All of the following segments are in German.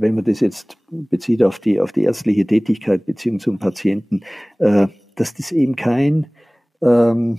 wenn man das jetzt bezieht auf die, auf die ärztliche Tätigkeit Beziehung zum Patienten, äh, dass das eben kein, ähm,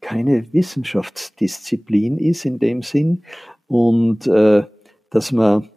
keine Wissenschaftsdisziplin ist in dem Sinn und äh, dass man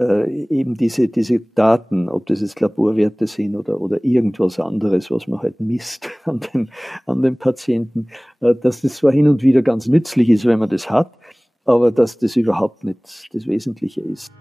äh, eben diese, diese Daten, ob das jetzt Laborwerte sind oder, oder irgendwas anderes, was man halt misst an dem, an dem Patienten, äh, dass das zwar hin und wieder ganz nützlich ist, wenn man das hat, aber dass das überhaupt nicht das Wesentliche ist.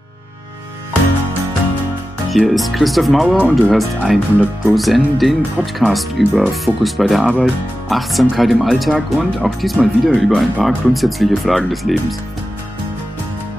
Hier ist Christoph Mauer und du hörst 100 Pro Zen, den Podcast über Fokus bei der Arbeit, Achtsamkeit im Alltag und auch diesmal wieder über ein paar grundsätzliche Fragen des Lebens.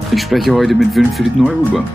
Ich spreche heute mit Winfried Neuhuber.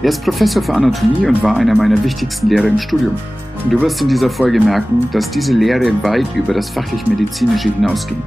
Er ist Professor für Anatomie und war einer meiner wichtigsten Lehrer im Studium. Und du wirst in dieser Folge merken, dass diese Lehre weit über das fachlich-medizinische hinausging.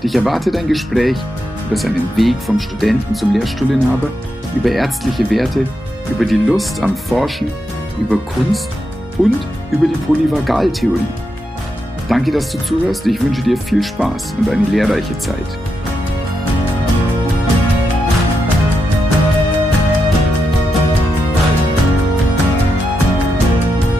Dich erwartet ein Gespräch über seinen Weg vom Studenten zum Lehrstuhlinhaber, über ärztliche Werte, über die Lust am Forschen, über Kunst und über die Polyvagaltheorie. Danke, dass du zuhörst. Ich wünsche dir viel Spaß und eine lehrreiche Zeit.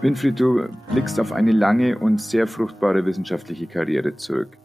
Winfried, du blickst auf eine lange und sehr fruchtbare wissenschaftliche Karriere zurück.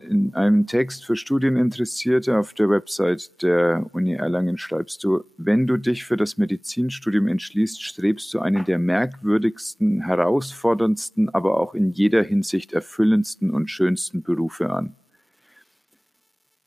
In einem Text für Studieninteressierte auf der Website der Uni Erlangen schreibst du, wenn du dich für das Medizinstudium entschließt, strebst du einen der merkwürdigsten, herausforderndsten, aber auch in jeder Hinsicht erfüllendsten und schönsten Berufe an.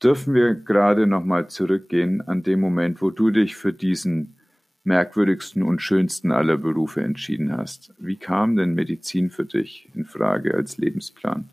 Dürfen wir gerade nochmal zurückgehen an dem Moment, wo du dich für diesen merkwürdigsten und schönsten aller Berufe entschieden hast. Wie kam denn Medizin für dich in Frage als Lebensplan?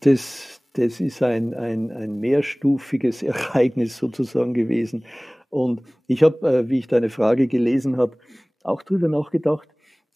Das, das ist ein, ein, ein mehrstufiges Ereignis sozusagen gewesen. Und ich habe, äh, wie ich deine Frage gelesen habe, auch darüber nachgedacht.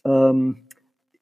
Ähm,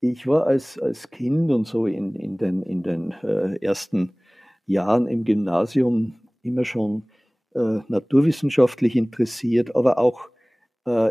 ich war als, als Kind und so in, in den, in den äh, ersten Jahren im Gymnasium immer schon äh, naturwissenschaftlich interessiert, aber auch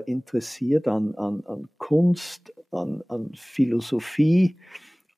interessiert an, an, an Kunst, an, an Philosophie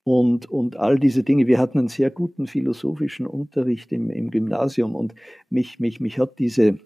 und, und all diese Dinge. Wir hatten einen sehr guten philosophischen Unterricht im, im Gymnasium und mich, mich, mich hat diese,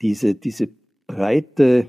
diese, diese breite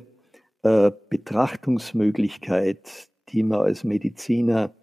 äh, Betrachtungsmöglichkeit, die man als Mediziner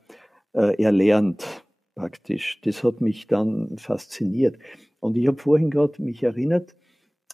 äh, erlernt, praktisch, das hat mich dann fasziniert. Und ich habe vorhin gerade mich erinnert,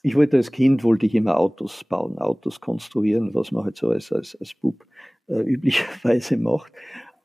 ich wollte als Kind, wollte ich immer Autos bauen, Autos konstruieren, was man halt so als, als, als Bub äh, üblicherweise macht.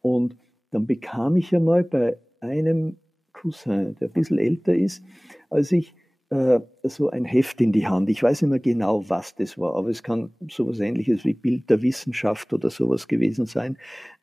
Und dann bekam ich einmal bei einem Cousin, der ein bisschen älter ist, als ich äh, so ein Heft in die Hand. Ich weiß nicht mehr genau, was das war, aber es kann sowas ähnliches wie Bild der Wissenschaft oder sowas gewesen sein.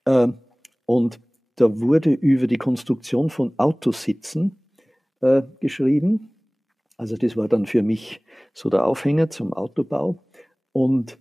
Äh, und da wurde über die Konstruktion von Autositzen äh, geschrieben also das war dann für mich so der Aufhänger zum Autobau. Und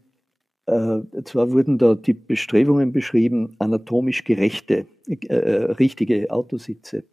äh, zwar wurden da die Bestrebungen beschrieben, anatomisch gerechte, äh, äh, richtige Autositze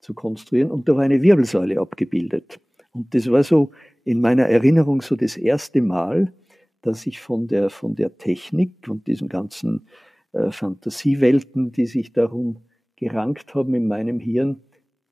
zu konstruieren. Und da war eine Wirbelsäule abgebildet. Und das war so in meiner Erinnerung so das erste Mal, dass ich von der, von der Technik und diesen ganzen äh, Fantasiewelten, die sich darum gerankt haben in meinem Hirn,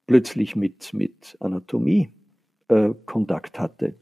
plötzlich mit, mit Anatomie äh, Kontakt hatte.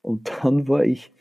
Und dann war ich,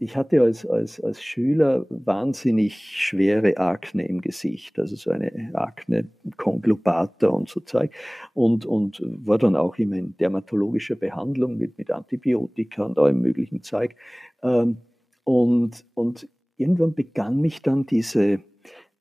ich hatte als, als, als Schüler wahnsinnig schwere Akne im Gesicht, also so eine Akne, Konglobata und so Zeug. Und, und war dann auch immer in dermatologischer Behandlung mit, mit Antibiotika und allem möglichen Zeug. Ähm, und, und irgendwann begann mich dann diese,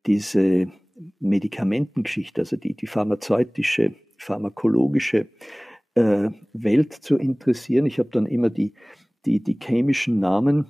diese Medikamentengeschichte, also die, die pharmazeutische, pharmakologische äh, Welt zu interessieren. Ich habe dann immer die, die, die chemischen Namen,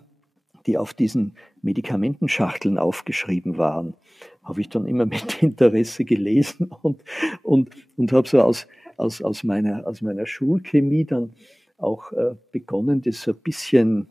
die auf diesen Medikamentenschachteln aufgeschrieben waren, habe ich dann immer mit Interesse gelesen und, und, und habe so aus, aus, aus, meiner, aus meiner Schulchemie dann auch äh, begonnen, das so ein bisschen,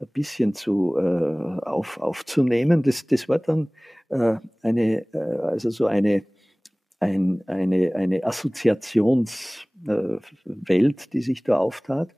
ein bisschen zu, äh, auf, aufzunehmen. Das, das war dann äh, eine, äh, also so eine, ein, eine, eine Assoziationswelt, die sich da auftat.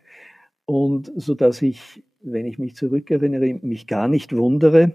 Und so dass ich, wenn ich mich zurückerinnere, mich gar nicht wundere,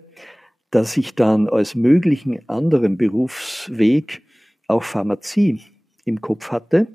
dass ich dann als möglichen anderen Berufsweg auch Pharmazie im Kopf hatte,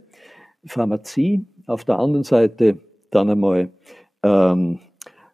Pharmazie, auf der anderen Seite dann einmal ähm,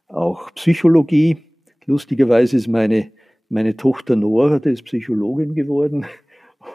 auch Psychologie. Lustigerweise ist meine, meine Tochter Nora, die ist Psychologin geworden.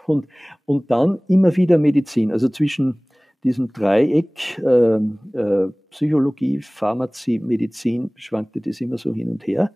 Und, und dann immer wieder Medizin. Also zwischen diesem Dreieck äh, äh, Psychologie, Pharmazie, Medizin schwankte das immer so hin und her.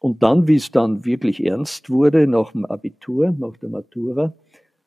Und dann, wie es dann wirklich ernst wurde, nach dem Abitur, nach der Matura,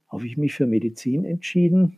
habe ich mich für Medizin entschieden.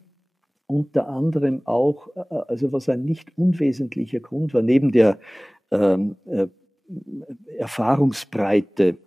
Unter anderem auch, äh, also was ein nicht unwesentlicher Grund war, neben der ähm, äh, Erfahrungsbreite,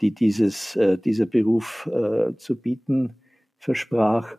die dieses, äh, dieser Beruf äh, zu bieten versprach,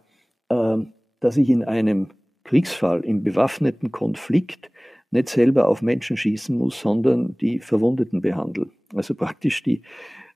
ähm, dass ich in einem Kriegsfall, im bewaffneten Konflikt nicht selber auf Menschen schießen muss, sondern die Verwundeten behandeln. Also praktisch die,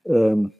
ähm,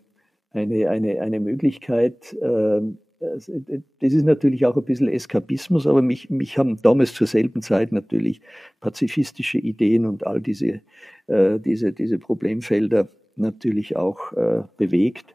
eine, eine, eine Möglichkeit, ähm, das ist natürlich auch ein bisschen Eskapismus, aber mich, mich haben damals zur selben Zeit natürlich pazifistische Ideen und all diese, äh, diese, diese Problemfelder natürlich auch äh, bewegt.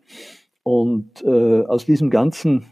Und äh, aus diesem ganzen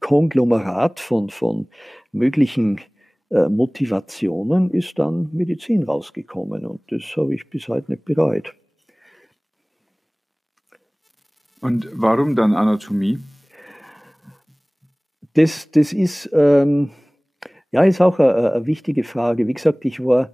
Konglomerat von, von möglichen äh, Motivationen ist dann Medizin rausgekommen und das habe ich bis heute nicht bereut. Und warum dann Anatomie? Das, das ist, ähm, ja, ist auch eine, eine, wichtige Frage. Wie gesagt, ich war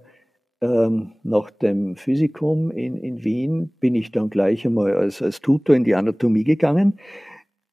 ähm, nach dem Physikum in, in Wien, bin ich dann gleich einmal als, als Tutor in die Anatomie gegangen.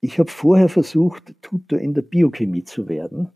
Ich habe vorher versucht, Tutor in der Biochemie zu werden.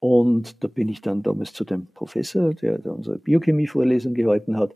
Und da bin ich dann damals zu dem Professor, der, unsere Biochemie-Vorlesung gehalten hat,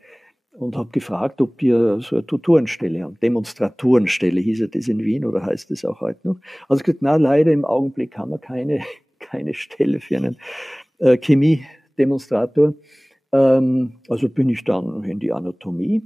und habe gefragt, ob wir so eine Tutorenstelle haben. Demonstratorenstelle hieß er das in Wien oder heißt es auch heute noch. Also gesagt, na leider im Augenblick haben wir keine, keine Stelle für einen äh, Chemie-Demonstrator. Ähm, also bin ich dann in die Anatomie.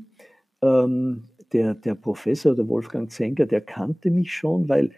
Ähm, der, der Professor, der Wolfgang Zenker, der kannte mich schon, weil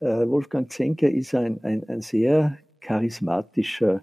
Wolfgang Zenker ist ein, ein, ein sehr charismatischer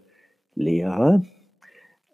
Lehrer.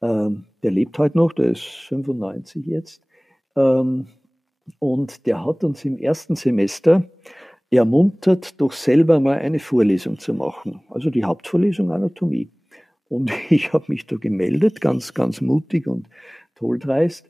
Ähm, der lebt heute noch, der ist 95 jetzt. Ähm, und der hat uns im ersten Semester ermuntert, doch selber mal eine Vorlesung zu machen. Also die Hauptvorlesung Anatomie. Und ich habe mich da gemeldet, ganz, ganz mutig und tolldreist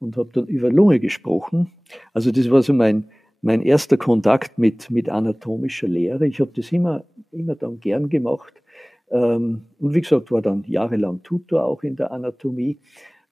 und habe dann über Lunge gesprochen. Also das war so mein, mein erster Kontakt mit, mit anatomischer Lehre. Ich habe das immer, immer dann gern gemacht. Ähm, und wie gesagt, war dann jahrelang Tutor auch in der Anatomie.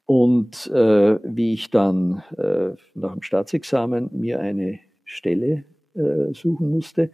Und äh, wie ich dann äh, nach dem Staatsexamen mir eine Stelle äh, suchen musste,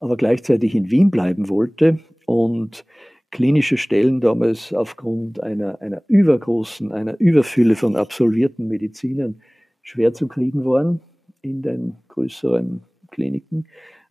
aber gleichzeitig in Wien bleiben wollte und klinische Stellen damals aufgrund einer, einer übergroßen, einer Überfülle von absolvierten Medizinern schwer zu kriegen waren in den größeren Kliniken,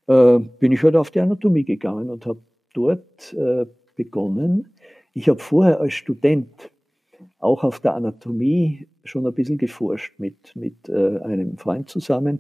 äh, bin ich halt auf die Anatomie gegangen und habe dort äh, begonnen. Ich habe vorher als Student auch auf der Anatomie schon ein bisschen geforscht mit, mit äh, einem Freund zusammen.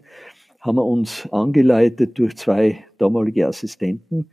Haben wir uns angeleitet durch zwei damalige Assistenten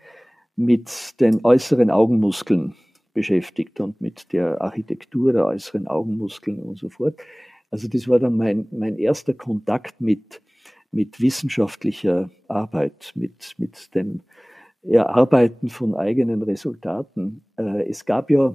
mit den äußeren Augenmuskeln beschäftigt und mit der Architektur der äußeren Augenmuskeln und so fort. Also das war dann mein, mein erster Kontakt mit, mit wissenschaftlicher Arbeit, mit, mit dem Erarbeiten von eigenen Resultaten. Äh, es gab ja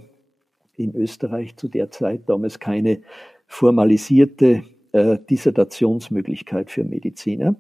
in Österreich zu der Zeit damals keine formalisierte äh, Dissertationsmöglichkeit für Mediziner.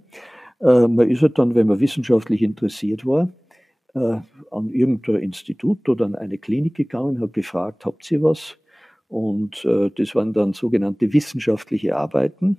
Äh, man ist halt dann, wenn man wissenschaftlich interessiert war, an irgendein Institut oder an eine Klinik gegangen, hat gefragt, habt ihr was? Und das waren dann sogenannte wissenschaftliche Arbeiten.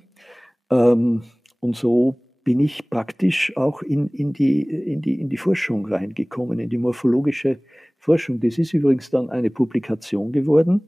Ähm, und so bin ich praktisch auch in, in, die, in, die, in die Forschung reingekommen, in die morphologische Forschung. Das ist übrigens dann eine Publikation geworden,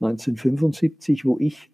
1975, wo ich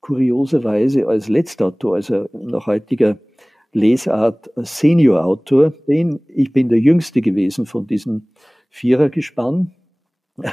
kurioserweise als Letztautor, also nach heutiger Lesart Seniorautor bin. Ich bin der Jüngste gewesen von diesem Vierergespann.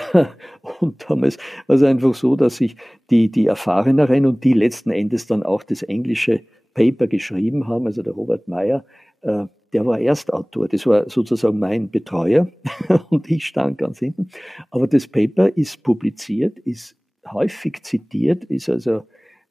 und damals war es einfach so, dass ich die, die Erfahreneren und die letzten Endes dann auch das englische Paper geschrieben haben, also der Robert Meyer, äh, der war Erstautor, das war sozusagen mein Betreuer und ich stand ganz hinten. Aber das Paper ist publiziert, ist häufig zitiert, ist also,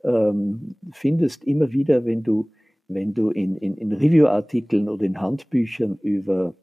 ähm, findest immer wieder, wenn du, wenn du in, in, in Review-Artikeln oder in Handbüchern über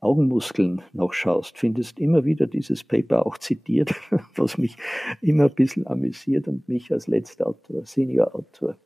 Augenmuskeln nachschaust, findest immer wieder dieses Paper auch zitiert, was mich immer ein bisschen amüsiert und mich als letzter Autor, Senior Autor.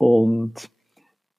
Und,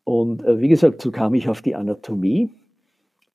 und äh, wie gesagt, so kam ich auf die Anatomie,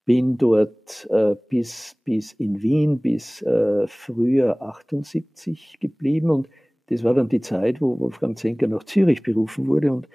bin dort äh, bis, bis in Wien, bis äh, Frühjahr 78 geblieben und das war dann die Zeit, wo Wolfgang Zenker nach Zürich berufen wurde und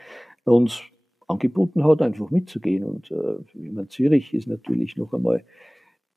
uns angeboten hat, einfach mitzugehen. Und äh, ich meine, Zürich ist natürlich noch einmal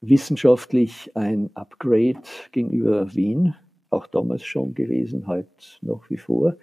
wissenschaftlich ein Upgrade gegenüber Wien, auch damals schon gewesen, halt nach wie vor.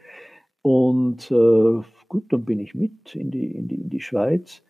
Und äh, gut, dann bin ich mit in die, in die, in die Schweiz,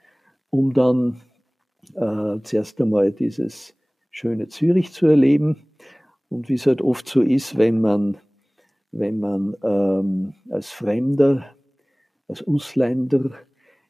um dann äh, zuerst einmal dieses schöne Zürich zu erleben. Und wie es halt oft so ist, wenn man, wenn man ähm, als Fremder, als Ausländer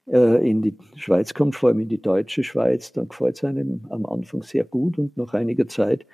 äh, in die Schweiz kommt, vor allem in die deutsche Schweiz, dann gefällt es einem am Anfang sehr gut und nach einiger Zeit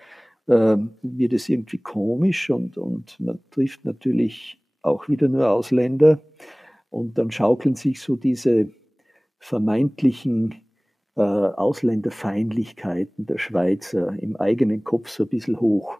äh, wird es irgendwie komisch und, und man trifft natürlich auch wieder nur Ausländer und dann schaukeln sich so diese vermeintlichen äh, Ausländerfeindlichkeiten der Schweizer im eigenen Kopf so ein bisschen hoch.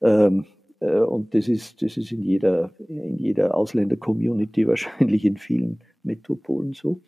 Ähm, äh, und das ist, das ist in jeder, in jeder Ausländer-Community wahrscheinlich in vielen Metropolen so.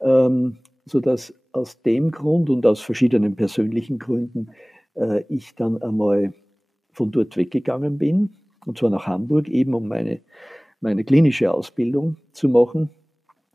Ähm, sodass aus dem Grund und aus verschiedenen persönlichen Gründen äh, ich dann einmal von dort weggegangen bin, und zwar nach Hamburg, eben um meine, meine klinische Ausbildung zu machen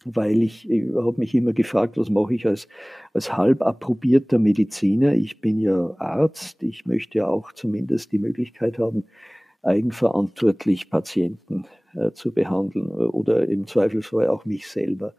weil ich, ich habe mich immer gefragt, was mache ich als, als halb approbierter Mediziner? Ich bin ja Arzt, ich möchte ja auch zumindest die Möglichkeit haben, eigenverantwortlich Patienten äh, zu behandeln oder im Zweifelsfall auch mich selber.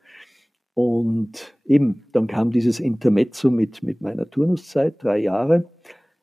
Und eben, dann kam dieses Intermezzo mit, mit meiner Turnuszeit, drei Jahre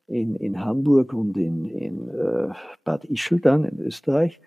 in, in Hamburg und in, in äh, Bad Ischl dann in Österreich.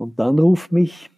Und dann ruft mich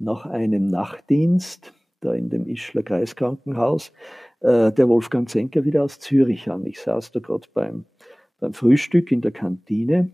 nach einem Nachtdienst, da in dem Ischler Kreiskrankenhaus, äh, der Wolfgang Zenker wieder aus Zürich an. Ich saß da gerade beim, beim Frühstück in der Kantine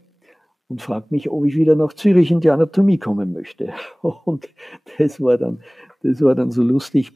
und fragt mich, ob ich wieder nach Zürich in die Anatomie kommen möchte. Und das war dann, das war dann so lustig.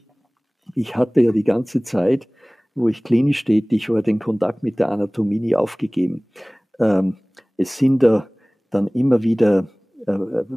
Ich hatte ja die ganze Zeit, wo ich klinisch tätig war, den Kontakt mit der Anatomie nie aufgegeben. Ähm, es sind da dann immer wieder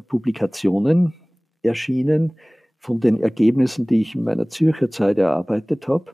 Publikationen erschienen von den Ergebnissen, die ich in meiner Zürcher Zeit erarbeitet habe.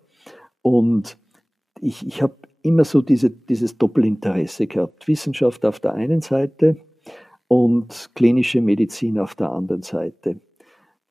Und ich, ich habe immer so diese, dieses Doppelinteresse gehabt. Wissenschaft auf der einen Seite und klinische Medizin auf der anderen Seite.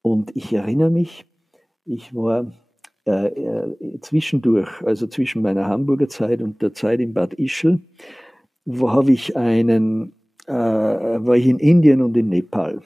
Und ich erinnere mich, ich war äh, äh, zwischendurch, also zwischen meiner Hamburger Zeit und der Zeit in Bad Ischl, wo habe ich einen, äh, war ich in Indien und in Nepal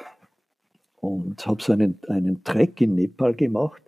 und habe so einen, einen Trek in Nepal gemacht,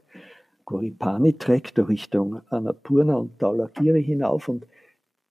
Goripani-Trek der Richtung Annapurna und Dhaulagiri hinauf und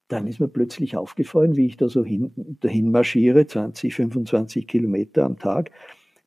dann ist mir plötzlich aufgefallen, wie ich da so hin, dahin marschiere, 20, 25 Kilometer am Tag.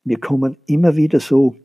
Mir kommen immer wieder so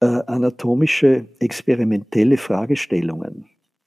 äh, anatomische, experimentelle Fragestellungen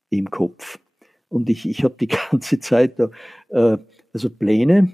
im Kopf. Und ich, ich habe die ganze Zeit da, äh, also Pläne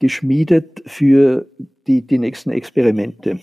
geschmiedet für die, die nächsten Experimente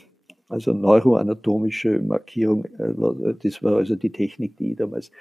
also neuroanatomische Markierung, äh, das war also die Technik, die ich damals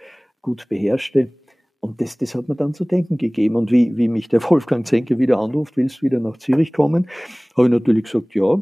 gut beherrschte. Und das, das hat mir dann zu denken gegeben. Und wie, wie mich der Wolfgang Zenke wieder anruft, willst du wieder nach Zürich kommen? Habe ich natürlich gesagt, ja.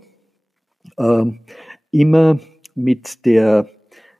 Ähm, immer mit der,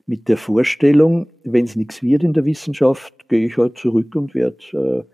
mit der Vorstellung, wenn es nichts wird in der Wissenschaft, gehe ich halt zurück und werde äh,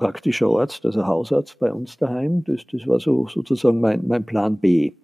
praktischer Arzt, also Hausarzt bei uns daheim. Das, das war so sozusagen mein, mein Plan B.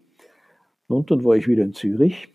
Und dann war ich wieder in Zürich.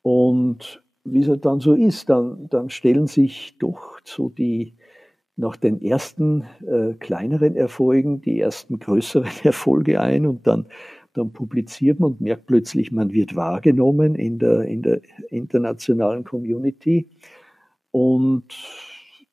Und wie es halt dann so ist, dann, dann stellen sich doch so die, nach den ersten äh, kleineren Erfolgen, die ersten größeren Erfolge ein und dann, dann publiziert man und merkt plötzlich, man wird wahrgenommen in der, in der internationalen Community. Und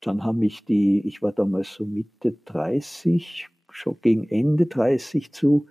dann haben mich die, ich war damals so Mitte 30, schon gegen Ende 30 zu,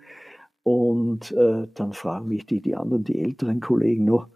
und äh, dann fragen mich die, die anderen, die älteren Kollegen noch,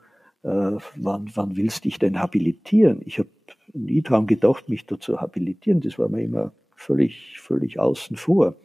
äh, wann, wann willst du dich denn habilitieren? Ich habe nie daran gedacht, mich da zu habilitieren. Das war mir immer völlig, völlig außen vor.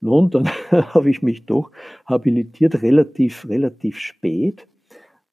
Nun, dann habe ich mich doch habilitiert, relativ, relativ spät.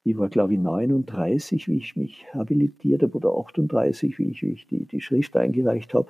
Ich war, glaube ich, 39, wie ich mich habilitiert habe, oder 38, wie ich, wie ich die, die Schrift eingereicht habe.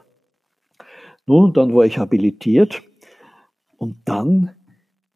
Nun, dann war ich habilitiert und dann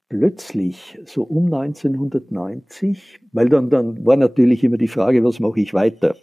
plötzlich, so um 1990, weil dann, dann war natürlich immer die Frage, was mache ich weiter?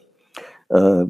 Äh,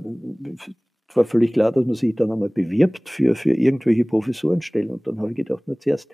war völlig klar, dass man sich dann einmal bewirbt für, für irgendwelche Professorenstellen. Und dann habe ich gedacht, na zuerst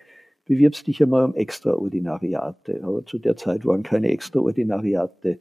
bewirbst dich einmal um Extraordinariate. Aber zu der Zeit waren keine Extraordinariate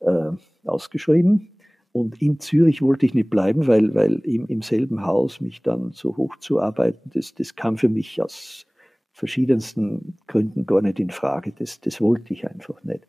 äh, ausgeschrieben. Und in Zürich wollte ich nicht bleiben, weil, weil im, im selben Haus mich dann so hoch zu arbeiten, das, das kam für mich aus verschiedensten Gründen gar nicht in Frage. Das, das wollte ich einfach nicht.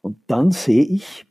Und dann sehe ich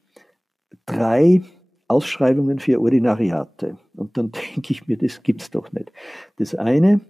drei Ausschreibungen für Ordinariate. Und dann denke ich mir, das gibt's doch nicht. Das eine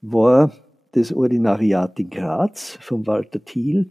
war das Ordinariat in Graz von Walter Thiel.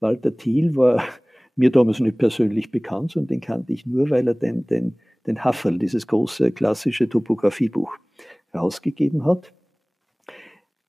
Walter Thiel war mir damals nicht persönlich bekannt, sondern den kannte ich nur, weil er den, den, den Hafferl, dieses große klassische Topografiebuch, rausgegeben hat.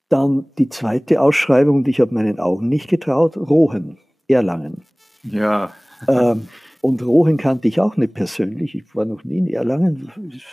Dann die zweite Ausschreibung, und ich habe meinen Augen nicht getraut, Rohen, Erlangen. Ja. Ähm, und Rohen kannte ich auch nicht persönlich. Ich war noch nie in Erlangen,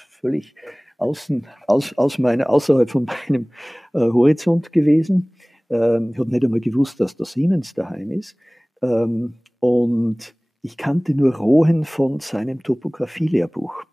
völlig außen, aus, aus meine, außerhalb von meinem äh, Horizont gewesen. Ähm, ich habe nicht einmal gewusst, dass der Siemens daheim ist. Ähm, und ich kannte nur Rohen von seinem Topografielehrbuch.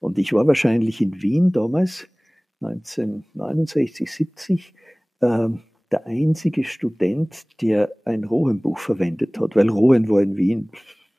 Und ich war wahrscheinlich in Wien damals, 1969, 70, äh, der einzige Student, der ein Rohenbuch verwendet hat, weil Rohen war in Wien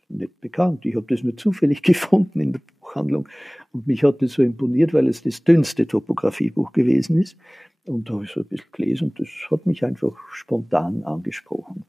nicht bekannt. Ich habe das nur zufällig gefunden in der Buchhandlung und mich hat das so imponiert, weil es das dünnste Topografiebuch gewesen ist. Und da habe ich so ein bisschen gelesen und das hat mich einfach spontan angesprochen.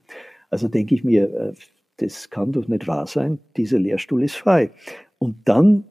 Also denke ich mir, äh, das kann doch nicht wahr sein, dieser Lehrstuhl ist frei. Und dann,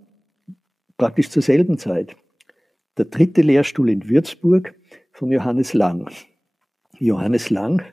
praktisch zur selben Zeit, der dritte Lehrstuhl in Würzburg von Johannes Lang. Johannes Lang,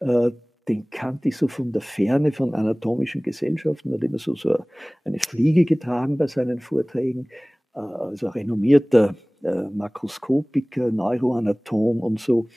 äh, den kannte ich so von der Ferne von anatomischen Gesellschaften, hat immer so, so eine Fliege getragen bei seinen Vorträgen, äh, also renommierter äh, Makroskopiker, Neuroanatom und so.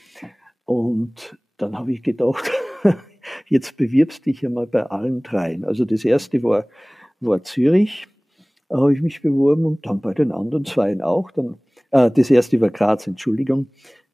Und dann habe ich gedacht, jetzt bewirbst dich einmal bei allen dreien. Also das erste war, war Zürich, da habe ich mich beworben und dann bei den anderen zweien auch. Dann, äh, das erste war Graz, Entschuldigung.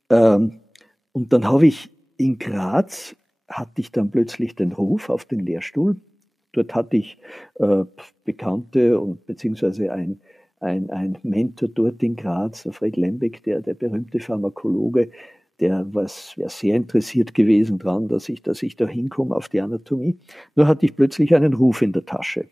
Ähm, und dann habe ich in Graz hatte ich dann plötzlich den Ruf auf den Lehrstuhl. Dort hatte ich äh, Bekannte und beziehungsweise ein, ein, ein Mentor dort in Graz, Fred Lembeck, der, der berühmte Pharmakologe, der wäre sehr interessiert gewesen daran, dass ich, dass ich da hinkomme auf die Anatomie. Nur hatte ich plötzlich einen Ruf in der Tasche.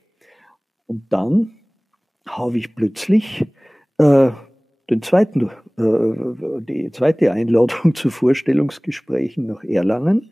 Und dann habe ich plötzlich äh, den zweiten, äh, die zweite Einladung zu Vorstellungsgesprächen nach Erlangen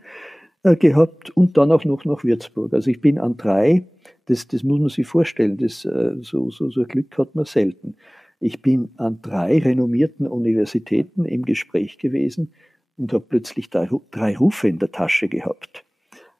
gehabt und dann auch noch nach Würzburg. Also ich bin an drei, das, das muss man sich vorstellen, das, äh, so, so, so Glück hat man selten. Ich bin an drei renommierten Universitäten im Gespräch gewesen und habe plötzlich drei, drei Rufe in der Tasche gehabt.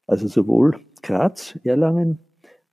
Also sowohl Graz, Erlangen,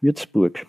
Würzburg.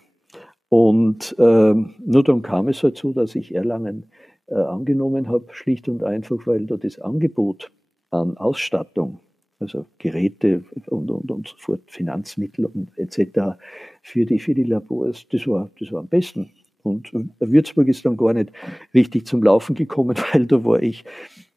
Und ähm, nur dann kam es halt so, dass ich Erlangen äh, angenommen habe, schlicht und einfach, weil da das Angebot an Ausstattung also Geräte und, und, und so fort, Finanzmittel und etc. für die, für die Labors, das war, das war am besten. Und Würzburg ist dann gar nicht richtig zum Laufen gekommen, weil da war ich,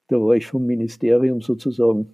da war ich vom Ministerium sozusagen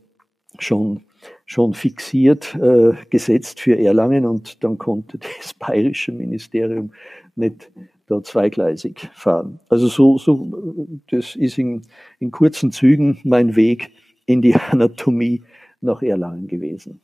schon, schon fixiert, äh, gesetzt für Erlangen und dann konnte das bayerische Ministerium nicht da zweigleisig fahren. Also so, so das ist in, in kurzen Zügen mein Weg in die Anatomie nach Erlangen gewesen.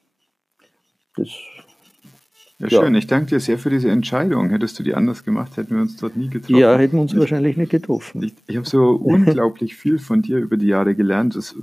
Das, ja, ja, schön. Ich danke dir sehr für diese Entscheidung. Hättest du die anders gemacht, hätten wir uns dort nie getroffen. Ja, hätten wir uns ich, wahrscheinlich nicht getroffen. Ich, ich habe so unglaublich viel von dir über die Jahre gelernt. Das,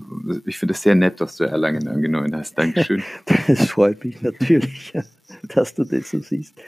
ich finde es sehr nett, dass du Erlangen angenommen hast. Dankeschön. das freut mich natürlich, dass du das so siehst.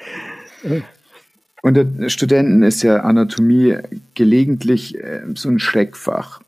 Unter Studenten ist ja Anatomie gelegentlich äh, so ein Schreckfach.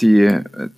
Die äh,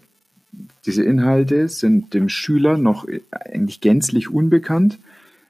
diese Inhalte sind dem Schüler noch eigentlich gänzlich unbekannt.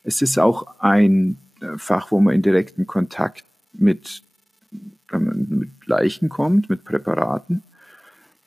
Es ist auch ein äh, Fach, wo man in direkten Kontakt mit, mit Leichen kommt, mit Präparaten.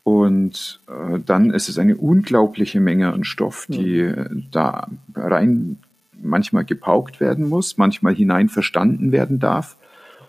Und äh, dann ist es eine unglaubliche Menge an Stoff, die äh, da rein manchmal gepaukt werden muss, manchmal hinein verstanden werden darf.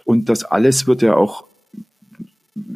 Und das alles wird ja auch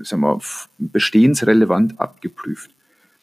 sagen wir, bestehensrelevant abgeprüft.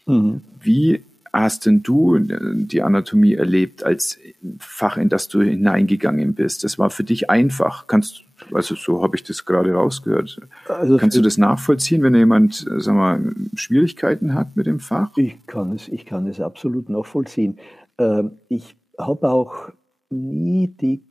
Mhm. Wie hast denn du die Anatomie erlebt als Fach, in das du hineingegangen bist? Das war für dich einfach. Kannst also so habe ich das gerade rausgehört. Also Kannst du das nachvollziehen, wenn jemand, sag mal, Schwierigkeiten hat mit dem Fach? Ich kann es, ich kann es absolut nachvollziehen. Ähm, ich habe auch nie die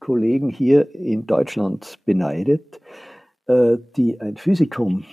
Kollegen hier in Deutschland beneidet, äh, die ein Physikum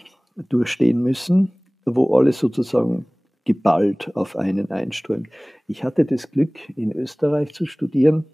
durchstehen müssen, wo alles sozusagen geballt auf einen einströmt. Ich hatte das Glück, in Österreich zu studieren.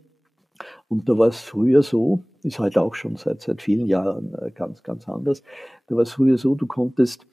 Und da war es früher so, ist heute auch schon seit, seit vielen Jahren äh, ganz, ganz anders. Da war es früher so, du konntest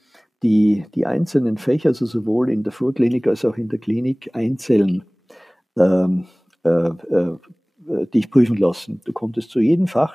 die, die einzelnen Fächer, also sowohl in der Vorklinik als auch in der Klinik, einzeln ähm, äh, äh, dich prüfen lassen. Du konntest zu jedem Fach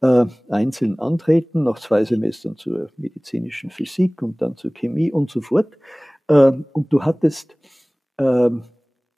äh, einzeln antreten, nach zwei Semestern zur medizinischen Physik und dann zur Chemie und so fort. Ähm, und du hattest ähm,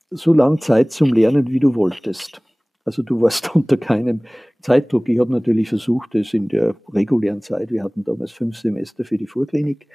so lange Zeit zum Lernen, wie du wolltest. Also du warst unter keinem Zeitdruck. Ich habe natürlich versucht, es in der regulären Zeit, wir hatten damals fünf Semester für die Vorklinik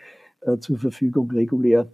äh, zur Verfügung regulär,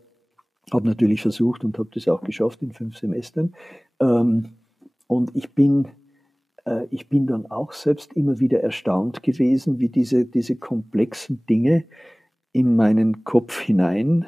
habe natürlich versucht und habe das auch geschafft in fünf Semestern. Ähm, und ich bin, äh, ich bin dann auch selbst immer wieder erstaunt gewesen, wie diese, diese komplexen Dinge in meinen Kopf hinein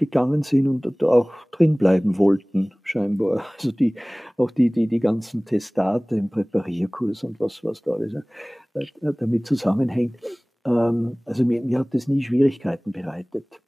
gegangen sind und auch drin bleiben wollten, scheinbar. Also die, auch die, die, die ganzen Testate im Präparierkurs und was, was da alles äh, damit zusammenhängt. Ähm, also mir, mir hat das nie Schwierigkeiten bereitet.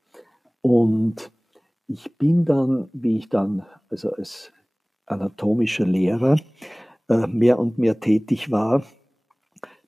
Und ich bin dann, wie ich dann, also als anatomischer Lehrer, äh, mehr und mehr tätig war,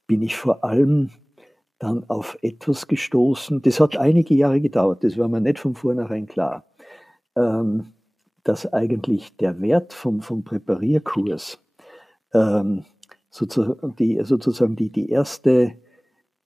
bin ich vor allem dann auf etwas gestoßen. Das hat einige Jahre gedauert, das war mir nicht von vornherein klar, ähm, dass eigentlich der Wert vom, vom Präparierkurs ähm, sozusagen, die, sozusagen die, die erste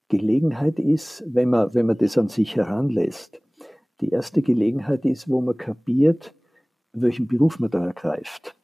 Gelegenheit ist, wenn man, wenn man das an sich heranlässt. Die erste Gelegenheit ist, wo man kapiert, welchen Beruf man da ergreift.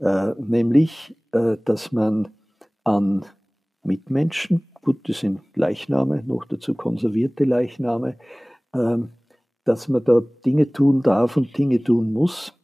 Äh, nämlich, äh, dass man an Mitmenschen gut, das sind Leichname, noch dazu konservierte Leichname, ähm, dass man da Dinge tun darf und Dinge tun muss,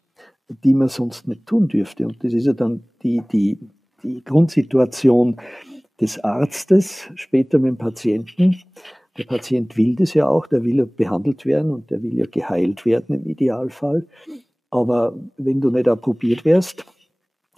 die man sonst nicht tun dürfte. Und das ist ja dann die, die, die Grundsituation des Arztes, später mit dem Patienten. Der Patient will das ja auch, der will ja behandelt werden und der will ja geheilt werden im Idealfall. Aber wenn du nicht approbiert wärst,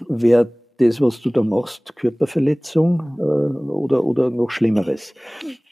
wäre das, was du da machst, Körperverletzung äh, oder, oder noch Schlimmeres.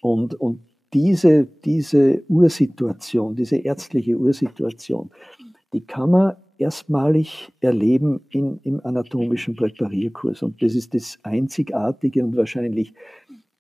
Und, und diese, diese Ursituation, diese ärztliche Ursituation, die kann man erstmalig erleben in, im anatomischen Präparierkurs. Und das ist das Einzigartige und wahrscheinlich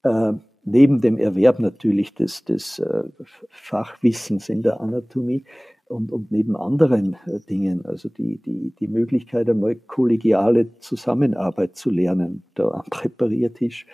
äh, neben dem Erwerb natürlich des, des äh, Fachwissens in der Anatomie, und, und neben anderen äh, Dingen, also die, die, die Möglichkeit, einmal kollegiale Zusammenarbeit zu lernen, da am Präpariertisch.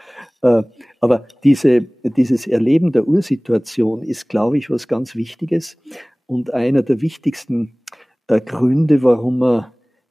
Äh, aber diese, dieses Erleben der Ursituation ist, glaube ich, was ganz Wichtiges und einer der wichtigsten äh, Gründe, warum man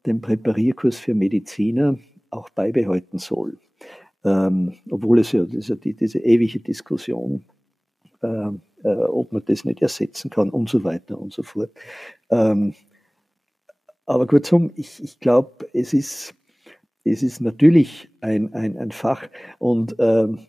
den Präparierkurs für Mediziner auch beibehalten soll. Ähm, obwohl es ja, das ist ja die, diese ewige Diskussion äh, äh, ob man das nicht ersetzen kann und so weiter und so fort. Ähm, aber kurzum, ich, ich glaube, es ist, es ist natürlich ein, ein, ein Fach und ähm,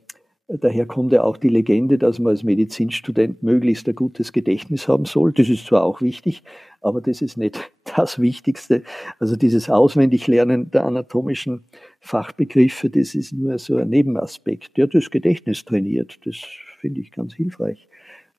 Daher kommt ja auch die Legende, dass man als Medizinstudent möglichst ein gutes Gedächtnis haben soll. Das ist zwar auch wichtig, aber das ist nicht das Wichtigste. Also dieses Auswendiglernen der anatomischen Fachbegriffe, das ist nur so ein Nebenaspekt, der das Gedächtnis trainiert. Das finde ich ganz hilfreich.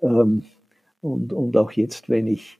Ähm, und, und auch jetzt, wenn ich,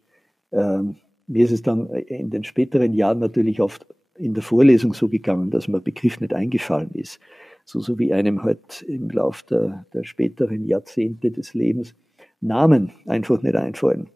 ähm, mir ist es dann in den späteren Jahren natürlich oft in der Vorlesung so gegangen, dass mir Begriff nicht eingefallen ist. So, so wie einem halt im Lauf der, der späteren Jahrzehnte des Lebens Namen einfach nicht einfallen.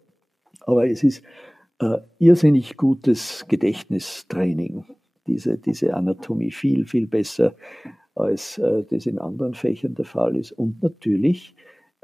Aber es ist äh, irrsinnig gutes Gedächtnistraining, diese, diese Anatomie, viel, viel besser, als äh, das in anderen Fächern der Fall ist. Und natürlich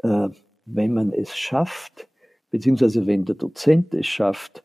äh, wenn man es schafft, beziehungsweise wenn der Dozent es schafft,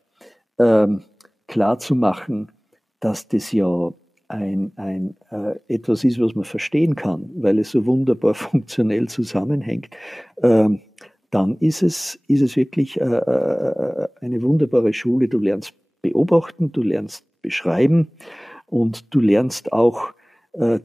ähm, klarzumachen, dass das ja ein, ein, äh, etwas ist, was man verstehen kann, weil es so wunderbar funktionell zusammenhängt, ähm, dann ist es, ist es wirklich äh, äh, eine wunderbare Schule. Du lernst beobachten, du lernst beschreiben und du lernst auch äh,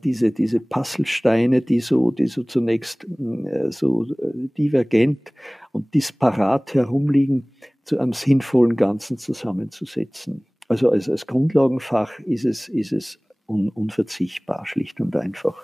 diese, diese Puzzlesteine, die so, die so zunächst äh, so äh, divergent und disparat herumliegen, zu einem sinnvollen Ganzen zusammenzusetzen. Also als, als Grundlagenfach ist es, ist es un, unverzichtbar, schlicht und einfach.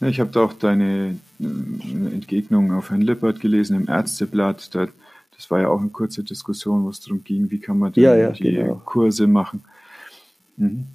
Ja, ich habe da auch deine Entgegnung auf Herrn Lippert gelesen im Ärzteblatt. Da, das war ja auch eine kurze Diskussion, wo es darum ging, wie kann man ja, ja, die genau. Kurse machen. Mhm.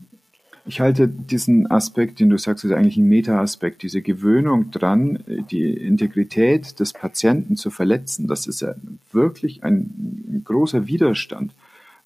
Ich halte diesen Aspekt, den du sagst, ist eigentlich ein Meta-Aspekt, diese Gewöhnung dran, die Integrität des Patienten zu verletzen, das ist ja wirklich ein, großer Widerstand,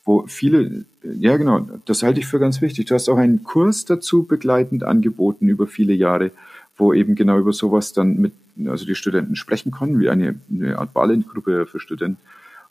wo viele, ja genau, das halte ich für ganz wichtig. Du hast auch einen Kurs dazu begleitend angeboten über viele Jahre, wo eben genau über sowas dann mit, also die Studenten sprechen konnten, wie eine, eine Art Ballengruppe für Studenten.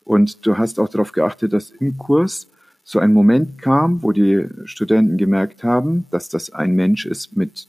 Und du hast auch darauf geachtet, dass im Kurs so ein Moment kam, wo die Studenten gemerkt haben, dass das ein Mensch ist mit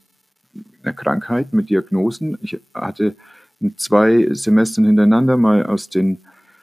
einer Krankheit, mit Diagnosen. Ich hatte in zwei Semestern hintereinander mal aus den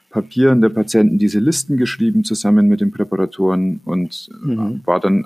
Papieren der Patienten diese Listen geschrieben, zusammen mit den Präparatoren und mhm. war dann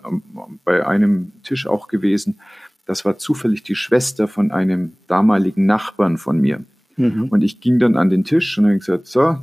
bei einem Tisch auch gewesen. Das war zufällig die Schwester von einem damaligen Nachbarn von mir. Mhm. Und ich ging dann an den Tisch und habe gesagt, so,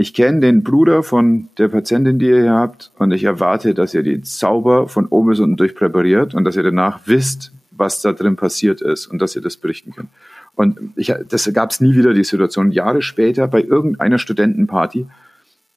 ich kenne den Bruder von der Patientin, die ihr hier habt, und ich erwarte, dass ihr die sauber von oben bis unten durchpräpariert und dass ihr danach wisst, was da drin passiert ist und dass ihr das berichten könnt. Und ich, das gab es nie wieder die Situation. Jahre später bei irgendeiner Studentenparty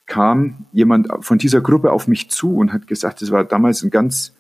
kam jemand von dieser Gruppe auf mich zu und hat gesagt, das war damals ein ganz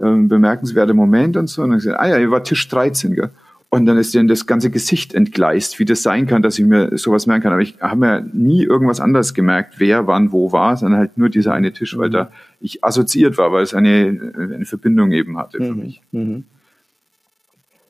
äh, bemerkenswerter Moment und so. Und dann gesagt, ah ja, ihr war Tisch 13, gell? Und dann ist denen das ganze Gesicht entgleist, wie das sein kann, dass ich mir sowas merken kann. Aber ich habe mir nie irgendwas anderes gemerkt, wer wann wo war, sondern halt nur dieser eine Tisch, weil mhm. da ich assoziiert war, weil es eine, eine Verbindung eben hatte für mhm. mich. Mhm.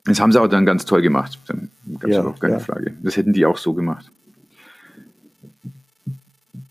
Das haben sie auch dann ganz toll gemacht. Dann gab es ja, auch keine ja. Frage. Das hätten die auch so gemacht.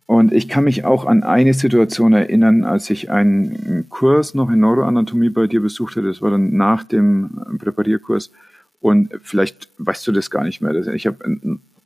Und ich kann mich auch an eine Situation erinnern, als ich einen Kurs noch in Neuroanatomie bei dir besucht hatte. Das war dann nach dem Präparierkurs und vielleicht weißt du das gar nicht mehr. Ich habe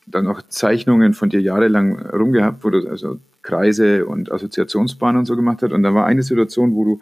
dann noch Zeichnungen von dir jahrelang rumgehabt, wo du also Kreise und Assoziationsbahnen und so gemacht hast. Und da war eine Situation, wo du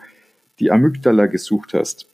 die Amygdala gesucht hast.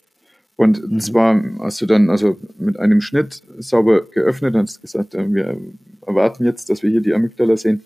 Und mhm. zwar hast du dann also mit einem Schnitt sauber geöffnet und hast gesagt, äh, wir erwarten jetzt, dass wir hier die Amygdala sehen.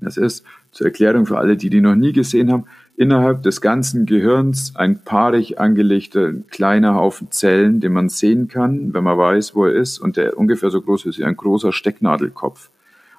Das ist zur Erklärung für alle, die die noch nie gesehen haben, innerhalb des ganzen Gehirns ein paarig angelegter kleiner Haufen Zellen, den man sehen kann, wenn man weiß, wo er ist, und der ungefähr so groß ist wie ein großer Stecknadelkopf.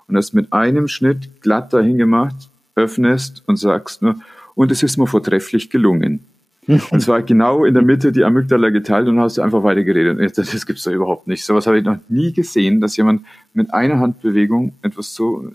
Und das mit einem Schnitt glatt dahin gemacht, öffnest und sagst, ne, und es ist mir vortrefflich gelungen. Und zwar genau in der Mitte die Amygdala geteilt und hast du einfach weitergeredet. Und das, das gibt's doch überhaupt nicht. Sowas habe ich noch nie gesehen, dass jemand mit einer Handbewegung etwas so,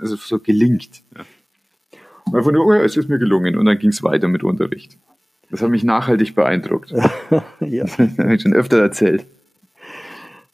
also so gelingt. Ja. Einfach nur, oh ja, es ist mir gelungen. Und dann ging es weiter mit Unterricht. Das hat mich nachhaltig beeindruckt. ja. Das habe ich schon öfter erzählt.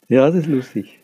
Ja, das ist lustig.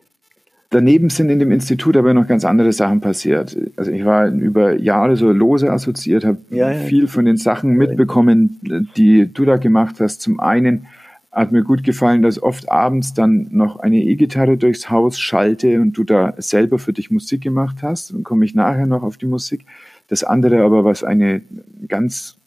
Daneben sind in dem Institut aber noch ganz andere Sachen passiert. Also ich war über Jahre so lose assoziiert, habe ja, ja. viel von den Sachen mitbekommen, die du da gemacht hast. Zum einen hat mir gut gefallen, dass oft abends dann noch eine E-Gitarre durchs Haus schallte und du da selber für dich Musik gemacht hast. Dann komme ich nachher noch auf die Musik. Das andere aber, was eine ganz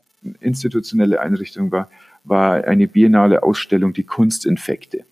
institutionelle Einrichtung war, war eine biennale Ausstellung, die Kunstinfekte.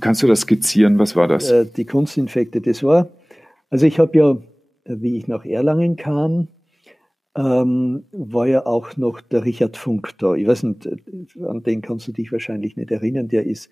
Kannst du das skizzieren? Was war das? Äh, die Kunstinfekte, das war, also ich habe ja, wie ich nach Erlangen kam, ähm, war ja auch noch der Richard Funk da. Ich weiß nicht, an den kannst du dich wahrscheinlich nicht erinnern. Der ist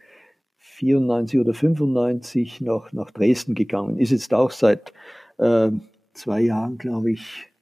94 oder 95 nach, nach Dresden gegangen. Ist jetzt auch seit äh, zwei Jahren, glaube ich,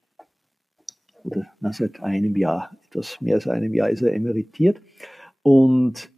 oder na, seit einem Jahr, etwas mehr als einem Jahr ist er emeritiert. Und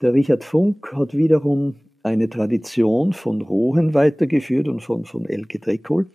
der Richard Funk hat wiederum eine Tradition von Rohen weitergeführt und von, von Elke Dreckohl,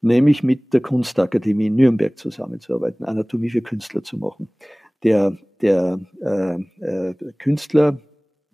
nämlich mit der Kunstakademie in Nürnberg zusammenzuarbeiten, Anatomie für Künstler zu machen. Der, der äh, äh, Künstler,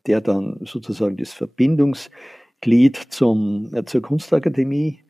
der dann sozusagen das Verbindungsglied zum, äh, zur Kunstakademie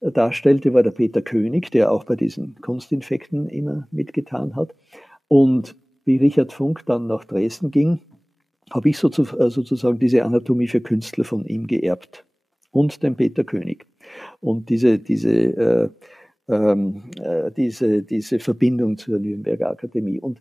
darstellte, war der Peter König, der auch bei diesen Kunstinfekten immer mitgetan hat. Und wie Richard Funk dann nach Dresden ging, habe ich äh, sozusagen diese Anatomie für Künstler von ihm geerbt. und den Peter König. Und diese, diese, äh, ähm, äh, diese, diese Verbindung zur Nürnberger Akademie. Und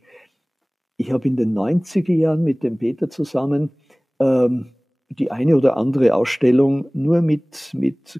ich habe in den 90er Jahren mit dem Peter zusammen ähm, die eine oder andere Ausstellung nur mit, mit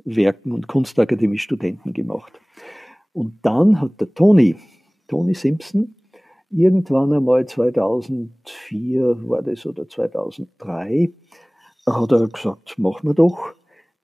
Kunstakademie-Werken und Kunstakademie-Studenten gemacht. Und dann hat der Tony, Tony Simpson, irgendwann einmal 2004 war das oder 2003, hat er gesagt, machen wir doch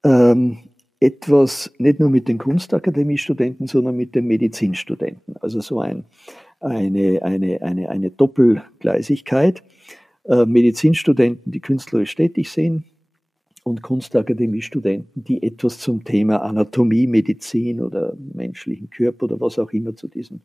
ähm, etwas nicht nur mit den Kunstakademie-Studenten, sondern mit den Medizinstudenten. Also so ein, eine, eine, eine, eine Doppelgleisigkeit. Äh, Medizinstudenten, die künstlerisch tätig sind und Kunstakademie-Studenten, die etwas zum Thema Anatomie, Medizin oder menschlichen Körper oder was auch immer zu diesem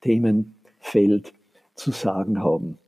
Themenfeld zu sagen haben.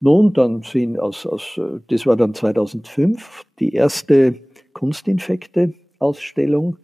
Nun, dann sind aus, aus das war dann 2005 die erste Kunstinfekte-Ausstellung.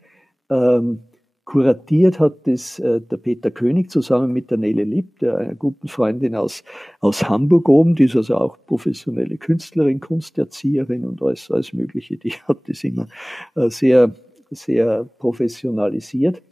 Ähm, kuratiert hat das äh, der Peter König zusammen mit der Nele Lipp, der einer guten Freundin aus, aus Hamburg oben, die ist also auch professionelle Künstlerin, Kunsterzieherin und alles, alles Mögliche. Die hat das immer äh, sehr, sehr professionalisiert.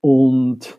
Und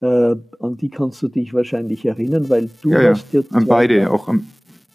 äh, an die kannst du dich wahrscheinlich erinnern, weil du ja, warst ja, an beide, auch am,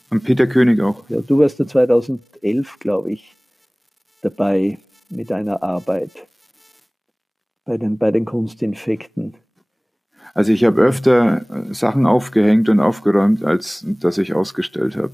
am Peter König auch. Ja, du warst ja 2011, glaube ich, dabei mit einer Arbeit bei den, bei den Kunstinfekten. Also ich habe öfter Sachen aufgehängt und aufgeräumt, als dass ich ausgestellt habe.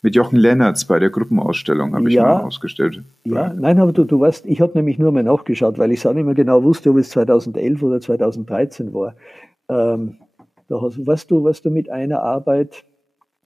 Mit Jochen Lennertz bei der Gruppenausstellung habe ich ja, mal ausgestellt. Ja, nein, aber du, du weißt, ich habe nämlich nur mal nachgeschaut, weil ich auch nicht mehr genau wusste, ob es 2011 oder 2013 war. Ähm, da hast, weißt du, was du mit einer Arbeit,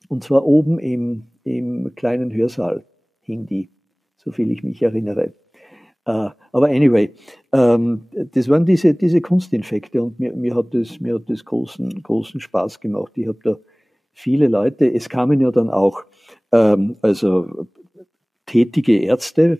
und zwar oben im, im kleinen Hörsaal hing die, so viel ich mich erinnere. Uh, aber anyway, ähm, das waren diese, diese Kunstinfekte und mir, mir, hat das, mir hat das großen, großen Spaß gemacht. Ich habe da viele Leute, es kamen ja dann auch ähm, also tätige Ärzte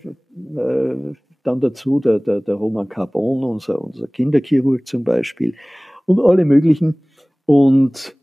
äh, dann dazu, der, der, der Roman Carbon, unser, unser Kinderchirurg zum Beispiel, und alle möglichen. Und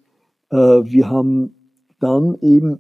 äh, wir haben dann eben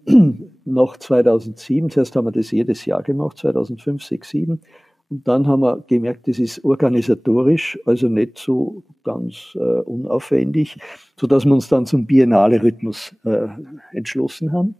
noch 2007, zuerst haben wir das jedes Jahr gemacht, 2005, 6, 7. Und dann haben wir gemerkt, das ist organisatorisch, also nicht so ganz äh, unaufwendig, sodass wir uns dann zum Biennale-Rhythmus äh, entschlossen haben.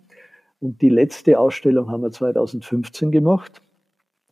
Und die letzte Ausstellung haben wir 2015 gemacht,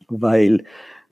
weil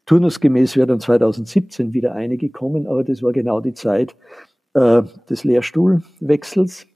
turnusgemäß wäre dann 2017 wieder eine gekommen, aber das war genau die Zeit äh, des Lehrstuhlwechsels.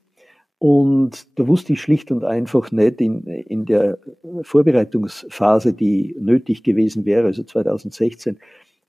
Und da wusste ich schlicht und einfach nicht in, in der Vorbereitungsphase, die nötig gewesen wäre, also 2016,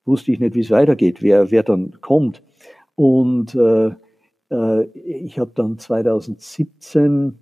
wusste ich nicht, wie es weitergeht, wer, wer dann kommt. Und äh, äh ich habe dann 2017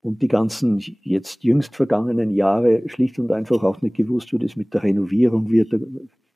und die ganzen jetzt jüngst vergangenen Jahre schlicht und einfach auch nicht gewusst, wie das mit der Renovierung wird. Da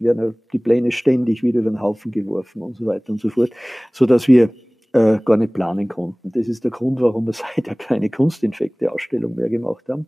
werden die Pläne ständig wieder über den Haufen geworfen und so weiter und so fort, so dass wir äh, gar nicht planen konnten. Das ist der Grund, warum wir seither keine Kunstinfekte-Ausstellung mehr gemacht haben.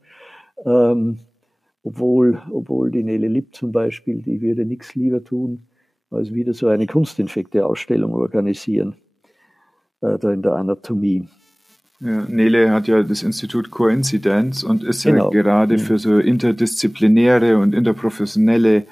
Ähm, obwohl, obwohl die Nele Lipp zum Beispiel, die würde nichts lieber tun, als wieder so eine Kunstinfekte-Ausstellung organisieren, äh, da in der Anatomie. Ja, Nele hat ja das Institut Coincidence und ist genau. ja gerade für so interdisziplinäre und interprofessionelle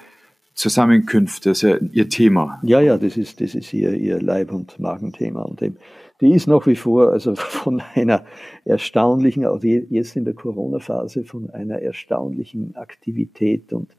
Zusammenkünfte, das ist ja ihr Thema. Ja, ja, das ist, das ist ihr, ihr Leib- und Magenthema. Und dem, die ist nach wie vor also von einer erstaunlichen, auch jetzt in der Corona-Phase, von einer erstaunlichen Aktivität und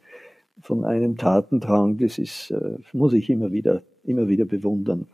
von einem Tatendrang, das ist, äh, muss ich immer wieder, immer wieder bewundern.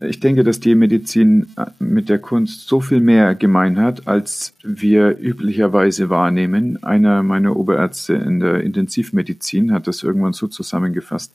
Ich denke, dass die Medizin äh, mit der Kunst so viel mehr gemein hat, als wir üblicherweise wahrnehmen. Einer meiner Oberärzte in der Intensivmedizin hat das irgendwann so zusammengefasst.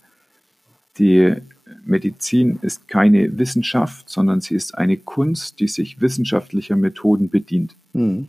Die Medizin ist keine Wissenschaft, sondern sie ist eine Kunst, die sich wissenschaftlicher Methoden bedient. Mhm.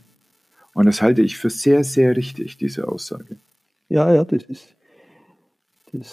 Und das halte ich für sehr, sehr richtig, diese Aussage. Ja, ja, das ist,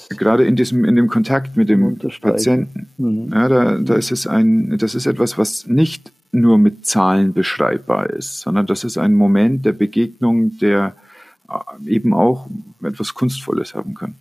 Gerade in diesem, in dem Kontakt mit dem Patienten, mhm. ja, da, da ist es ein, das ist etwas, was nicht nur mit Zahlen beschreibbar ist, sondern das ist ein Moment der Begegnung, der äh, eben auch etwas Kunstvolles haben kann.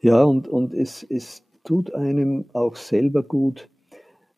Ja, und, und es, es tut einem auch selber gut.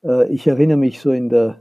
Äh, ich erinnere mich so in der,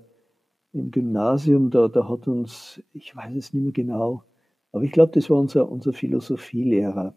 im Gymnasium, da, da hat uns, ich weiß es nicht mehr genau, aber ich glaube, das war unser, unser Philosophielehrer.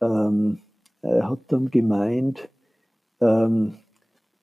Ähm, er hat dann gemeint, ähm,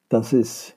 dass, es,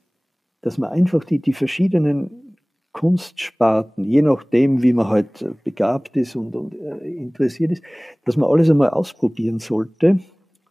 dass man einfach die, die verschiedenen Kunstsparten, je nachdem, wie man halt begabt ist und, und äh, interessiert ist, dass man alles einmal ausprobieren sollte.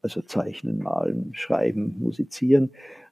Also zeichnen, malen, schreiben, musizieren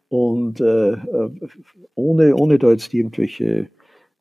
und äh, äh ohne, ohne da jetzt irgendwelche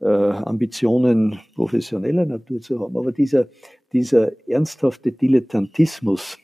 äh, Ambitionen professioneller Natur zu haben. Aber dieser, dieser ernsthafte Dilettantismus,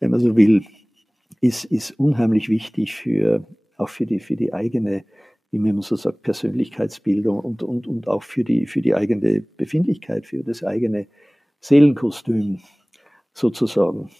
wenn man so will, ist, ist unheimlich wichtig für, auch für die, für die eigene, wie man so sagt, Persönlichkeitsbildung und, und, und auch für die, für die eigene Befindlichkeit, für das eigene Seelenkostüm sozusagen.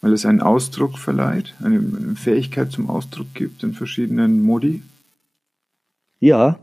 Weil es einen Ausdruck verleiht, eine Fähigkeit zum Ausdruck gibt in verschiedenen Modi? Ja,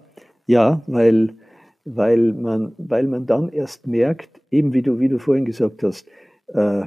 ja, weil, weil, man, weil man dann erst merkt, eben wie du, wie du vorhin gesagt hast, äh,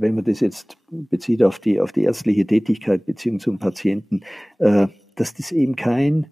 wenn man das jetzt bezieht auf die, auf die ärztliche Tätigkeit Beziehung zum Patienten, äh, dass das eben kein,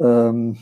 ähm,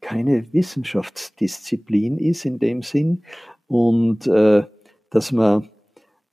keine Wissenschaftsdisziplin ist in dem Sinn und äh, dass man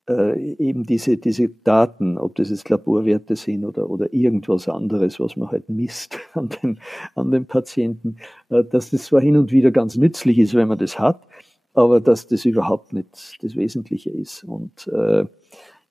äh, eben diese, diese Daten, ob das jetzt Laborwerte sind oder, oder irgendwas anderes, was man halt misst an den, an den Patienten, äh, dass das zwar hin und wieder ganz nützlich ist, wenn man das hat, aber dass das überhaupt nicht das Wesentliche ist. Und äh,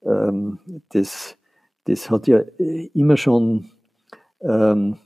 das, das hat ja immer schon ähm,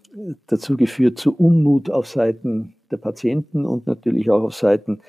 dazu geführt zu Unmut auf Seiten der Patienten und natürlich auch auf Seiten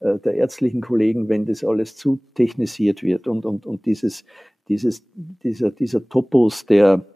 äh, der ärztlichen Kollegen, wenn das alles zu technisiert wird. Und, und, und dieses, dieses, dieser, dieser Topos der,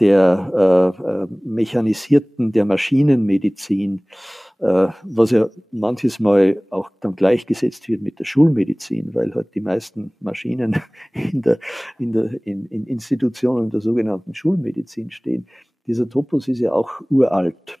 der äh, äh, mechanisierten, der Maschinenmedizin, äh, was ja manches Mal auch dann gleichgesetzt wird mit der Schulmedizin, weil halt die meisten Maschinen in, der, in, der, in, in Institutionen der sogenannten Schulmedizin stehen. Dieser Topos ist ja auch uralt.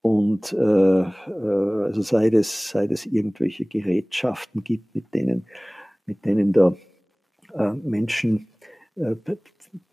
Und äh, äh, also sei es, sei es irgendwelche Gerätschaften gibt, mit denen, mit denen da äh, Menschen, äh, äh,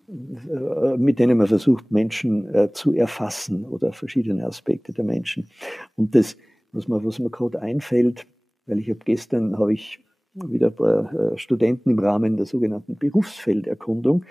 mit denen man versucht, Menschen äh, zu erfassen oder verschiedene Aspekte der Menschen. Und das, was mir, was mir gerade einfällt, weil ich habe gestern habe ich wieder ein paar Studenten im Rahmen der sogenannten Berufsfelderkundung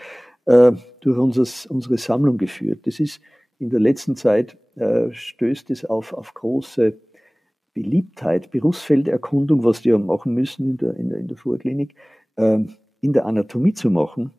durch unseres, unsere Sammlung geführt. Das ist in der letzten Zeit äh, stößt es auf, auf große Beliebtheit, Berufsfelderkundung, was die ja machen müssen in der, in der, in der Vorklinik, äh, in der Anatomie zu machen.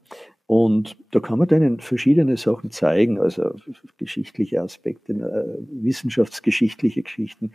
Und da kann man denen verschiedene Sachen zeigen, also geschichtliche Aspekte, äh, wissenschaftsgeschichtliche Geschichten.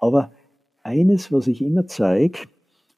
Aber eines, was ich immer zeige,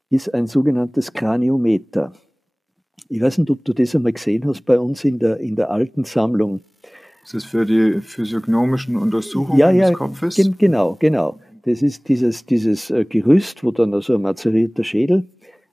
ist ein sogenanntes Kraniometer. Ich weiß nicht, ob du das einmal gesehen hast bei uns in der, in der alten Sammlung. Ist das für die physiognomischen Untersuchungen ja, ja, des Kopfes? Gen genau, genau. Das ist dieses, dieses äh, Gerüst, wo dann also ein mazerierter Schädel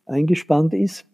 eingespannt ist.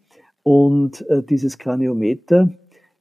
Und äh, dieses Kraniometer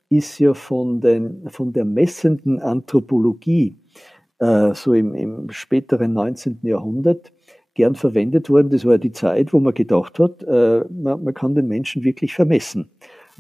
ist ja von, den, von der messenden Anthropologie, äh, so im, im späteren 19. Jahrhundert, gern verwendet worden. Das war die Zeit, wo man gedacht hat, äh, man, man, kann den Menschen wirklich vermessen.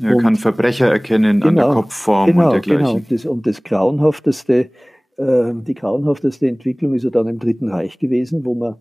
Er und, kann Verbrecher erkennen genau, an der genau, Kopfform genau, und dergleichen. Genau, das, und das grauenhafteste, äh, die grauenhafteste Entwicklung ist ja dann im Dritten Reich gewesen, wo man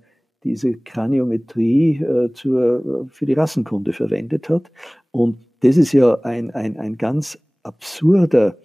diese Kraniometrie äh, zur, für die Rassenkunde verwendet hat. Und das ist ja ein, ein, ein ganz absurder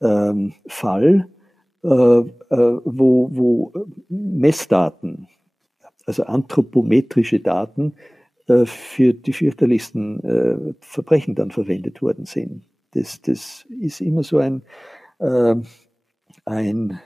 ähm, Fall, äh, äh, wo, wo Messdaten, also anthropometrische Daten, äh, für die fürchterlichsten äh, Verbrechen dann verwendet worden sind. Das, das ist immer so ein, äh, ein,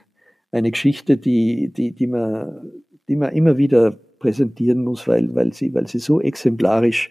eine Geschichte, die, die, die, man, die man immer wieder präsentieren muss, weil, weil, sie, weil sie so exemplarisch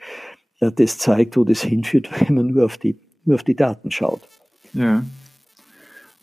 äh, das zeigt, wo das hinführt, wenn man nur auf die, nur auf die Daten schaut. Ja.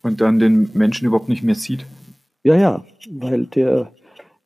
Und dann den Menschen überhaupt nicht mehr sieht. Ja, ja, weil der,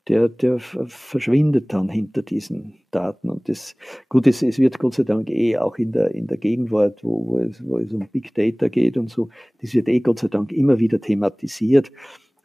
der, der verschwindet dann hinter diesen Daten. Und das, gut, es, es wird Gott sei Dank eh auch in der, in der Gegenwart, wo, wo, es, wo es um Big Data geht und so, das wird eh Gott sei Dank immer wieder thematisiert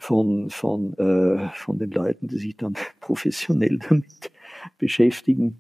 von, von, äh, von den Leuten, die sich dann professionell damit beschäftigen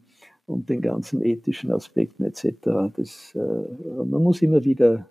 und den ganzen ethischen Aspekten etc. Das, äh, man muss immer wieder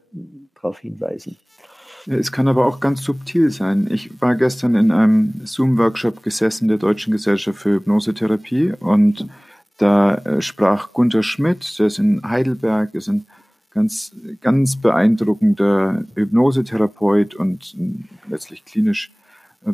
darauf hinweisen. Es kann aber auch ganz subtil sein. Ich war gestern in einem Zoom-Workshop gesessen der Deutschen Gesellschaft für Hypnosetherapie und da äh, sprach Gunther Schmidt, der ist in Heidelberg, ist ein ganz, ganz beeindruckender Hypnosetherapeut und letztlich klinisch äh,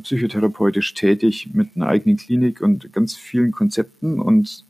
psychotherapeutisch tätig mit einer eigenen Klinik und ganz vielen Konzepten und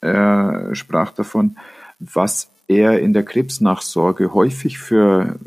er sprach davon, was er in der Krebsnachsorge häufig für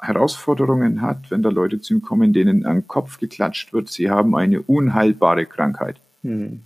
Herausforderungen hat, wenn da Leute zu ihm kommen, denen an den Kopf geklatscht wird, sie haben eine unheilbare Krankheit. Mhm.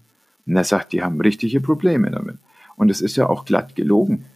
Und er sagt, die haben richtige Probleme damit. Und es ist ja auch glatt gelogen.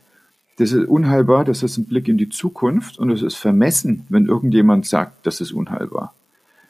Das ist unheilbar, das ist ein Blick in die Zukunft und es ist vermessen, wenn irgendjemand sagt, das ist unheilbar.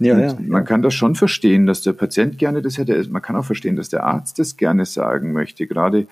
Ja, ja, man kann das schon verstehen, dass der Patient gerne das hätte. Man kann auch verstehen, dass der Arzt das gerne sagen möchte, gerade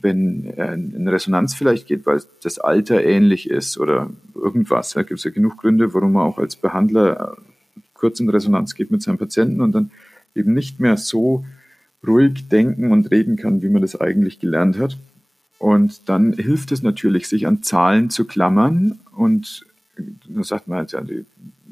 wenn er in Resonanz vielleicht geht, weil das Alter ähnlich ist oder irgendwas. Da gibt es ja genug Gründe, warum man auch als Behandler äh, kurz in Resonanz geht mit seinem Patienten und dann eben nicht mehr so ruhig denken und reden kann, wie man das eigentlich gelernt hat. Und dann hilft es natürlich, sich an Zahlen zu klammern und da sagt man halt, ja, die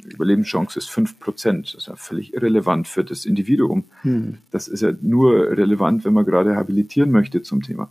Überlebenschance ist 5%. Das ist ja völlig irrelevant für das Individuum. Hm. Das ist ja nur relevant, wenn man gerade habilitieren möchte zum Thema.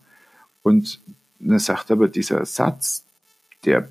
Und er sagt aber, dieser Satz, der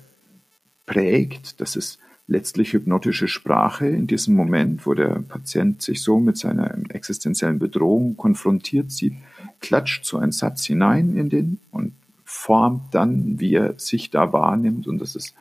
prägt, das ist letztlich hypnotische Sprache in diesem Moment, wo der Patient sich so mit seiner existenziellen Bedrohung konfrontiert sieht, klatscht so ein Satz hinein in den und formt dann, wie er sich da wahrnimmt. Und das ist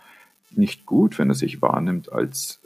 nicht gut, wenn er sich wahrnimmt als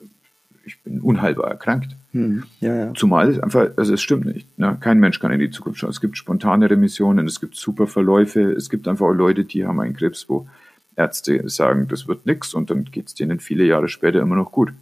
ich bin unheilbar erkrankt. Hm. Ja, ja. Zumal es einfach, also es stimmt nicht. Ne? Kein Mensch kann in die Zukunft schauen. Es gibt spontane Remissionen, es gibt super Verläufe, es gibt einfach auch Leute, die haben einen Krebs, wo Ärzte sagen, das wird nichts und dann geht es denen viele Jahre später immer noch gut.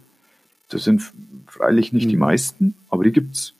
Das sind freilich nicht hm. die meisten, aber die gibt's.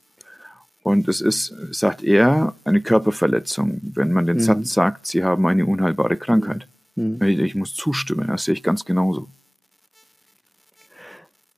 Und es ist, sagt er, eine Körperverletzung, wenn man den hm. Satz sagt, sie haben eine unheilbare Krankheit. Hm. Ich, ich muss zustimmen, das sehe ich ganz genauso.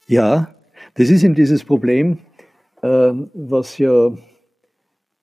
Ja, das ist eben dieses Problem, äh, was ja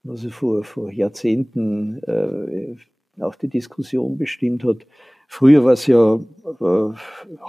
was ja vor, vor Jahrzehnten äh, auch die Diskussion bestimmt hat. Früher war es ja äh,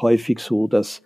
häufig so, dass,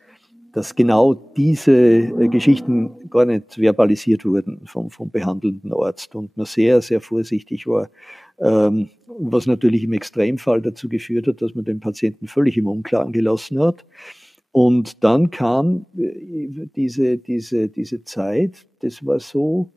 dass genau diese äh, Geschichten gar nicht verbalisiert wurden vom, vom behandelnden Arzt und man sehr, sehr vorsichtig war, ähm, was natürlich im Extremfall dazu geführt hat, dass man den Patienten völlig im Unklaren gelassen hat. Und dann kam äh, diese, diese, diese Zeit, das war so,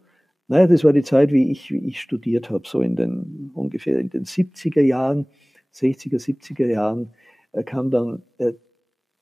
naja, das war die Zeit, wie ich, wie ich studiert habe, so in den, ungefähr in den 70er Jahren, 60er, 70er Jahren, äh, kam dann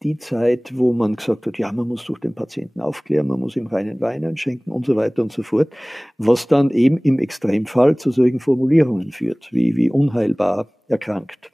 die Zeit, wo man gesagt hat, ja, man muss durch den Patienten aufklären, man muss ihm reinen Wein einschenken und so weiter und so fort, was dann eben im Extremfall zu solchen Formulierungen führt, wie, wie unheilbar erkrankt.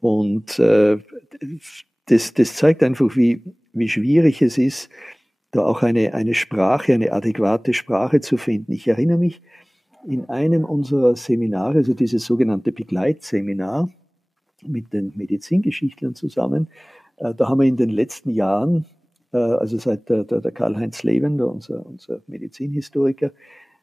Und äh, das, das zeigt einfach, wie, wie schwierig es ist, da auch eine, eine Sprache, eine adäquate Sprache zu finden. Ich erinnere mich, in einem unserer Seminare, also dieses sogenannte Begleitseminar mit den Medizingeschichtlern zusammen, da haben wir in den letzten Jahren, äh, also seit der, der, der Karl-Heinz Leven, unser, unser Medizinhistoriker,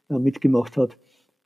äh, mitgemacht hat,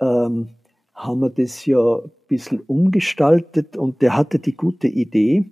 ähm, haben wir das ja ein bisschen umgestaltet und der hatte die gute Idee,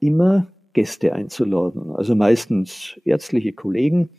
immer Gäste einzuladen, also meistens ärztliche Kollegen,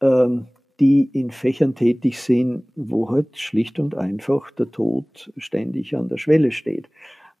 ähm, die in Fächern tätig sind, wo halt schlicht und einfach der Tod ständig an der Schwelle steht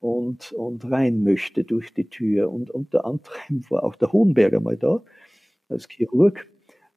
und, und rein möchte durch die Tür. Und unter anderem war auch der Hohenberger mal da als Chirurg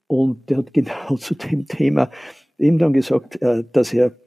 und der hat genau zu dem Thema eben dann gesagt, äh, dass er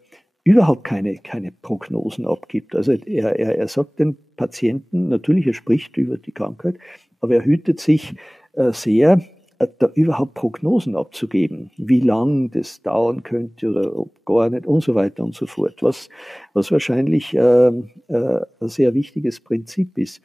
überhaupt keine, keine Prognosen abgibt. Also er, er, er sagt den Patienten, natürlich er spricht über die Krankheit, aber er hütet sich äh, sehr, da überhaupt Prognosen abzugeben, wie lang das dauern könnte oder ob gar nicht und so weiter und so fort, was, was wahrscheinlich äh, äh, ein sehr wichtiges Prinzip ist.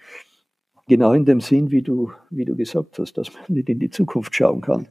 Genau in dem Sinn, wie du, wie du gesagt hast, dass man nicht in die Zukunft schauen kann.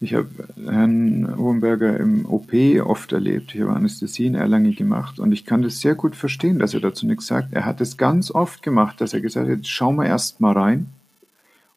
Ich habe Herrn Hohenberger im OP oft erlebt. Ich habe Anästhesie in gemacht und ich kann das sehr gut verstehen, dass er dazu nichts sagt. Er hat es ganz oft gemacht, dass er gesagt hat, schauen wir erst mal rein.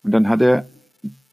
Und dann hat er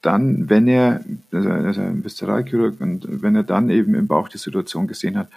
dann, wenn er, also er ist ein Viszeralchirurg und wenn er dann eben im Bauch die Situation gesehen hat,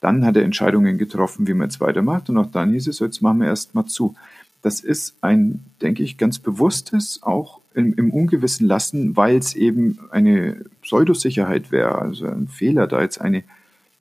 dann hat er Entscheidungen getroffen, wie man jetzt weitermacht. Und auch dann hieß es, so, jetzt machen wir erst mal zu. das ist ein, denke ich, ganz bewusstes, auch im, im Ungewissen lassen, weil es eben eine Pseudosicherheit wäre, also ein Fehler, da jetzt eine,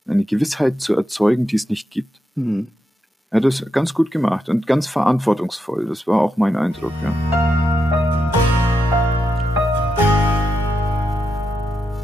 eine Gewissheit zu erzeugen, die es nicht gibt. Mhm. Er hat das ganz gut gemacht und ganz verantwortungsvoll. Das war auch mein Eindruck, ja.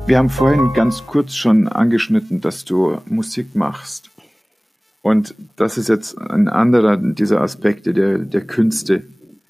Wir haben vorhin ganz kurz schon angeschnitten, dass du Musik machst. Und das ist jetzt ein anderer dieser Aspekte der, der Künste.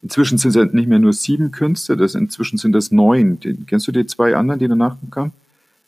Inzwischen sind es nicht mehr nur sieben Künste, das, inzwischen sind es neun. Den, kennst du die zwei anderen, die danach kamen?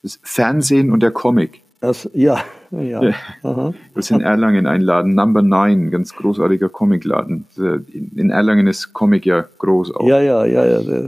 Das Fernsehen und der Comic. Das, ja, ja. ja. Das ist in Erlangen ein Laden, Number Nine, ganz großartiger Comicladen. In Erlangen ist Comic ja groß auch. Ja, ja, ja, ja.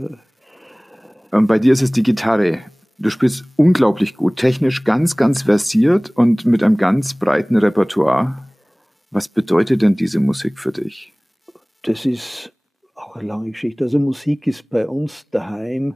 Und bei dir ist es die Gitarre. Du spielst unglaublich gut, technisch ganz, ganz versiert und mit einem ganz breiten Repertoire. Was bedeutet denn diese Musik für dich? Das ist auch eine lange Geschichte. Also Musik ist bei uns daheim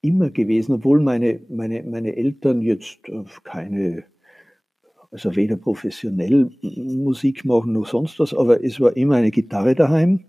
immer gewesen, obwohl meine, meine, meine Eltern jetzt äh, keine, also weder professionell Musik machen noch sonst was, aber es war immer eine Gitarre daheim.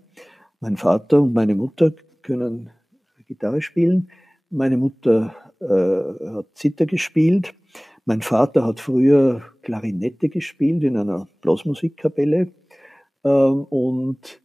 Mein Vater und meine Mutter können Gitarre spielen. Meine Mutter äh, hat Zither gespielt. Mein Vater hat früher Klarinette gespielt in einer Blasmusikkapelle. Ähm, und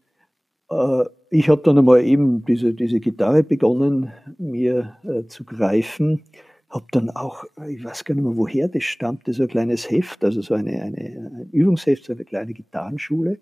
äh, ich habe dann einmal eben diese, diese Gitarre begonnen, mir äh, zu greifen. Habe dann auch, ich weiß gar nicht mehr, woher das stammte, so ein kleines Heft, also so eine, eine, ein Übungsheft, so eine kleine Gitarrenschule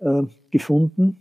äh, gefunden.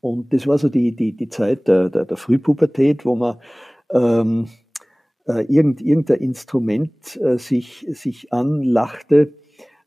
Und das war so die, die, die Zeit der, der, der Frühpubertät, wo man ähm, äh, irgend, irgendein Instrument äh, sich, sich anlachte,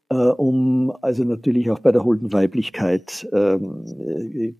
äh, um also natürlich auch bei der holden Weiblichkeit ähm,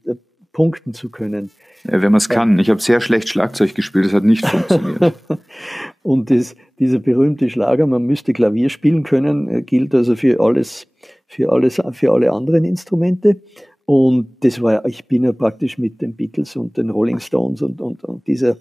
äh, punkten zu können. Ja, wenn man es kann. Ich habe sehr schlecht Schlagzeug gespielt, das hat nicht funktioniert. Und das, dieser berühmte Schlager, man müsste Klavier spielen können, äh, gilt also für alles, für alles, für alle anderen Instrumente. Und das war, ich bin ja praktisch mit den Beatles und den Rolling Stones und, und, und dieser,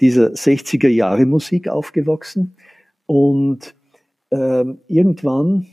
dieser 60er Jahre Musik aufgewachsen. Und ähm, irgendwann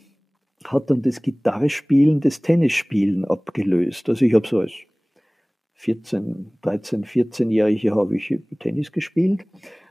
hat dann das Gitarrespielen das Tennisspielen abgelöst. Also ich habe so als 14, 13, 14-Jährige habe ich Tennis gespielt.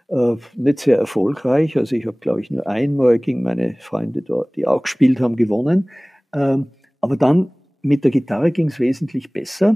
Äh, nicht sehr erfolgreich. Also ich habe, glaube ich, nur einmal gegen meine Freunde dort, die auch gespielt haben, gewonnen. Ähm, aber dann mit der Gitarre ging es wesentlich besser.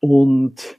Und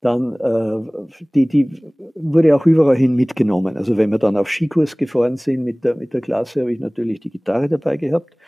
dann, äh, die, die wurde auch überall hin mitgenommen. Also wenn wir dann auf Skikurs gefahren sind mit der, mit der Klasse, habe ich natürlich die Gitarre dabei gehabt.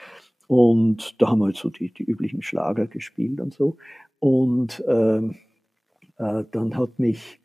Und da haben wir halt so die, die üblichen Schlager gespielt und so. Und ähm, äh, dann hat mich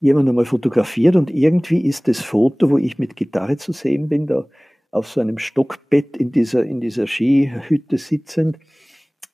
jemand einmal fotografiert und irgendwie ist das Foto, wo ich mit Gitarre zu sehen bin, da auf so einem Stockbett in dieser, in dieser Skihütte sitzend, äh,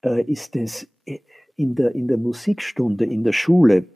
ist es äh, in der, in der Musikstunde in der Schule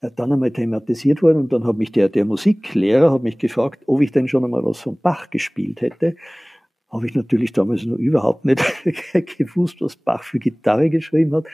äh, dann einmal thematisiert worden und dann hat mich der, der Musiklehrer hat mich gefragt, ob ich denn schon einmal was von Bach gespielt hätte. Habe ich natürlich damals noch überhaupt nicht gewusst, was Bach für Gitarre geschrieben hat,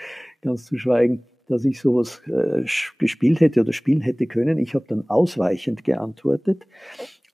ganz zu schweigen, dass ich sowas äh, gespielt hätte oder spielen hätte können. Ich habe dann ausweichend geantwortet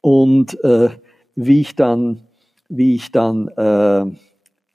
und äh, wie ich dann, wie ich dann äh,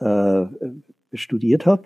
äh, studiert habe,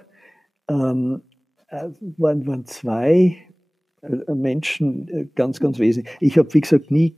ähm, äh, waren, waren zwei äh, Menschen äh, ganz, ganz wesentlich. Ich habe, wie gesagt, nie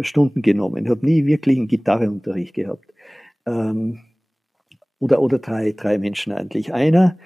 Stunden genommen, habe nie wirklich einen Gitarreunterricht gehabt. Ähm, oder, oder drei, drei Menschen eigentlich. Einer,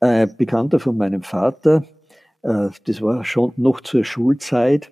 äh, Bekannter von meinem Vater, äh, das war schon noch zur Schulzeit,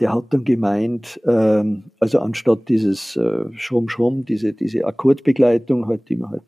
der hat dann gemeint, ähm, also anstatt dieses äh, Schrumm Schrumm, diese, diese Akkordbegleitung, halt, die man halt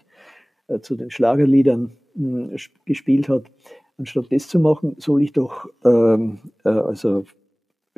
äh, zu den Schlagerliedern hm, gespielt hat, anstatt das zu machen, soll ich doch ähm, äh, also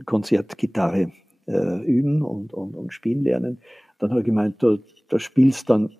Konzertgitarre äh, üben und, und, und spielen lernen. Dann hat er gemeint, da, da spielst dann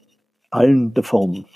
allen davon.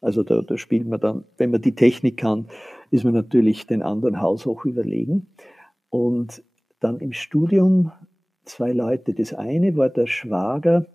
Also da, da spielt man dann, wenn man die Technik kann, ist man natürlich den anderen haushoch überlegen. Und dann im Studium zwei Leute. Das eine war der Schwager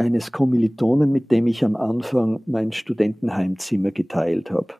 eines Kommilitonen, mit dem ich am Anfang mein Studentenheimzimmer geteilt habe.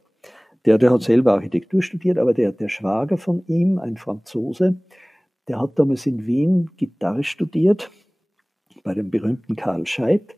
Der, der hat selber Architektur studiert, aber der, der Schwager von ihm, ein Franzose, der hat damals in Wien Gitarre studiert, bei dem berühmten Karl Scheidt,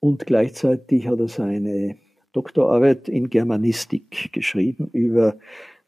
und gleichzeitig hat er seine Doktorarbeit in Germanistik geschrieben über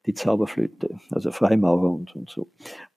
die Zauberflöte, also Freimaurer und, und so.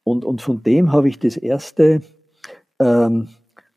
Und, und von dem habe ich das erste ähm,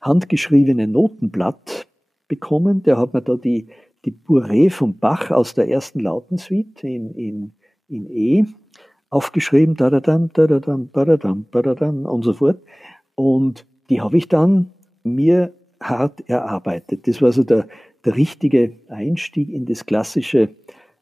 handgeschriebene Notenblatt bekommen. Der hat mir da die, die Bourée von Bach aus der ersten Lautensuite in, in, in E aufgeschrieben, da da dam, da da dam, da da dam, da da dam und so fort. Und die habe ich dann mir hart erarbeitet. Das war so der, der richtige Einstieg in das klassische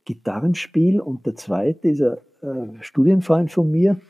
Gitarrenspiel. Und der zweite ist ein äh, Studienfreund von mir,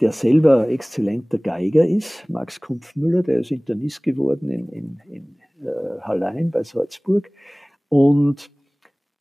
der selber exzellenter Geiger ist, Max Kumpfmüller, der ist Internist geworden in, in, in äh, Hallein bei Salzburg. Und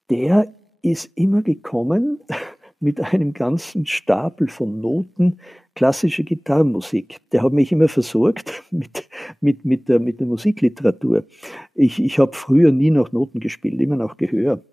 der ist immer gekommen mit einem ganzen Stapel von Noten klassische Gitarrenmusik. Der hat mich immer versorgt mit, mit, mit, der, mit der Musikliteratur. Ich, ich habe früher nie noch Noten gespielt, immer noch Gehör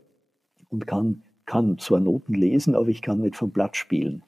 und kann, kann zwar Noten lesen, aber ich kann nicht vom Blatt spielen.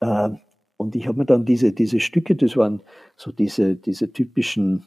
Äh, und ich habe mir dann diese, diese Stücke, das waren so diese, diese typischen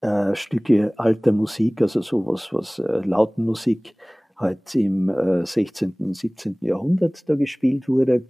äh, Stücke alter Musik, also sowas, was äh, Lautenmusik halt im äh, 16., 17. Jahrhundert da gespielt wurde.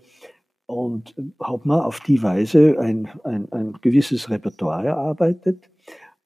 Und habe mir auf die Weise ein, ein, ein gewisses Repertoire erarbeitet.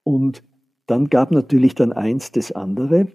Und dann gab natürlich dann eins das andere,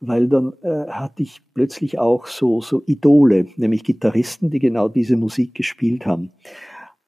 weil dann äh, hatte ich plötzlich auch so, so Idole, nämlich Gitarristen, die genau diese Musik gespielt haben.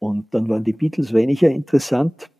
Und dann waren die Beatles weniger interessant,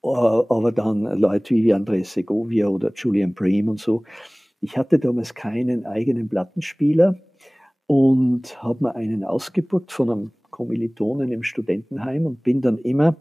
aber dann Leute wie André Segovia oder Julian Bream und so. Ich hatte damals keinen eigenen Plattenspieler und habe mir einen ausgebucht von einem Kommilitonen im Studentenheim und bin dann immer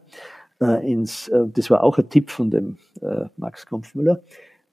äh, ins, äh, das war auch ein Tipp von dem äh, Max Kampfmüller,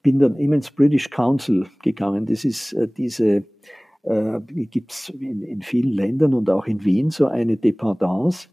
bin dann immer ins British Council gegangen. Das ist äh, diese, äh, gibt es in, in, vielen Ländern und auch in Wien so eine Dependance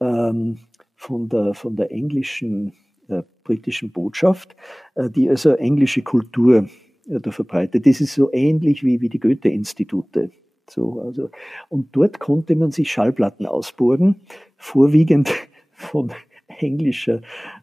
ähm, von, der, von der englischen äh, britischen Botschaft, äh, die also englische Kultur äh, da verbreitet. Das ist so ähnlich wie, wie die Goethe-Institute. So, also, und dort konnte man sich Schallplatten ausborgen, vorwiegend von englischer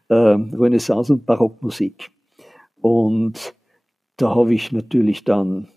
äh, Renaissance- und Barockmusik. Und da habe ich natürlich dann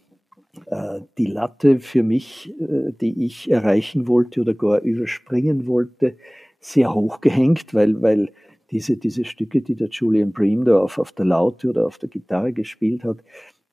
die Latte für mich, äh, die ich erreichen wollte oder gar überspringen wollte, sehr hoch gehängt, weil, weil diese, diese Stücke, die der Julian Bream da auf, auf der Laute oder auf der Gitarre gespielt hat,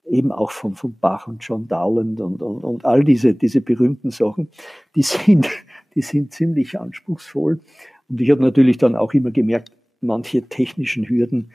eben auch von, von Bach und John Dowland und, und, und all diese, diese berühmten Sachen, die sind, die sind ziemlich anspruchsvoll. Und ich habe natürlich dann auch immer gemerkt, manche technischen Hürden,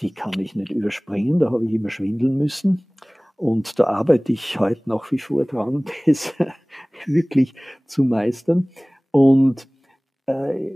die kann ich nicht überspringen, da habe ich immer schwindeln müssen. Und da arbeite ich heute nach wie vor dran, das wirklich zu meistern. Und äh,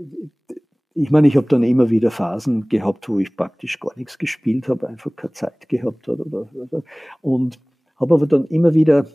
ich meine, ich habe dann immer wieder Phasen gehabt, wo ich praktisch gar nichts gespielt habe, einfach keine Zeit gehabt habe. Oder, oder, und habe aber dann immer wieder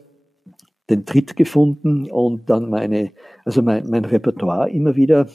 den Tritt gefunden und dann meine, also mein, mein Repertoire immer wieder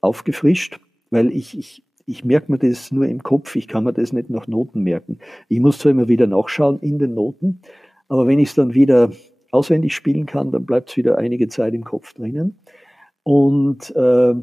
aufgefrischt, weil ich, ich, ich merke mir das nur im Kopf, ich kann mir das nicht nach Noten merken. Ich muss zwar immer wieder nachschauen in den Noten, aber wenn ich es dann wieder auswendig spielen kann, dann bleibt es wieder einige Zeit im Kopf drinnen. Und äh,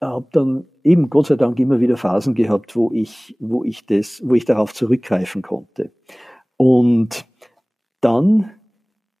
habe dann eben Gott sei Dank immer wieder Phasen gehabt, wo ich, wo ich das, wo ich darauf zurückgreifen konnte. Und dann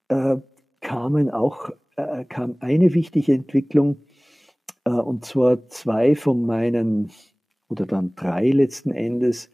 äh, kamen auch, äh, kam eine wichtige Entwicklung, äh, und zwar zwei von meinen, oder dann drei letzten Endes,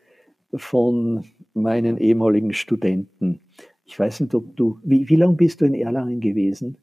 von meinen ehemaligen Studenten. Ich weiß nicht, ob du, wie, wie lange bist du in Erlangen gewesen?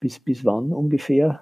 Bis, bis wann ungefähr?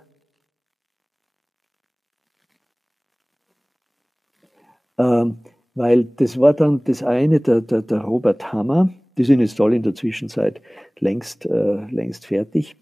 Ähm, weil das war dann das eine, der, der, der Robert Hammer, die sind jetzt alle in der Zwischenzeit längst, äh, längst fertig.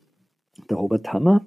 Der Robert Hammer,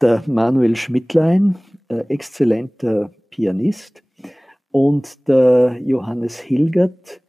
der Manuel Schmidtlein, äh, exzellenter Pianist, und der Johannes Hilgert,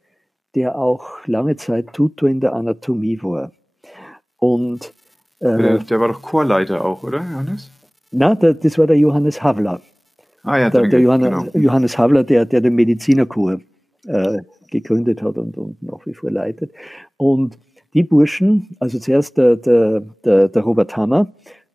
der auch lange Zeit Tutor in der Anatomie war. Und äh, der, war doch Chorleiter auch, oder, Johannes? Na, der, das war der Johannes Havler. Ah, ja, der, der Johannes, genau. Johannes Havler, der, der den Medizinerchor äh, gegründet hat und, und nach wie vor leitet. Und die Burschen, also zuerst der, der, der, der Robert Hammer,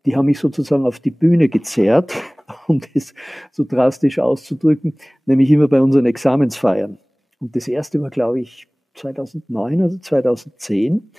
die haben mich sozusagen auf die Bühne gezerrt, um das so drastisch auszudrücken, nämlich immer bei unseren Examensfeiern. Und das erste war, glaube ich, 2009 oder 2010,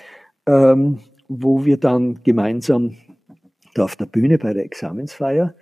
ähm, wo wir dann gemeinsam da auf der Bühne bei der Examensfeier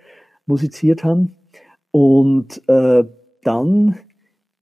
musiziert haben. Und äh, dann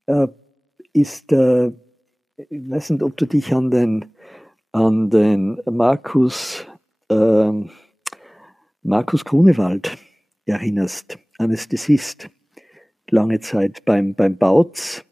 äh, ist, äh, ich weiß nicht, ob du dich an den, an den Markus, äh, Markus Grunewald erinnerst, Anästhesist, lange Zeit beim, beim Bautz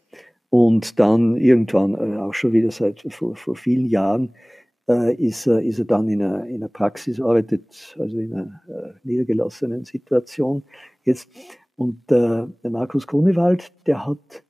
und dann irgendwann, äh, auch schon wieder seit vor, vor vielen Jahren, äh, ist, er, ist er dann in einer, in einer Praxis, arbeitet also in einer äh, niedergelassenen Situation jetzt. Und äh, der Markus Grunewald, der hat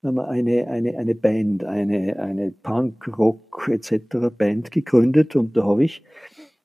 eine, eine, eine Band, eine, eine Punk, Rock etc. Band gegründet und da habe ich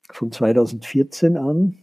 von 2014 an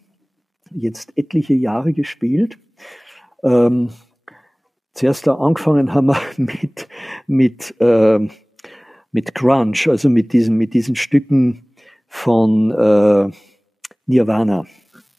jetzt etliche Jahre gespielt. Ähm, zuerst da angefangen haben wir mit, mit, äh, mit Grunge, also mit diesen, mit diesen Stücken von äh, Nirvana.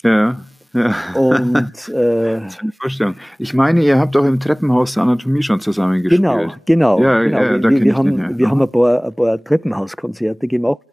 Ja. Ja. Und äh, Vorstellung. Ich meine, ihr habt auch im Treppenhaus der Anatomie schon zusammengespielt. Genau, genau. Ja, genau. Ja, wir, wir, haben, den, wir haben ein paar, ein paar Treppenhauskonzerte gemacht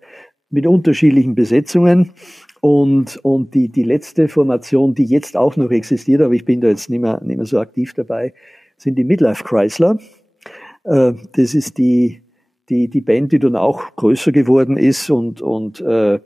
mit unterschiedlichen Besetzungen. Und, und die, die letzte Formation, die jetzt auch noch existiert, aber ich bin da jetzt nicht mehr, nicht mehr so aktiv dabei, sind die Midlife Chrysler. Äh, das ist die, die, die Band, die dann auch größer geworden ist und, und äh,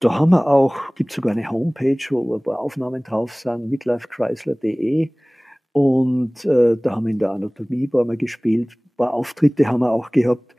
da haben wir auch, gibt sogar eine Homepage, wo ein paar Aufnahmen drauf sind, midlifechrysler.de. Und äh, da haben wir in der Anatomie ein paar Mal gespielt. Ein paar Auftritte haben wir auch gehabt.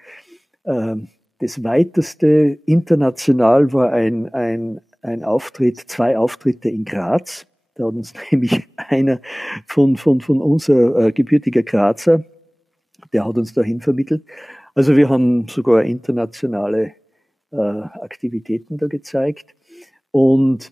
Ähm, das weiteste international war ein, ein, ein Auftritt, zwei Auftritte in Graz. Da hat uns nämlich einer von, von, von unser äh, gebürtiger Grazer, der hat uns dahin vermittelt. Also wir haben sogar internationale äh, Aktivitäten da gezeigt. Und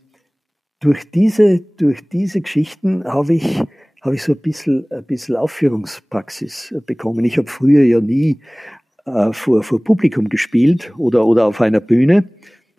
durch diese, durch diese Geschichten habe ich, habe ich so ein bisschen, ein bisschen Aufführungspraxis bekommen. Ich habe früher ja nie äh, vor, vor Publikum gespielt oder, oder auf einer Bühne.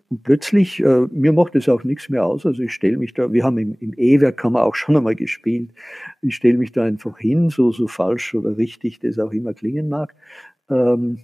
Und plötzlich, äh, mir macht das auch nichts mehr aus. Also ich stelle mich da, wir haben im, im E-Werk haben wir auch schon einmal gespielt. Ich stelle mich da einfach hin, so, so falsch oder richtig das auch immer klingen mag. Ähm,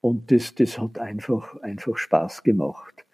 und das, das hat einfach, einfach Spaß gemacht.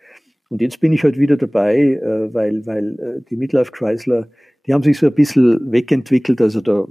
Und jetzt bin ich halt wieder dabei, äh, weil, weil äh, die Midlife Chrysler, die haben sich so ein bisschen wegentwickelt. Also da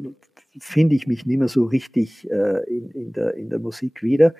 finde ich mich nicht mehr so richtig äh, in, in, der, in der Musik wieder.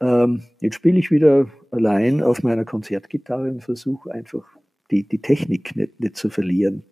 Ähm, jetzt spiele ich wieder allein auf meiner Konzertgitarre und versuche einfach die, die Technik nicht, nicht zu verlieren.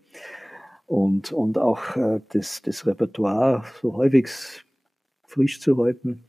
Und, und auch das, das Repertoire so halbwegs frisch zu halten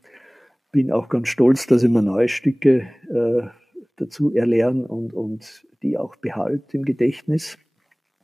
bin auch ganz stolz, dass ich mir neue Stücke äh, dazu erlernen und, und die auch behalte im Gedächtnis.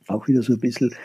Auch wieder so ein bisschen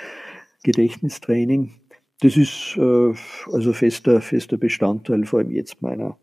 Gedächtnistraining. Das ist äh, also fester, fester Bestandteil, vor allem jetzt meiner,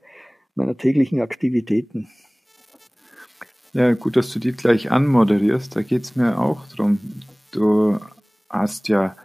meiner täglichen Aktivitäten. Ja, gut, dass du die gleich anmoderierst. Da geht es mir auch drum. Du hast ja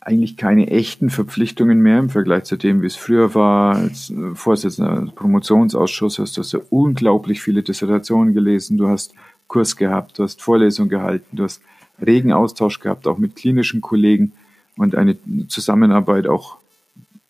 eigentlich keine echten Verpflichtungen mehr im Vergleich zu dem, wie es früher war. Als Vorsitzender des Promotionsausschusses hast du ja unglaublich viele Dissertationen gelesen, du hast Kurs gehabt, du hast Vorlesungen gehalten, du hast regen Austausch gehabt, auch mit klinischen Kollegen und eine Zusammenarbeit auch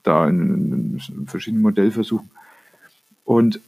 da in verschiedenen Modellversuchen. Und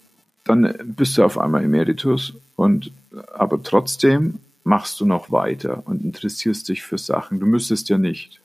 dann bist du auf einmal Emeritus und aber trotzdem machst du noch weiter und interessierst dich für Sachen. Du müsstest ja nicht.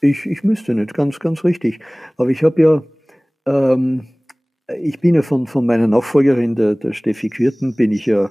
Ich, ich müsste nicht, ganz, ganz richtig. Aber ich habe ja, ähm, ich bin ja von, von meiner Nachfolgerin, der, der Steffi Quirten, bin ich ja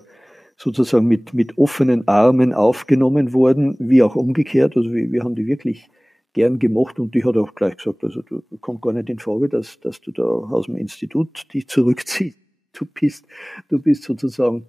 sozusagen mit, mit offenen Armen aufgenommen worden, wie auch umgekehrt. Also wir, wir haben die wirklich gern gemacht und die hat auch gleich gesagt, also du kommt gar nicht in Frage, dass, dass du da aus dem Institut dich zurückziehst. Du bist, du bist sozusagen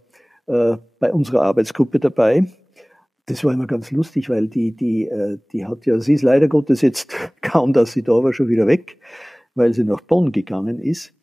äh, bei unserer Arbeitsgruppe dabei das war immer ganz lustig, weil die, die, äh, die hat ja, sie ist leider Gottes jetzt kaum, dass sie da war, schon wieder weg, weil sie nach Bonn gegangen ist,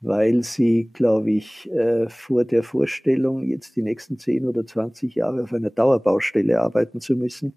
weil sie, glaube ich, äh, vor der Vorstellung, jetzt die nächsten 10 oder 20 Jahre auf einer Dauerbaustelle arbeiten zu müssen,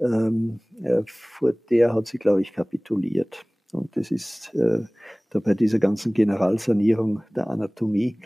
ähm, äh, vor der hat sie, glaube ich, kapituliert. Und das ist äh, da bei dieser ganzen Generalsanierung der Anatomie,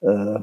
äh,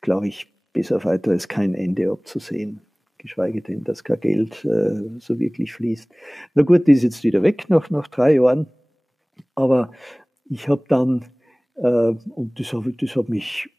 glaube ich, bis auf weiteres kein Ende abzusehen geschweige denn, dass kein Geld äh, so wirklich fließt. Na gut, die ist jetzt wieder weg nach, nach drei Jahren, aber ich habe dann, äh, und das, hab, das hat mich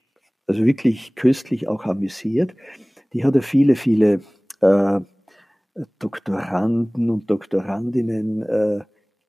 also wirklich köstlich auch amüsiert, die hatte viele, viele äh, Doktoranden und Doktorandinnen, äh,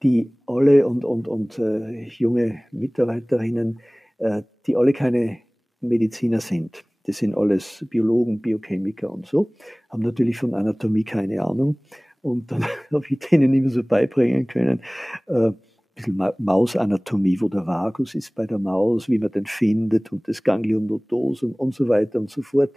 die alle und, und, und äh, junge Mitarbeiterinnen, äh, die alle keine Mediziner sind. Das sind alles Biologen, Biochemiker und so, haben natürlich von Anatomie keine Ahnung. Und dann habe ich denen immer so beibringen können, ein bisschen Mausanatomie, wo der Vagus ist bei der Maus, wie man den findet und das Ganglion nodosum und so weiter und so fort.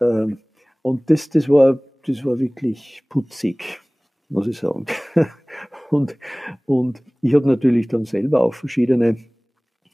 Ähm, und das, das, war, das war wirklich putzig, muss ich sagen. Und, und ich habe natürlich dann selber auch verschiedene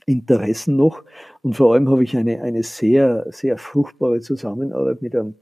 Interessen noch. Und vor allem habe ich eine, eine sehr, sehr fruchtbare Zusammenarbeit mit einem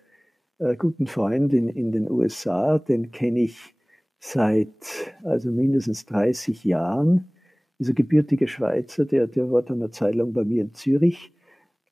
äh, guten Freund in, in den USA. Den kenne ich seit also mindestens 30 Jahren. Dieser gebürtige Schweizer, der, der war dann eine Zeit lang bei mir in Zürich.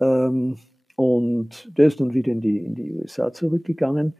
Ähm, und der ist dann wieder in die, in die USA zurückgegangen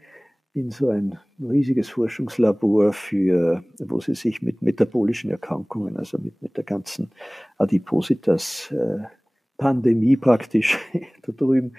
in so ein riesiges Forschungslabor für, wo sie sich mit metabolischen Erkrankungen, also mit, mit der ganzen Adipositas-Pandemie äh, praktisch da drüben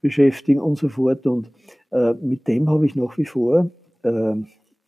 beschäftigen und so fort. Und äh, mit dem habe ich nach wie vor äh,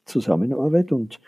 Zusammenarbeit und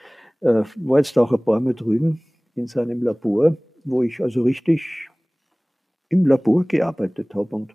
äh, war jetzt auch ein paar Mal drüben in seinem Labor, wo ich also richtig im Labor gearbeitet habe und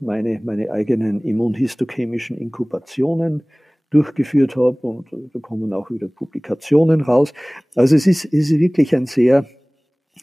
meine, meine eigenen immunhistochemischen Inkubationen durchgeführt habe und da kommen auch wieder Publikationen raus. Also es ist, es ist wirklich ein sehr,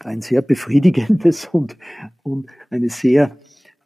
ein sehr befriedigendes und, und eine sehr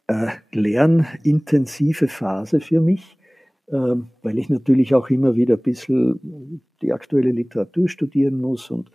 äh, lernintensive Phase für mich, äh, weil ich natürlich auch immer wieder ein bisschen die aktuelle Literatur studieren muss und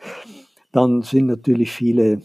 dann sind natürlich viele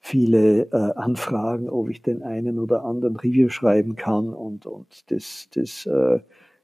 viele äh, Anfragen, ob ich den einen oder anderen Review schreiben kann und, und das, das, äh,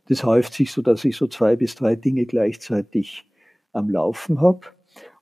das häuft sich so, dass ich so zwei bis drei Dinge gleichzeitig am Laufen habe.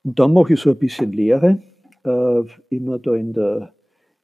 Und dann mache ich so ein bisschen Lehre, äh, immer da in der,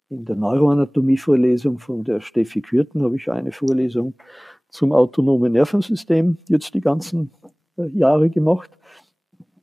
in der Neuroanatomie-Vorlesung von der Steffi Kürten habe ich eine Vorlesung zum autonomen Nervensystem jetzt die ganzen äh, Jahre gemacht.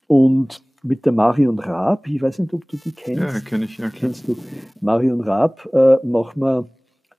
Und mit der Marion Raab. Ich weiß nicht, ob du die kennst. Ja, kenne ich, ja. Kennst du? Marion Raab äh, machen wir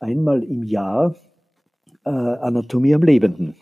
einmal im Jahr äh, Anatomie am Lebenden.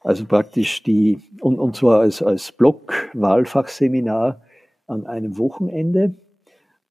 Also praktisch die, und, und zwar als, als Block-Wahlfachseminar an einem Wochenende.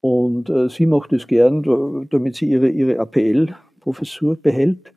Und äh, sie macht es gern, damit sie ihre, ihre APL-Professur behält.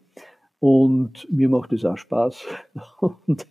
Und mir macht es auch Spaß. Und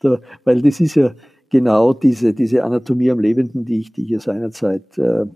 da, weil das ist ja, genau diese, diese Anatomie am Lebenden, die ich, die ich seinerzeit äh,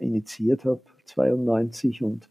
initiiert habe, 92 und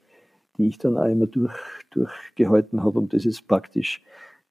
die ich dann einmal durch, durchgehalten habe. Und das ist praktisch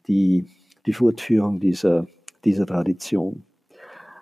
die, die Fortführung dieser, dieser Tradition.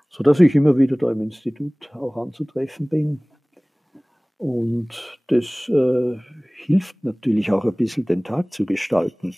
Sodass ich immer wieder da im Institut auch anzutreffen bin. Und das äh, hilft natürlich auch ein bisschen, den Tag zu gestalten.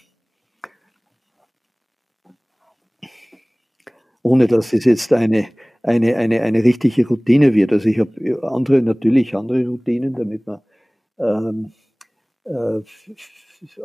Ohne dass es jetzt eine, eine, eine, eine richtige Routine wird. Also ich habe andere, natürlich andere Routinen, damit man, ähm, äh,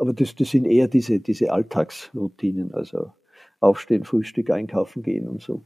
aber das, das sind eher diese, diese Alltagsroutinen, also aufstehen, Frühstück, einkaufen gehen und so.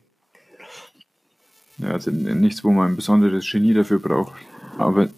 Ja, also nichts, wo man ein besonderes Genie dafür braucht. Aber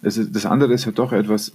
das, ist, das andere ist ja doch etwas,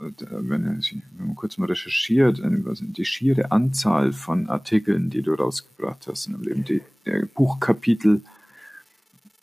wenn, wenn man kurz mal recherchiert, die schiere Anzahl von Artikeln, die du rausgebracht hast in dem Leben, die, die Buchkapitel.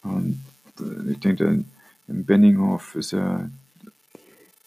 Und äh, ich denke, im Benninghoff ist ja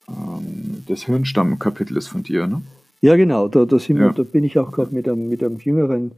ähm, das Hirnstammkapitel ist von dir, ne? Ja, genau. Da, da, ja. wir, da bin ich auch gerade mit mit einem jüngeren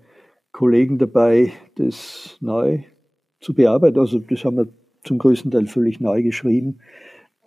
Kollegen dabei, das neu zu bearbeiten. Also das haben wir zum größten Teil völlig neu geschrieben,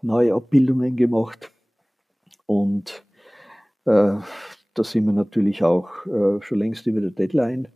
neue Abbildungen gemacht. Und äh, da sind wir natürlich auch äh, schon längst über der Deadline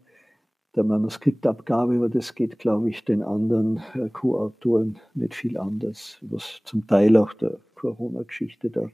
der Manuskriptabgabe, aber das geht, glaube ich, den anderen äh, Co-Autoren nicht viel anders, was zum Teil auch der Corona-Geschichte da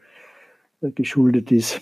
äh, geschuldet ist.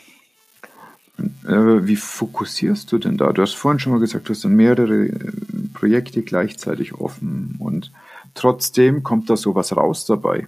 Wie fokussierst du denn da? Du hast vorhin schon mal gesagt, du hast dann mehrere äh, Projekte gleichzeitig offen und trotzdem kommt da sowas raus dabei.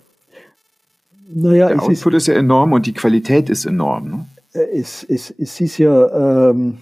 Naja, der Output ist, ist, ja enorm und die Qualität ist enorm. Ne? Äh, es, es, es ist ja ähm,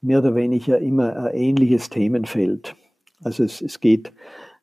mehr oder weniger immer ein ähnliches Themenfeld. Also es, es geht,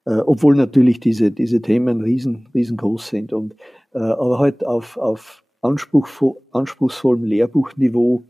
äh, obwohl natürlich diese, diese Themen riesen, riesengroß sind, und, äh, aber halt auf, auf anspruchsvoll, anspruchsvollem Lehrbuchniveau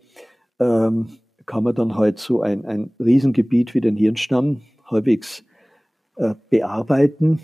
ähm, kann man dann halt so ein, ein Riesengebiet wie den Hirnstamm halbwegs äh, bearbeiten.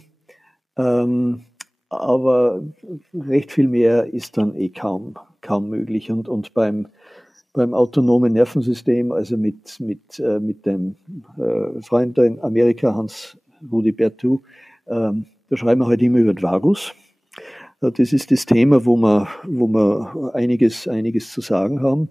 Ähm, aber recht viel mehr ist dann eh kaum, kaum möglich. Und, und beim, beim autonomen Nervensystem, also mit, mit, äh, mit dem äh, Freund in Amerika, Hans Rudi Bertou, ähm, da schreiben wir halt immer über den Vagus. Äh, das ist das Thema, wo wir, wo wir einiges, einiges zu sagen haben.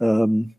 Ähm,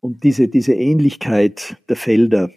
und diese, diese Ähnlichkeit der Felder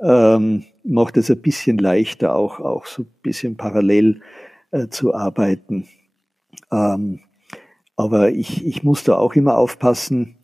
ähm, macht es ein bisschen leichter, auch, auch so ein bisschen parallel äh, zu arbeiten. Ähm, aber ich, ich muss da auch immer aufpassen.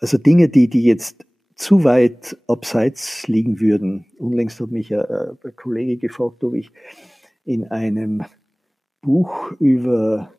Also Dinge, die, die jetzt zu weit abseits liegen würden. Unlängst hat mich ein, ein Kollege gefragt, ob ich in einem Buch über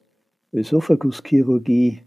Esophaguschirurgie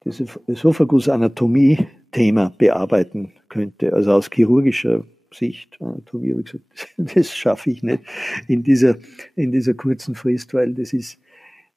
das Esophagus-Anatomie-Thema bearbeiten könnte. Also aus chirurgischer Sicht. Anatomie habe ich gesagt, das schaffe ich nicht in dieser, in dieser kurzen Frist, weil das ist,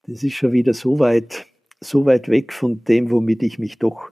das ist schon wieder so weit, so weit weg von dem, womit ich mich doch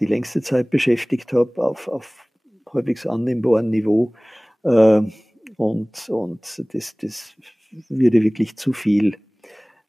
die längste Zeit beschäftigt habe, auf, auf halbwegs annehmbaren Niveau. Äh, und, und das, das würde wirklich zu viel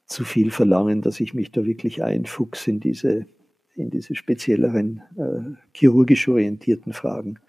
zu viel verlangen, dass ich mich da wirklich einfuchse in diese, in diese spezielleren äh, chirurgisch orientierten Fragen.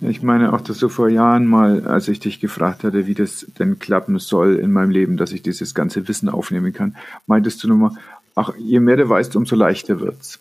Ich meine auch, dass du vor Jahren mal, als ich dich gefragt hatte, wie das denn klappen soll in meinem Leben, dass ich dieses ganze Wissen aufnehmen kann, meintest du nochmal, ach, je mehr du weißt, umso leichter wird's.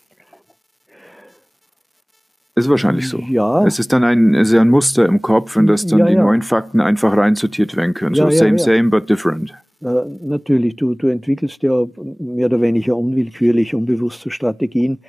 Ist wahrscheinlich so. Ja. Es ist dann ein, es ist ein Muster im Kopf, in das dann ja, die ja. neuen Fakten einfach reinsortiert werden können. Ja, so same, same, but different. Äh, natürlich, du, du entwickelst ja mehr oder weniger unwillkürlich, unbewusste Strategien,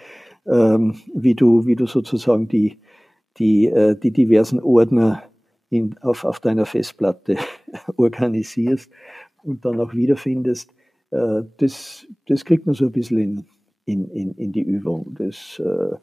ähm, wie, du, wie du sozusagen die, die, äh, die diversen Ordner in, auf, auf deiner Festplatte organisierst und dann auch wiederfindest. Äh, das, das kriegt man so ein bisschen in, in, in, in die Übung. Das, äh,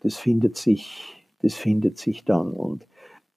das, findet sich, das findet sich dann. Und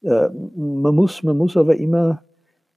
äh, man, muss, man muss aber immer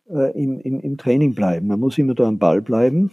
äh, im, im, im Training bleiben. Man muss immer da am Ball bleiben.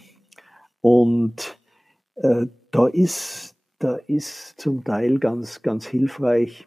Und äh, da, ist, da ist zum Teil ganz, ganz hilfreich,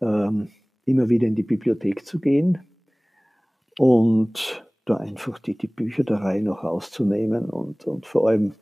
immer wieder in die Bibliothek zu gehen und da einfach die, die Bücher der Reihe noch auszunehmen und, und vor allem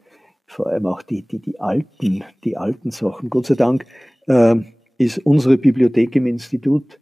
vor allem auch die, die, die alten, die alten Sachen. Gott sei Dank äh, ist unsere Bibliothek im Institut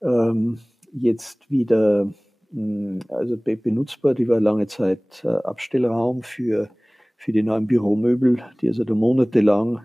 ähm, jetzt wieder hm, also benutzbar. Die war lange Zeit äh, Abstellraum für, für die neuen Büromöbel, die also da monatelang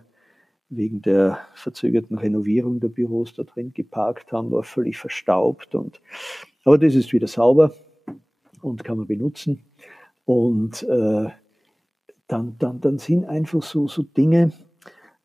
wegen der verzögerten Renovierung der Büros da drin geparkt haben, war völlig verstaubt. Und, aber das ist wieder sauber und kann man benutzen. Und äh, dann, dann, dann sind einfach so, so Dinge,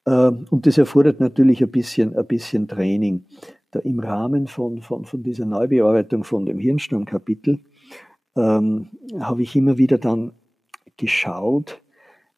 äh, und das erfordert natürlich ein bisschen, ein bisschen Training da im Rahmen von, von, von dieser Neubearbeitung von dem Hirnstammkapitel ähm, habe ich immer wieder dann geschaut,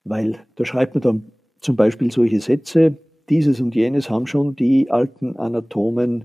weil da schreibt man dann zum Beispiel solche Sätze, dieses und jenes haben schon die alten Anatomen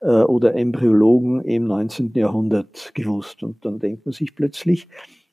äh, oder Embryologen im 19. Jahrhundert gewusst. Und dann denkt man sich plötzlich,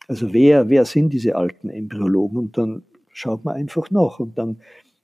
also wer, wer sind diese alten Embryologen? Und dann schaut man einfach nach und dann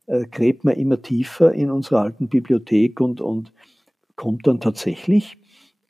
äh, gräbt man immer tiefer in unserer alten Bibliothek und, und kommt dann tatsächlich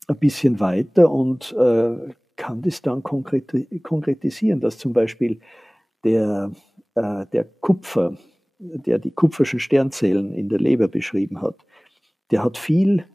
ein bisschen weiter und äh, kann das dann konkretisieren, dass zum Beispiel der, äh, der Kupfer, der die kupferschen Sternzellen in der Leber beschrieben hat, der hat viel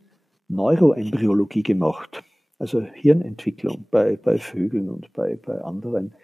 Neuroembryologie gemacht, also Hirnentwicklung bei, bei Vögeln und bei, bei anderen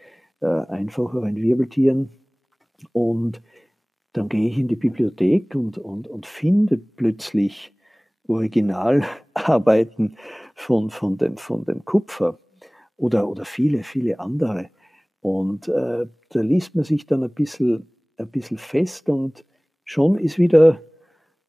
äh, einfacheren Wirbeltieren. Und dann gehe ich in die Bibliothek und, und, und finde plötzlich Originalarbeiten von, von, dem, von dem Kupfer oder, oder viele, viele andere. Und äh, da liest man sich dann ein bisschen, ein bisschen fest und schon ist wieder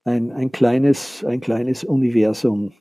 ein, ein, kleines, ein kleines Universum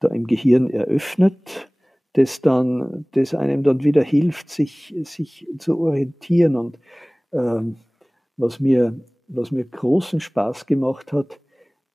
da im Gehirn eröffnet, das, dann, das einem dann wieder hilft, sich, sich zu orientieren. Und ähm, was, mir, was mir großen Spaß gemacht hat,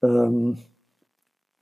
ähm,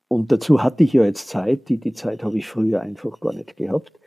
und dazu hatte ich ja jetzt Zeit, die, die Zeit habe ich früher einfach gar nicht gehabt.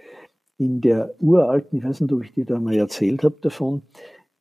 In der uralten, ich weiß nicht, ob ich dir da mal erzählt habe davon,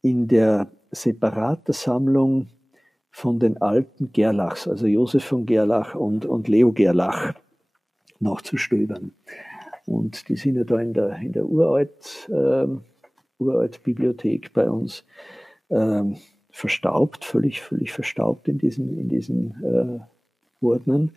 in der Separatersammlung von den alten Gerlachs, also Josef von Gerlach und, und Leo Gerlach. nachzustöbern. Und die sind ja da in der, in der Uralt, äh, Uralt-Bibliothek bei uns äh, verstaubt, völlig, völlig verstaubt in diesen, in diesen äh, Ordnern.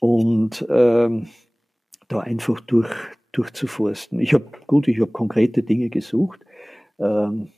Und ähm, da einfach durch, durchzuforsten. Ich habe, gut, ich habe konkrete Dinge gesucht. Ähm,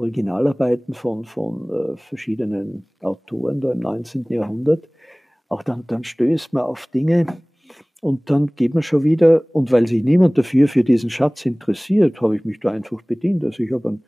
Originalarbeiten von, von äh, verschiedenen Autoren da im 19. Jahrhundert. Auch dann, dann stößt man auf Dinge und dann geht man schon wieder, und weil sich niemand dafür für diesen Schatz interessiert, habe ich mich da einfach bedient. Also ich habe einen,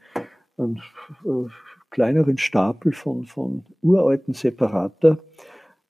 einen äh, kleineren Stapel von, von uralten Separata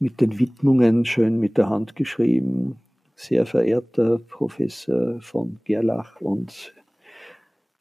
mit den Widmungen schön mit der Hand geschrieben. Sehr verehrter Professor von Gerlach und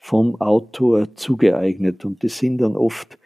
vom Autor zugeeignet. Und das sind dann oft,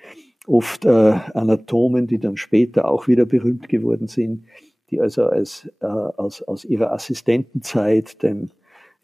oft äh, Anatomen, die dann später auch wieder berühmt geworden sind, die also als, äh, aus, aus ihrer Assistentenzeit dem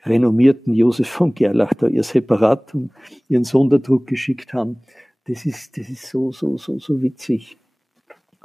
renommierten Josef von Gerlach da ihr Separat und ihren Sonderdruck geschickt haben. Das ist, das ist so, so, so, so witzig.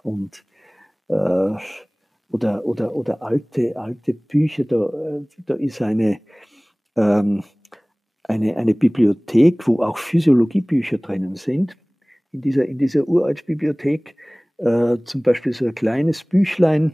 Und äh, oder, oder, oder alte, alte Bücher, da, da ist eine, ähm, eine, eine Bibliothek, wo auch Physiologiebücher drinnen sind. In dieser, in dieser Uraltbibliothek äh, zum Beispiel so ein kleines Büchlein,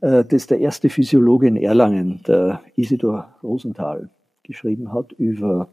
äh, das der erste Physiologe in Erlangen, der Isidor Rosenthal, geschrieben hat über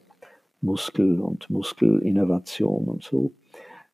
Muskel und Muskelinnervation und so.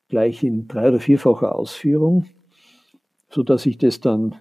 Gleich in drei- oder vierfacher Ausführung, so dass ich das dann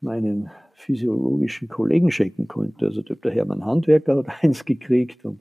meinen physiologischen Kollegen schenken konnte. Also der Hermann Handwerker hat eins gekriegt und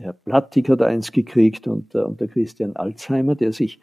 Herr Plattig hat eins gekriegt und, äh, und der Christian Alzheimer, der sich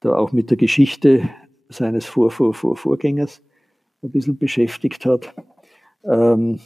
da auch mit der Geschichte seines Vor -Vor -Vor Vorgängers ein bisschen beschäftigt hat. Ähm,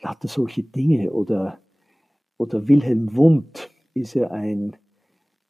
lauter solche Dinge. Oder, oder Wilhelm Wundt ist ja ein,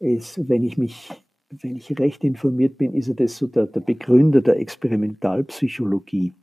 ist, wenn ich mich, wenn ich recht informiert bin, ist er das so der, der Begründer der Experimentalpsychologie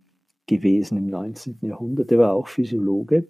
gewesen im 19. Jahrhundert. Er war auch Physiologe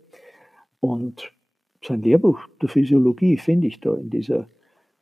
und sein Lehrbuch der Physiologie finde ich da in dieser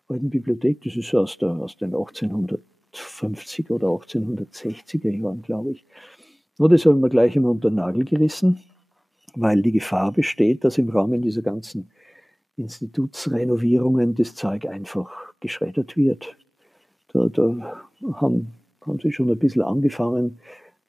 alten Bibliothek. Das ist aus, der, aus den 1850 oder 1860er Jahren, glaube ich. Nur das habe ich mir gleich immer unter den Nagel gerissen, weil die Gefahr besteht, dass im Rahmen dieser ganzen Institutsrenovierungen das Zeug einfach geschreddert wird. Da, da haben, haben sie schon ein bisschen angefangen,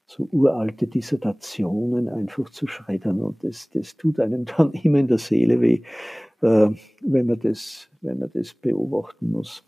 so uralte Dissertationen einfach zu schreddern. Und das, das tut einem dann immer in der Seele weh, äh, wenn, man das, wenn man das beobachten muss.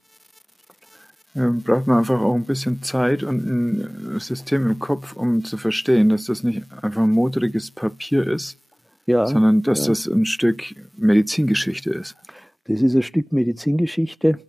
Ja, braucht man einfach auch ein bisschen Zeit und ein System im Kopf, um zu verstehen, dass das nicht einfach ein motoriges Papier ist, ja, sondern dass ja. das ein Stück Medizingeschichte ist. Das ist ein Stück Medizingeschichte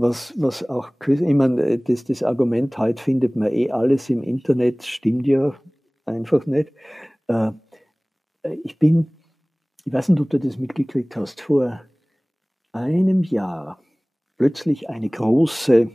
was, was auch, ich meine, das, das Argument, heute findet man eh alles im Internet, stimmt ja einfach nicht. Äh, ich bin, ich weiß nicht, ob du das mitgekriegt hast, vor einem Jahr plötzlich eine große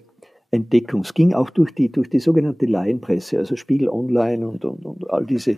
Entdeckung. Es ging auch durch die, durch die sogenannte Laienpresse, also Spiegel Online und, und, und all diese,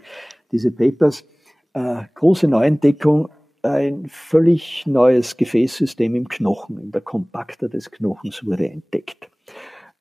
diese Papers. Äh, große Neuentdeckung, ein völlig neues Gefäßsystem im Knochen, in der Kompakter des Knochens wurde entdeckt.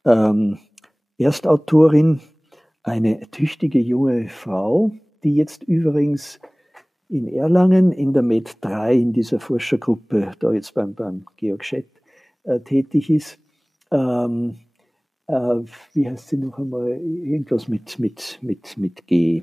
Ähm, Erstautorin, eine tüchtige junge Frau, die jetzt übrigens in Erlangen in der Med 3 in dieser Forschergruppe, da jetzt beim, beim Georg Schett äh, tätig ist. Ähm, äh, wie heißt sie noch einmal? Irgendwas mit, mit, mit, mit G.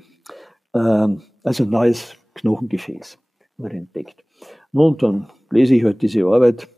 Ähm, also neues Knochengefäß wurde entdeckt. Und dann lese ich halt diese Arbeit,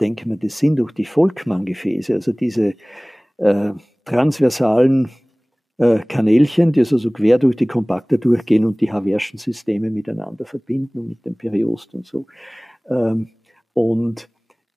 denke mir, das sind doch die Volkmann-Gefäße, also diese äh, transversalen äh, Kanälchen, die also so quer durch die Kompakter durchgehen und die Haverschen Systeme miteinander verbinden und mit dem Periost und so. Ähm, und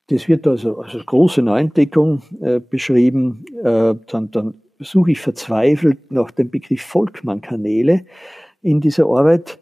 das wird also als große Neuentdeckung äh, beschrieben. Äh, dann, dann suche ich verzweifelt nach dem Begriff Volkmann-Kanäle in dieser Arbeit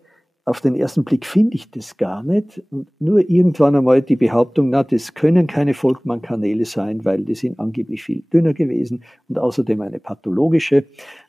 auf den ersten Blick finde ich das gar nicht. Und nur irgendwann einmal die Behauptung, na, das können keine Volkmann-Kanäle sein, weil die sind angeblich viel dünner gewesen und außerdem eine pathologische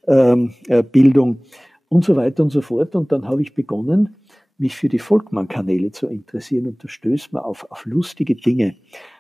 ähm, äh, Bildung und so weiter und so fort. Und dann habe ich begonnen, mich für die Volkmann-Kanäle zu interessieren und da stößt man auf, auf lustige Dinge.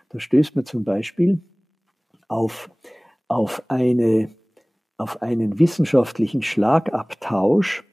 Da stößt man zum Beispiel auf, auf, eine, auf einen wissenschaftlichen Schlagabtausch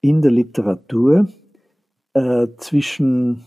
in der Literatur äh, zwischen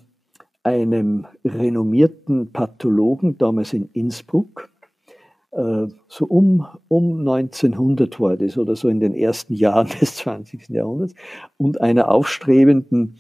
einem renommierten Pathologen damals in Innsbruck, äh, so um, um 1900 war das oder so in den ersten Jahren des 20. Jahrhunderts, und einer aufstrebenden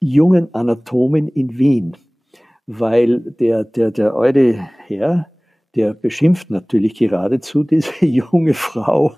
jungen Anatomin in Wien, weil der, der, der alte Herr, der beschimpft natürlich geradezu diese junge Frau,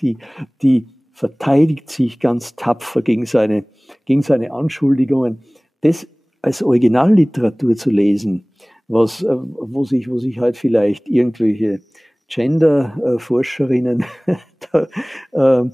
die, die verteidigt sich ganz tapfer gegen seine, gegen seine Anschuldigungen. Das als Originalliteratur zu lesen, was, äh, wo, sich, wo sich halt vielleicht irgendwelche Gender-Forscherinnen äh,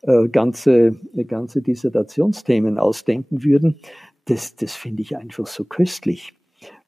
äh, ganze, ganze Dissertationsthemen ausdenken würden, das, das finde ich einfach so köstlich.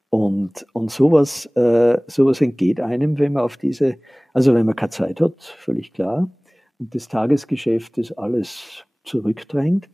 Und, und sowas, äh, sowas entgeht einem, wenn man auf diese, also wenn man keine Zeit hat, völlig klar, und das Tagesgeschäft ist alles zurückdrängt.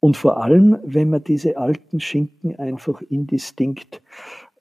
Und vor allem, wenn man diese alten Schinken einfach indistinkt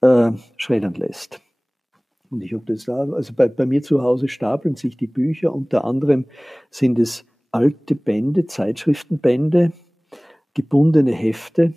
äh, schreddern lässt. Und ich habe das da, also bei, bei mir zu Hause stapeln sich die Bücher, unter anderem sind es alte Bände, Zeitschriftenbände, gebundene Hefte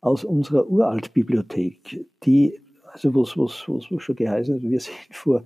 aus unserer Uraltbibliothek, die, also was, was schon geheißen hat, wir sind vor,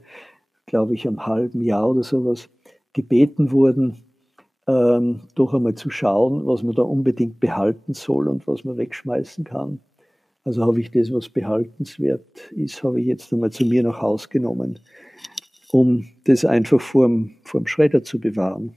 glaube ich, einem halben Jahr oder sowas gebeten wurden, ähm, doch einmal zu schauen, was man da unbedingt behalten soll und was man wegschmeißen kann. Also habe ich das, was behaltenswert ist, habe ich jetzt einmal zu mir nach Haus genommen, um das einfach vorm, vorm Schredder zu bewahren.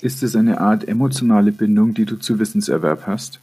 Ist es eine Art emotionale Bindung, die du zu Wissenserwerb hast?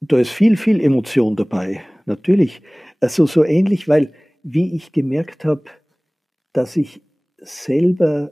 Da ist viel, viel Emotion dabei, natürlich. Also so ähnlich, weil wie ich gemerkt habe, dass ich selber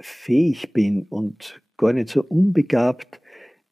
fähig bin und gar nicht so unbegabt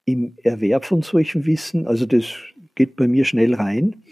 im Erwerb von solchem Wissen. Also das geht bei mir schnell rein.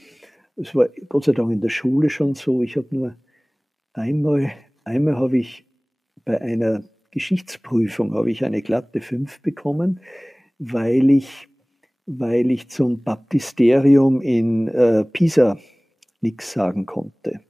Es war Gott sei Dank in der Schule schon so. Ich habe nur einmal, einmal habe ich bei einer Geschichtsprüfung habe ich eine glatte 5 bekommen, weil ich, weil ich zum Baptisterium in äh, Pisa nichts sagen konnte.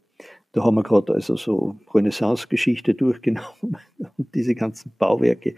Da haben wir gerade also so Renaissance-Geschichte durchgenommen und diese ganzen Bauwerke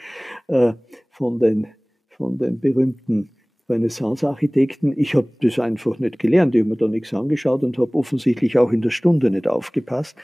äh, von, den, von den berühmten Renaissance-Architekten. Ich habe das einfach nicht gelernt. Ich habe mir da nichts angeschaut und habe offensichtlich auch in der Stunde nicht aufgepasst.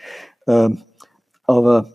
Ähm, aber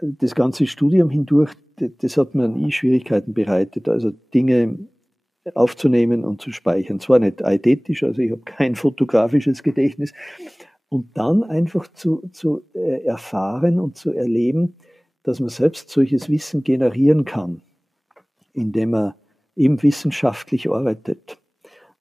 das ganze Studium hindurch, das hat mir nie Schwierigkeiten bereitet. Also Dinge aufzunehmen und zu speichern. Zwar nicht eidetisch, also ich habe kein fotografisches Gedächtnis, und dann einfach zu, zu äh, erfahren und zu erleben, dass man selbst solches Wissen generieren kann, indem man eben wissenschaftlich arbeitet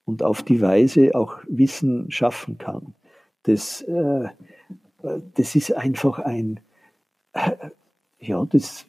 und auf die Weise auch Wissen schaffen kann. Das, äh, das ist einfach ein, äh, ja, das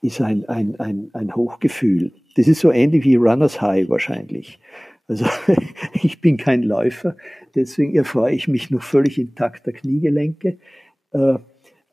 ist ein, ein, ein, ein Hochgefühl. Das ist so ähnlich wie Runners High wahrscheinlich. Also ich bin kein Läufer, deswegen erfreue ich mich noch völlig intakter Kniegelenke. Äh, äh,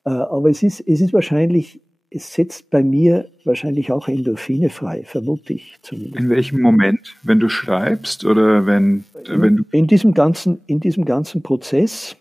aber es ist, es ist wahrscheinlich, es setzt bei mir wahrscheinlich auch Endorphine frei, vermute ich zumindest. In welchem Moment? Wenn du schreibst oder wenn, wenn du. In diesem ganzen, in diesem ganzen Prozess,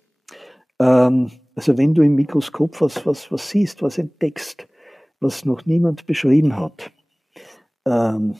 ähm, also wenn du im Mikroskop was, was, was siehst, was entdeckst, was noch niemand beschrieben hat, ähm,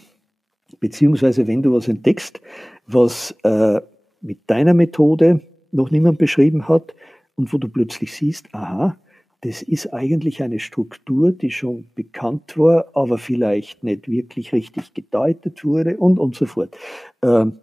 beziehungsweise wenn du was entdeckst, was äh, mit deiner Methode noch niemand beschrieben hat und wo du plötzlich siehst, aha, das ist eigentlich eine Struktur, die schon bekannt war, aber vielleicht nicht wirklich richtig gedeutet wurde und, und so fort. Ähm,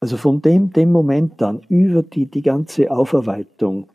also von dem, dem Moment dann über die, die ganze Aufarbeitung.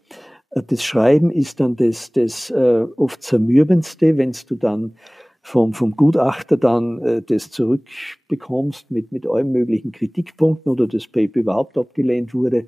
Äh, das Schreiben ist dann das, das äh, oft zermürbendste, wenn du dann vom, vom Gutachter dann äh, das zurückbekommst mit, mit allen möglichen Kritikpunkten oder das Paper überhaupt abgelehnt wurde,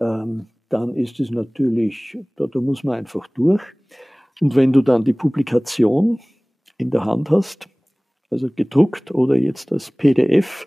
ähm, dann ist es natürlich, da, da muss man einfach durch. Und wenn du dann die Publikation in der Hand hast, also gedruckt oder jetzt als PDF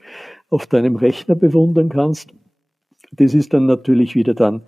auf deinem Rechner bewundern kannst, das ist dann natürlich wieder dann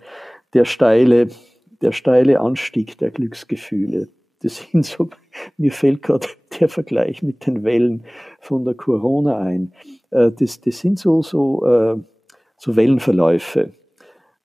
der steile, der steile Anstieg der Glücksgefühle das sind so, mir fällt gerade der Vergleich mit den Wellen von der Corona ein. Äh, das, das sind so, so, äh, so Wellenverläufe.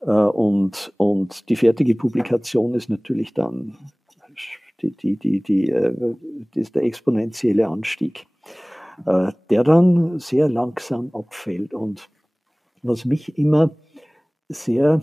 Äh, und, und die fertige Publikation ist natürlich dann die, die, die, die, das ist der exponentielle Anstieg. der dann sehr langsam abfällt. Und was mich immer sehr,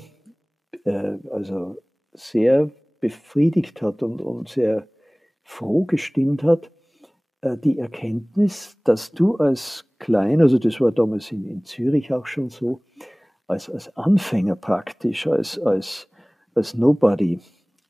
also sehr befriedigt hat und, und sehr froh gestimmt hat, äh, die Erkenntnis, dass du als Klein, also das war damals in, in Zürich auch schon so, als, als Anfänger praktisch, als, als, als Nobody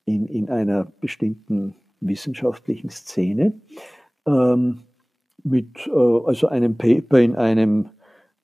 in, in einer bestimmten wissenschaftlichen Szene, ähm, mit äh, also einem Paper in einem,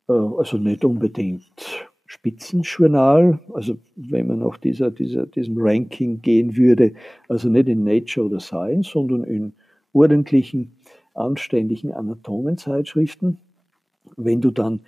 äh, also nicht unbedingt Spitzenjournal, also wenn man nach dieser, dieser, diesem Ranking gehen würde, also nicht in Nature oder Science, sondern in ordentlichen, anständigen Anatomenzeitschriften. Wenn du dann,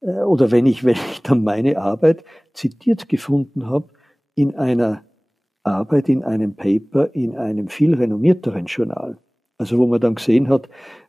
äh, oder wenn ich, wenn ich dann meine Arbeit zitiert gefunden habe in einer Arbeit, in einem Paper, in einem viel renommierteren Journal, also wo man dann gesehen hat,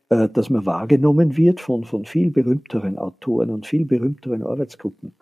dass man wahrgenommen wird von, von viel berühmteren Autoren und viel berühmteren Arbeitsgruppen.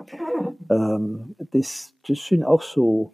Ähm, das, das sind auch so,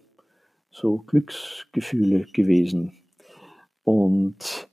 so Glücksgefühle gewesen und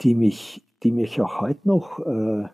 die mich, die mich auch heute noch äh,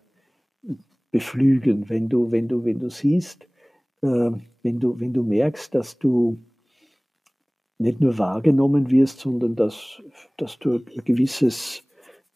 beflügeln, wenn du, wenn du, wenn du siehst, äh, wenn, du, wenn du merkst, dass du nicht nur wahrgenommen wirst, sondern dass, dass du ein gewisses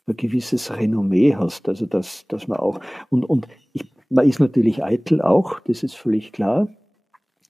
ein gewisses Renommee hast. Also dass, dass man auch, und, und ich, man ist natürlich eitel auch, das ist völlig klar.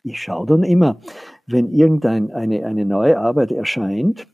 Ich schaue dann immer, wenn irgendeine eine, eine neue Arbeit erscheint,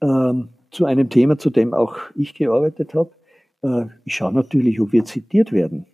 ähm, zu einem Thema, zu dem auch ich gearbeitet habe, äh, ich schaue natürlich, ob wir zitiert werden.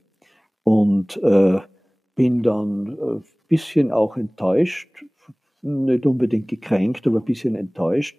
Und äh, bin dann ein äh, bisschen auch enttäuscht, nicht unbedingt gekränkt, aber ein bisschen enttäuscht,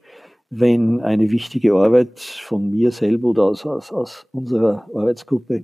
wenn eine wichtige Arbeit von mir selber oder aus, aus, aus unserer Arbeitsgruppe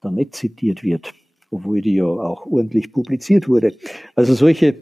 dann nicht zitiert wird, obwohl die ja auch ordentlich publiziert wurde. Also solche,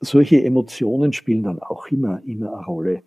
solche Emotionen spielen dann auch immer, immer eine Rolle.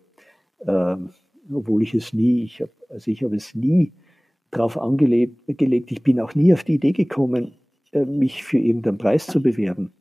Ähm, obwohl ich es nie, ich hab, also ich habe es nie darauf angelegt, ich bin auch nie auf die Idee gekommen, äh, mich für irgendeinen Preis zu bewerben.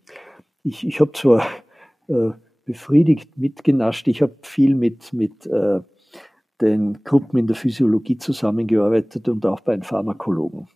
Ich, ich habe zwar äh, befriedigt mitgenascht. Ich habe viel mit, mit äh, den Gruppen in der Physiologie zusammengearbeitet und auch bei den Pharmakologen.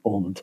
Und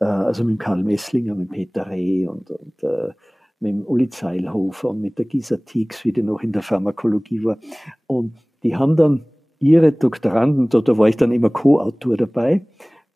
äh, also mit Karl Messlinger, mit Peter Reh und, und äh, mit Uli Zeilhofer und mit der Gisa Tix, wie die noch in der Pharmakologie war. Und die haben dann ihre Doktoranden, da war ich dann immer Co-Autor dabei,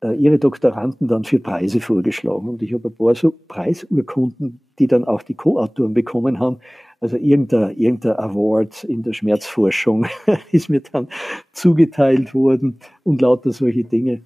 ihre Doktoranden dann für Preise vorgeschlagen. Und ich habe ein paar so Preisurkunden, die dann auch die Co-Autoren bekommen haben. Also irgendein, irgendein Award in der Schmerzforschung ist mir dann zugeteilt worden und lauter solche Dinge.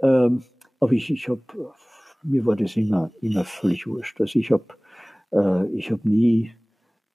Ähm, aber ich, ich habe, mir war das immer, immer völlig wurscht. Also ich habe äh, ich hab nie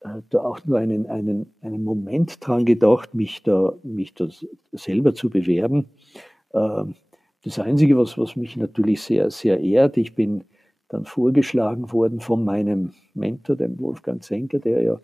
äh, da auch nur einen, einen, einen Moment dran gedacht, mich da, mich da selber zu bewerben. Das Einzige, was, was mich natürlich sehr, sehr ehrt, ich bin dann vorgeschlagen worden von meinem Mentor, dem Wolfgang Zenker, der ja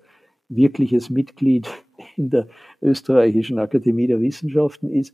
wirkliches Mitglied in der Österreichischen Akademie der Wissenschaften ist,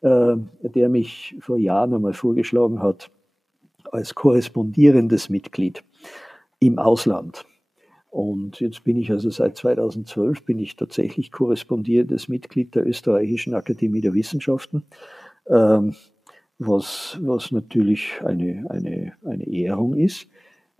äh, der mich vor Jahren einmal vorgeschlagen hat als korrespondierendes Mitglied im Ausland. Und jetzt bin ich also seit 2012 bin ich tatsächlich korrespondierendes Mitglied der Österreichischen Akademie der Wissenschaften. Ähm, was, was natürlich eine, eine, eine Ehrung ist.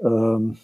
Ähm,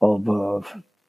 aber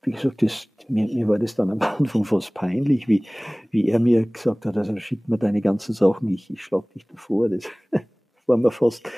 wie gesagt, das, mir, mir, war das dann am Anfang fast peinlich, wie, wie er mir gesagt hat, also schick mir deine ganzen Sachen, ich, ich schlage dich davor. Das war mir fast,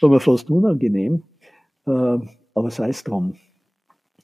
war mir fast unangenehm. Ähm, aber sei es drum.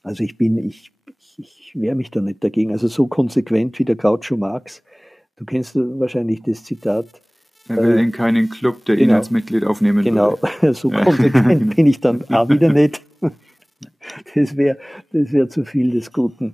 Also ich bin, ich, ich, ich wehre mich da nicht dagegen. Also so konsequent wie der Groucho Marx. Du kennst wahrscheinlich das Zitat, er will in keinen Club, der genau. ihn als Mitglied aufnehmen genau. will. Genau, so konsequent bin ich dann auch wieder nicht. Das wäre das wär zu viel des Guten.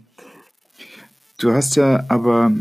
Du hast ja aber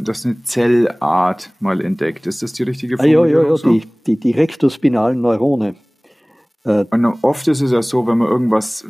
das eine Zellart mal entdeckt. Ist das die richtige Formulierung? Ah, ja, ja, ja, so? die, die, die rektospinalen Neurone. Äh, und oft ist es ja so, wenn man irgendwas,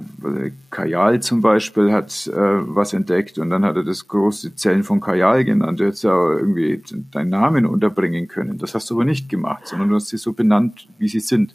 Kajal zum Beispiel hat äh, was entdeckt und dann hat er das große Zellen von Kajal genannt. Du hättest ja irgendwie deinen Namen unterbringen können. Das hast du aber nicht gemacht, sondern du hast sie so benannt, wie sie sind.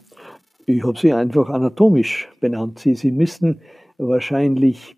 Ich habe sie einfach anatomisch benannt. Sie, sie müssen wahrscheinlich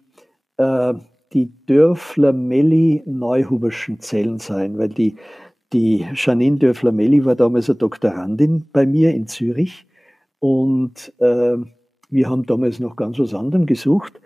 äh, die Dörfler-Melli-Neuhuberschen Zellen sein, weil die, die Janine Dörfler-Melli war damals eine Doktorandin bei mir in Zürich Und äh, wir haben damals noch ganz was anderem gesucht.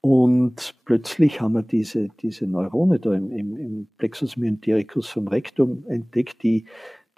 Und plötzlich haben wir diese, diese Neurone da im, im, im Plexus myentericus vom Rektum entdeckt, die,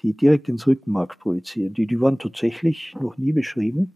die direkt ins Rückenmark projizieren. Die, die waren tatsächlich noch nie beschrieben.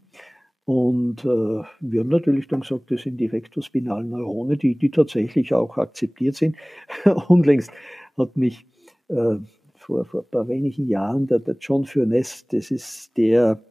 Und äh, wir haben natürlich dann gesagt, das sind die rektospinalen Neurone, die, die tatsächlich auch akzeptiert sind. Unlängst hat mich äh, vor, vor ein paar wenigen Jahren der, der John Furness, das ist der, der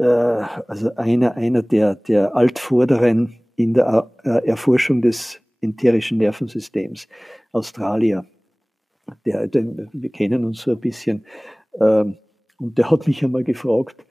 also einer, einer der, der Altvorderen in der äh, Erforschung des enterischen Nervensystems, Australier. Der, den, wir kennen uns so ein bisschen. Ähm, und der hat mich einmal gefragt,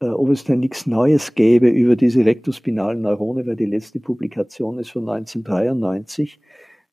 äh, ob es denn nichts Neues gäbe über diese rektospinalen Neurone, weil die letzte Publikation ist von 1993,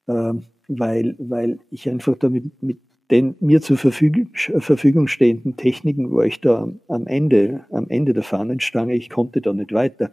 ähm, weil, weil ich einfach damit mit den mir zur Verfügung, Verfügung stehenden Techniken war ich da am Ende, am Ende der Fahnenstange. Ich konnte da nicht weiter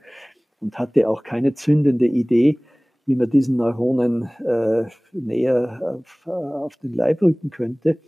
und hatte auch keine zündende Idee, wie man diesen Neuronen äh, näher auf, auf, den Leib rücken könnte.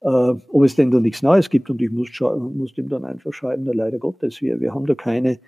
Äh, ob es denn da nichts Neues gibt und ich muss, muss dem dann einfach schreiben, na leider Gottes, wir, wir haben da keine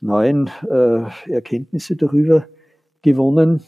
neuen äh, Erkenntnisse darüber gewonnen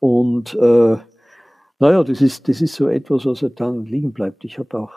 und äh, naja, das ist, das ist so etwas, was halt dann liegen bleibt. Ich habe auch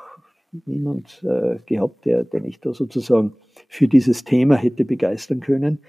niemand äh, gehabt, der, den ich da sozusagen für dieses Thema hätte begeistern können.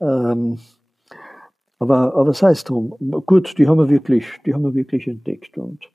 Ähm, aber, aber sei es drum. Gut, die haben wir wirklich, die haben wir wirklich entdeckt. Und,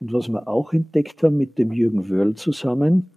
und was wir auch entdeckt haben mit dem Jürgen Wörl zusammen,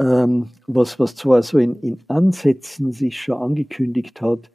ähm, was, was zwar so in, in Ansätzen sich schon angekündigt hat,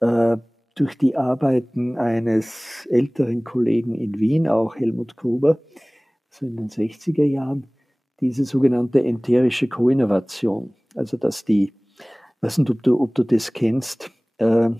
äh, durch die Arbeiten eines älteren Kollegen in Wien, auch Helmut Gruber, so in den 60er Jahren, diese sogenannte enterische Koinnovation. Also dass die, ich weiß nicht, ob du, ob du das kennst, äh,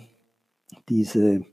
diese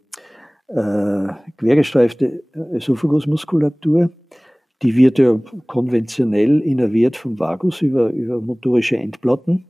äh, quergestreifte Esophagusmuskulatur, die wird ja konventionell innerviert vom Vagus über, über motorische Endplatten,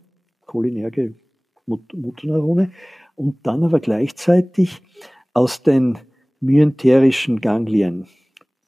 cholinerge Motorneurone, und dann aber gleichzeitig aus den myenterischen Ganglien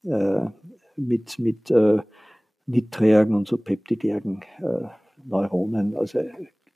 äh, mit, mit äh, nitrigen und so peptidergen äh, Neuronen, also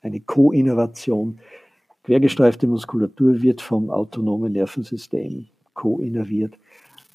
eine Co-Innovation Quergestreifte Muskulatur wird vom autonomen Nervensystem co-innerviert.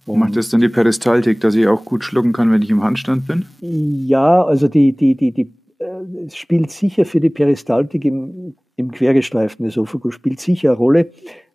Macht das dann die Peristaltik, dass ich auch gut schlucken kann, wenn ich im Handstand bin? Ja, also die, die, die, die äh, spielt sicher für die Peristaltik im, im quergestreiften Esophagus, spielt sicher eine Rolle,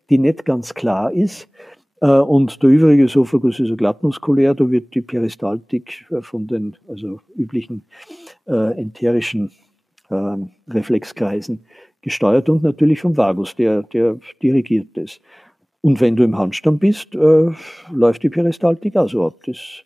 die nicht ganz klar ist. Äh, und der übrige Esophagus ist ja glattmuskulär, da wird die Peristaltik äh, von den also üblichen äh, enterischen äh, Reflexkreisen gesteuert und natürlich vom Vagus, der, der dirigiert das. Und wenn du im Handstand bist, äh, läuft die Peristaltik also ab. Das,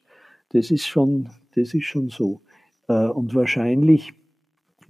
das, ist, schon, das ist schon so. Äh, und wahrscheinlich,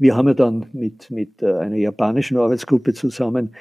wir haben ja dann mit, mit äh, einer japanischen Arbeitsgruppe zusammen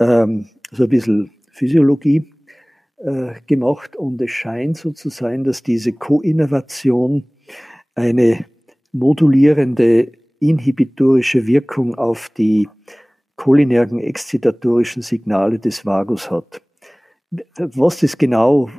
ähm, so ein bisschen Physiologie äh, gemacht und es scheint so zu sein, dass diese Koinnovation eine modulierende inhibitorische Wirkung auf die cholinergen exzitatorischen Signale des Vagus hat. Was das genau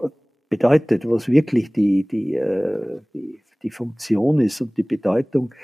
bedeutet, was wirklich die, die, äh, die, die Funktion ist und die Bedeutung,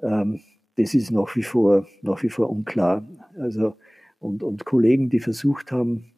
ähm, das ist nach wie vor, nach wie vor unklar. Also, und, und Kollegen, die versucht haben,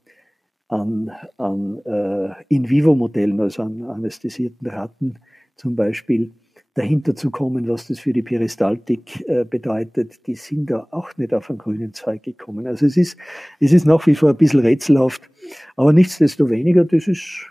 an, an äh, In-vivo-Modellen, also an anästhesierten Ratten zum Beispiel, dahinter zu kommen, was das für die Peristaltik äh, bedeutet, die sind da auch nicht auf einen grünen Zweig gekommen. Also es ist, es ist nach wie vor ein bisschen rätselhaft, aber nichtsdestoweniger, das ist,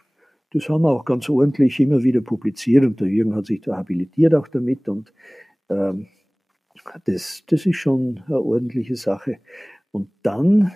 das haben wir auch ganz ordentlich immer wieder publiziert und der Jürgen hat sich da habilitiert auch damit und ähm, das, das ist schon eine ordentliche Sache. Und dann,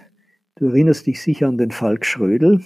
du erinnerst dich sicher an den Falk Schrödel.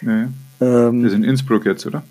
Ja, ähm, das ist in Innsbruck jetzt, oder?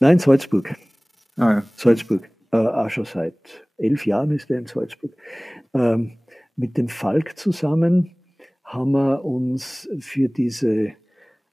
Nein, Salzburg. Ah, ja. Salzburg äh, auch schon seit elf Jahren ist er in Salzburg. Ähm, mit dem Falk zusammen haben wir uns für diese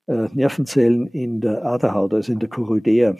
äh, Nervenzellen in der Aderhaut, also in der Choroidea,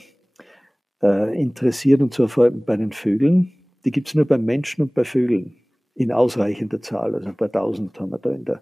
äh, interessiert und zwar vor allem bei den Vögeln. Die gibt es nur beim Menschen und bei Vögeln in ausreichender Zahl, also ein paar tausend haben wir da in der,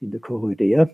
in der Choroidea.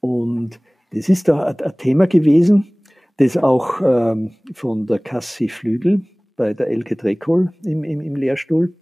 Und das ist da ein, Thema gewesen, das auch ähm, von der Cassie Flügel, bei der Elke Dreckoll im, im, im Lehrstuhl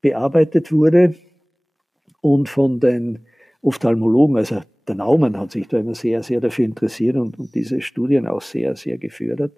bearbeitet wurde und von den Ophthalmologen, also der Naumann hat sich da immer sehr, sehr dafür interessiert und, und diese Studien auch sehr, sehr gefördert.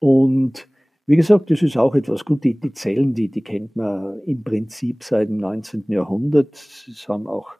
Und wie gesagt, das ist auch etwas gut. Die, die Zellen, die, die kennt man im Prinzip seit dem 19. Jahrhundert. Das haben auch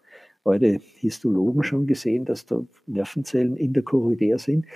heute Histologen schon gesehen, dass da Nervenzellen in der Choroidea sind.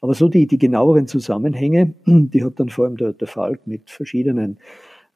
Aber so die, die genaueren Zusammenhänge, die hat dann vor allem der, der Falk mit verschiedenen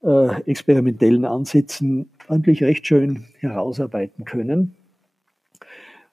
äh, experimentellen Ansätzen eigentlich recht schön herausarbeiten können,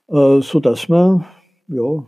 äh, so dass wir ja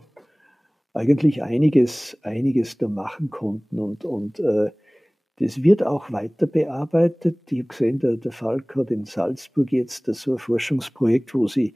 eigentlich einiges, einiges da machen konnten und, und äh, das wird auch weiter bearbeitet. Ich habe gesehen, der, der Falk hat in Salzburg jetzt so ein Forschungsprojekt, wo sie,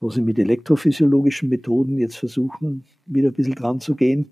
wo sie mit elektrophysiologischen Methoden jetzt versuchen, wieder ein bisschen dran zu gehen.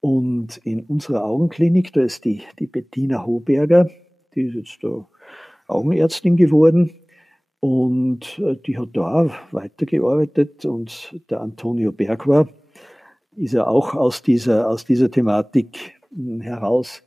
Und in unserer Augenklinik, da ist die, die Bettina Hoberger, die ist jetzt da Augenärztin geworden. Und äh, die hat da weitergearbeitet. Und der Antonio Bergwa ist ja auch aus dieser, aus dieser Thematik hm, heraus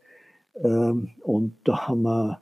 und da haben wir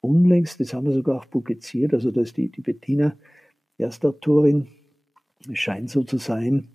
unlängst, das haben wir sogar auch publiziert, also da ist die, die Bettina Erstautorin, scheint so zu sein,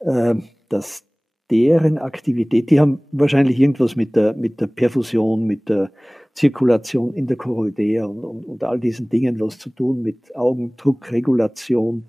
ähm, dass deren Aktivität, die haben wahrscheinlich irgendwas mit der, mit der Perfusion, mit der Zirkulation in der Choroidea und, und, und all diesen Dingen was zu tun, mit Augendruckregulation,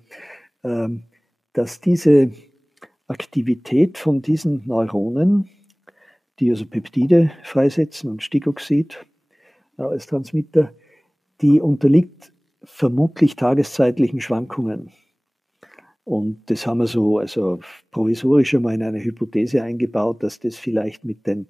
ähm, dass diese Aktivität von diesen Neuronen die also Peptide freisetzen und Stickoxid als Transmitter, die unterliegt vermutlich tageszeitlichen Schwankungen. Und das haben wir so also provisorisch einmal in eine Hypothese eingebaut, dass das vielleicht mit den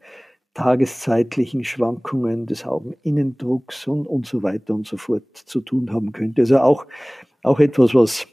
tageszeitlichen Schwankungen des Augeninnendrucks und, und so weiter und so fort zu tun haben könnte. Also auch, auch etwas, was,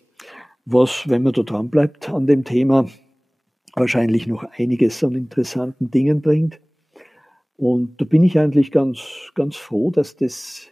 was, wenn man da dran bleibt an dem Thema, wahrscheinlich noch einiges an interessanten Dingen bringt. Und da bin ich eigentlich ganz, ganz froh, dass das,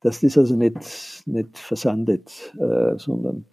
dass das also nicht, nicht versandet, äh, sondern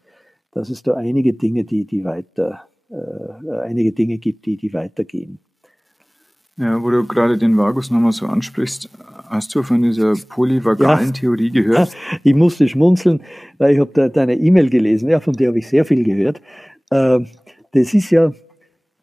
dass es da einige Dinge, die, die weiter, äh, einige Dinge gibt, die, die weitergehen. Ja, wo du gerade den Vagus nochmal so ansprichst, hast du von dieser polyvagalen ja. Theorie gehört? Ich musste schmunzeln, weil ich habe da deine E-Mail gelesen, ja, von der habe ich sehr viel gehört. Äh, das ist ja,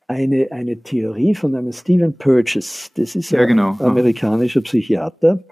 eine, eine Theorie von einem Stephen Purchase, das ist ja, genau. ein amerikanischer Psychiater,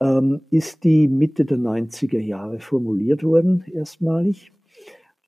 ähm, ist die Mitte der 90er Jahre formuliert worden, erstmalig.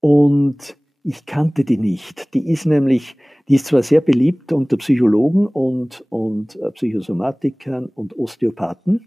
Und ich kannte die nicht. Die ist nämlich, die ist zwar sehr beliebt unter Psychologen und, und äh, Psychosomatikern und Osteopathen.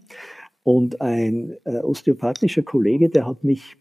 Und ein äh, osteopathischer Kollege, der hat mich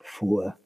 vor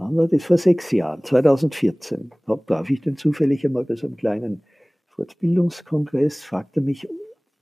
wann war das? Vor sechs Jahren, 2014, traf ich den zufällig einmal bei so einem kleinen Fortbildungskongress, fragte mich,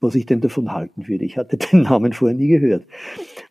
was ich denn davon halten würde. Ich hatte den Namen vorher nie gehört.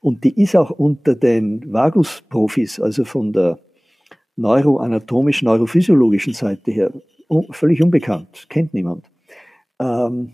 Und die ist auch unter den Vagus-Profis, also von der neuroanatomischen, neurophysiologischen Seite her, völlig unbekannt, kennt niemand. Ähm,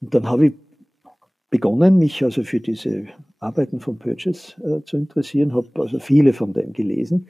und dann habe ich begonnen, mich also für diese Arbeiten von Purchase äh, zu interessieren, habe also viele von denen gelesen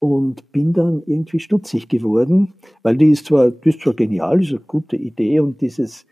und bin dann irgendwie stutzig geworden, weil die ist zwar, die ist zwar genial, ist eine gute Idee und dieses,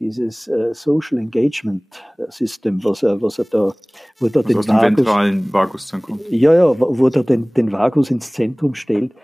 dieses uh, Social Engagement System, was er, was er da, wo er da den, aus Vagus, dem ventralen Vagus dann kommt. Ja, ja, wo er den, den Vagus ins Zentrum stellt,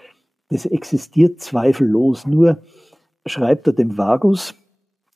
das existiert zweifellos. Nur schreibt er dem Vagus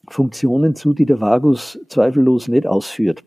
Funktionen zu, die der Vagus zweifellos nicht ausführt.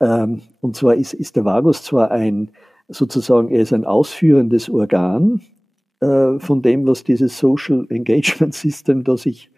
Ähm, und zwar ist, ist der Vagus zwar ein, sozusagen, er ist ein ausführendes Organ äh, von dem, was dieses Social Engagement System da sich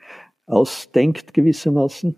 ausdenkt gewissermaßen.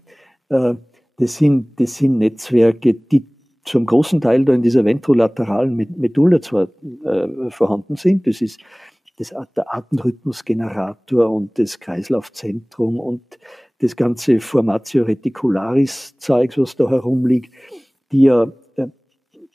Äh, das, sind, das sind Netzwerke, die zum großen Teil da in dieser ventrolateralen Medulla zwar äh, vorhanden sind. Das ist das, der Atemrhythmusgenerator und das Kreislaufzentrum und das ganze Formatio reticularis Zeugs, was da herumliegt, die ja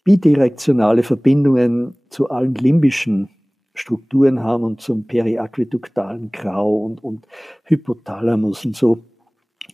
bidirektionale Verbindungen zu allen limbischen Strukturen haben und zum periaqueduktalen Grau und, und Hypothalamus und so.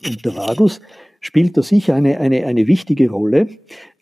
Und der Vagus spielt da sicher eine, eine, eine wichtige Rolle,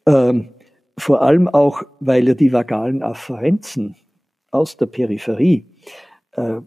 ähm, vor allem auch, weil er die vagalen Afferenzen aus der Peripherie äh,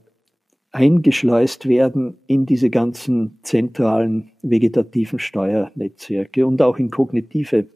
eingeschleust werden in diese ganzen zentralen vegetativen Steuernetzwerke und auch in kognitive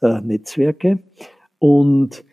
äh, Netzwerke. Und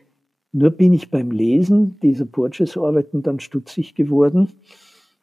Nur bin ich beim Lesen dieser Porges-Arbeiten dann stutzig geworden,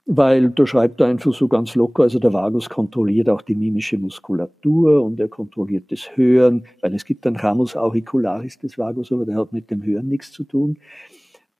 weil da schreibt er einfach so ganz locker, also der Vagus kontrolliert auch die mimische Muskulatur und er kontrolliert das Hören, weil es gibt dann Ramus auricularis des Vagus, aber der hat mit dem Hören nichts zu tun.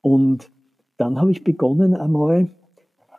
Und dann habe ich begonnen einmal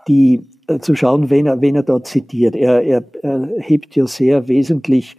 die, äh, zu schauen, wen er, wen er da zitiert. Er, er, er hebt ja sehr wesentlich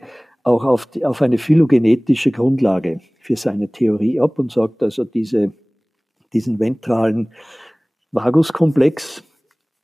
auch auf, die, auf eine phylogenetische Grundlage für seine Theorie ab und sagt also, diese, diesen ventralen Vaguskomplex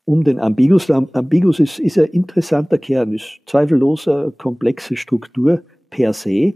um den Ambigus. Ambigus ist, ist ein interessanter Kern, ist zweifellos eine komplexe Struktur per se,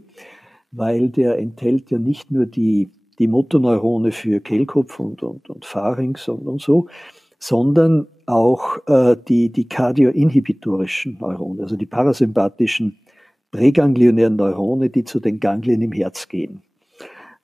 weil der enthält ja nicht nur die, die Motoneurone für Kehlkopf und, und, und Pharynx und, und so, sondern auch äh, die, die kardioinhibitorischen Neurone, also die parasympathischen präganglionären Neurone, die zu den Ganglien im Herz gehen.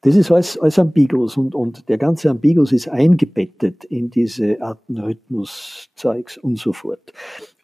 Das ist alles, alles Ambigus und, und der ganze Ambigus ist eingebettet in diese Atemrhythmus-Zeugs und so fort.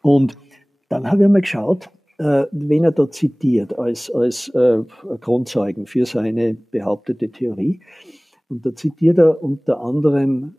Und dann habe ich mal geschaut, äh, wen er da zitiert als, als äh, Grundzeugen für seine behauptete Theorie. Und da zitiert er unter anderem,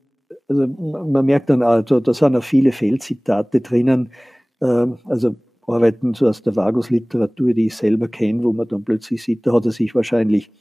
also man merkt dann, also, da sind auch viele Fehlzitate drinnen, äh, also Arbeiten so aus der Vagus-Literatur, die ich selber kenne, wo man dann plötzlich sieht, da hat er sich wahrscheinlich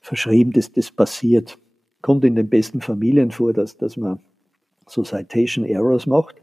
verschrieben, dass das passiert. Kommt in den besten Familien vor, dass, dass man so Citation Errors macht.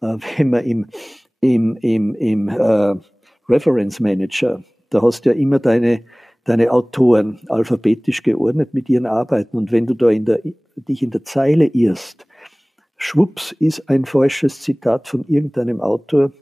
Äh, wenn man im, im, im, im äh, Reference Manager, da hast du ja immer deine, deine Autoren alphabetisch geordnet mit ihren Arbeiten. Und wenn du da in der, dich in der Zeile irrst, schwupps ist ein falsches Zitat von irgendeinem Autor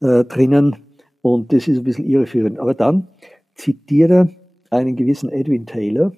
äh, drinnen und das ist ein bisschen irreführend. Aber dann zitiere einen gewissen Edwin Taylor.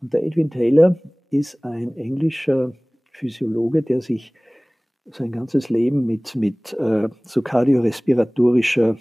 Und der Edwin Taylor ist ein englischer Physiologe, der sich sein ganzes Leben mit, mit äh, so kardiorespiratorischer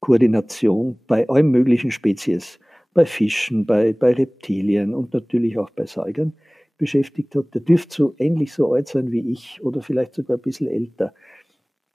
Koordination bei allen möglichen Spezies, bei Fischen, bei, bei Reptilien und natürlich auch bei Säugern beschäftigt hat. Der dürfte so ähnlich so alt sein wie ich oder vielleicht sogar ein bisschen älter.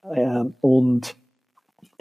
Ähm, und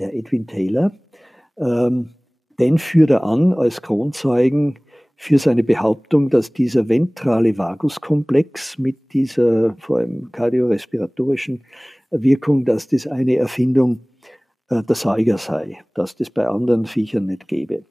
der Edwin Taylor ähm, den führt er an als Kronzeugen für seine Behauptung, dass dieser ventrale Vaguskomplex mit dieser vor allem kardiorespiratorischen Wirkung, dass das eine Erfindung äh, der Säuger sei, dass das bei anderen Viechern nicht gäbe.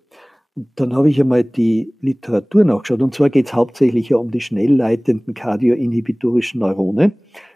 Und dann habe ich einmal die Literatur nachgeschaut, und zwar geht es hauptsächlich ja um die schnell leitenden kardioinhibitorischen Neurone,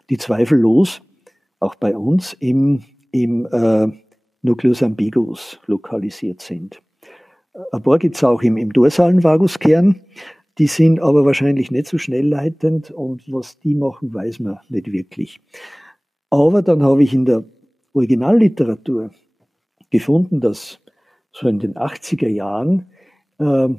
die zweifellos auch bei uns im, im äh, Nucleus ambiguus lokalisiert sind. Ein paar gibt es auch im, im dorsalen Vaguskern. Die sind aber wahrscheinlich nicht so schnell leitend und was die machen, weiß man nicht wirklich. Aber dann habe ich in der Originalliteratur gefunden, dass so in den 80er Jahren, äh,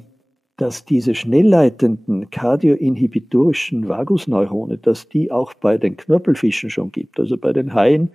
dass diese schnellleitenden kardioinhibitorischen Vagusneurone, dass die auch bei den Knorpelfischen schon gibt, also bei den Haien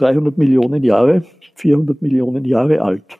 300 Millionen Jahre, 400 Millionen Jahre alt.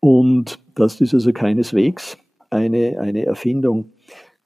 Und das ist also keineswegs eine, eine Erfindung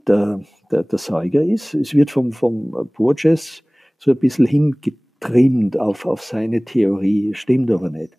der, der, der Säuger ist. Es wird vom, vom Borges so ein bisschen hingetrimmt auf, auf seine Theorie, stimmt aber nicht.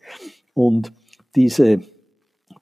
Und diese,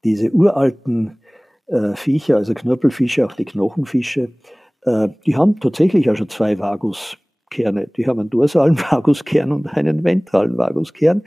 diese uralten äh, Viecher, also Knorpelfische, auch die Knochenfische, äh, die haben tatsächlich auch schon zwei Vaguskerne. Die haben einen dorsalen Vaguskern und einen ventralen Vaguskern.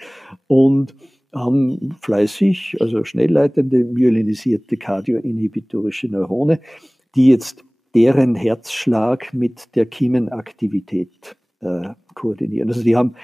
Und haben fleißig, also schnellleitende myelinisierte kardioinhibitorische Neurone, die jetzt deren Herzschlag mit der Kiemenaktivität äh, koordinieren. Also die haben,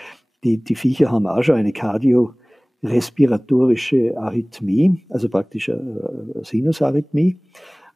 die, die Viecher haben auch schon eine kardiorespiratorische Arrhythmie, also praktisch eine Sinusarrhythmie.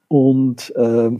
Und äh,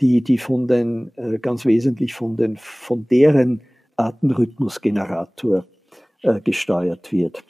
die, die von den, äh, ganz wesentlich von, den, von deren Atemrhythmusgenerator äh, gesteuert wird.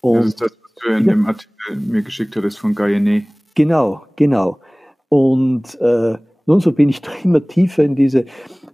Und das ist das, was du in ja, dem Artikel mir geschickt hattest von Guyane. Genau, genau. Und äh, nun, so bin ich doch immer tiefer in diese,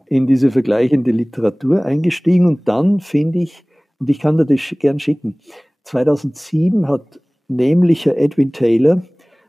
in diese vergleichende Literatur eingestiegen und dann finde ich, und ich kann dir das gern schicken, 2007 hat nämlich Herr Edwin Taylor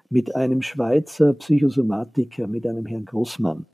mit einem Schweizer Psychosomatiker, mit einem Herrn Grossmann,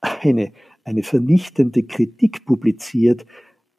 eine, eine vernichtende Kritik publiziert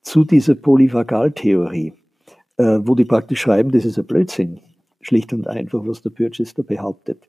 zu dieser Polyvagaltheorie äh, wo die praktisch schreiben, das ist ein Blödsinn, schlicht und einfach, was der Purchase da behauptet.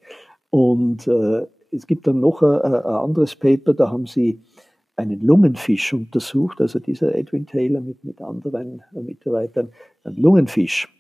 Und äh, es gibt dann noch ein, ein, anderes Paper, da haben sie einen Lungenfisch untersucht, also dieser Edwin Taylor mit, mit anderen Mitarbeitern, einen Lungenfisch,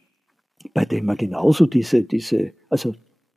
bei dem man genauso diese, diese, also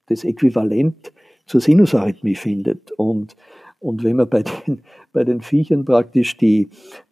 das Äquivalent zur Sinusarrhythmie findet. Und, und wenn man bei den, bei den Viechern praktisch die,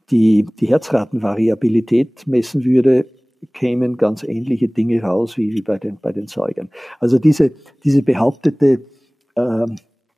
die, die Herzratenvariabilität messen würde, kämen ganz ähnliche Dinge raus wie, wie bei, den, bei den Säugern. Also diese, diese behauptete äh,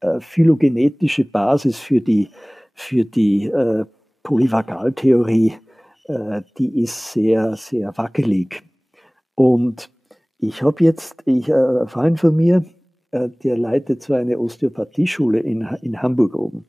äh, phylogenetische Basis für die, für die äh, Polyvagaltheorie, äh, die ist sehr, sehr wackelig. Und ich habe jetzt, ich, äh, ein Freund von mir, äh, der leitet zwar eine Osteopathieschule in, in Hamburg oben.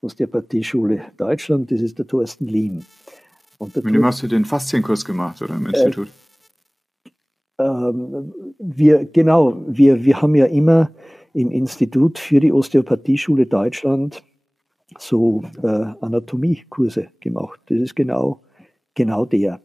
Osteopathieschule Deutschland, das ist der Thorsten Liem. Und Mit dem hast du den Faszienkurs gemacht, oder im äh, Institut? Ähm, wir, genau, wir, wir haben ja immer im Institut für die Osteopathieschule Deutschland so äh, Anatomiekurse gemacht. Das ist genau, genau der.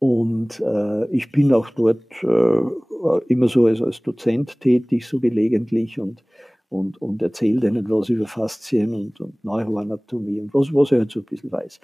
Und äh, ich bin auch dort äh, immer so als, als Dozent tätig, so gelegentlich und, und, und erzähle denen was über Faszien und, und Neuroanatomie und was, was ich halt so ein bisschen weiß.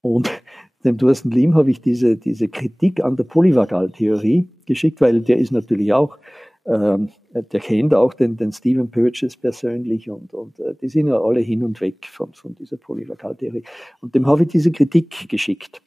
Und dem Thorsten Lim habe ich diese, diese Kritik an der Polyvagaltheorie geschickt, weil der ist natürlich auch, ähm, der kennt auch den, den Stephen Purchase persönlich und, und äh, die sind ja alle hin und weg von, von dieser Polyvagaltheorie. Und dem habe ich diese Kritik geschickt.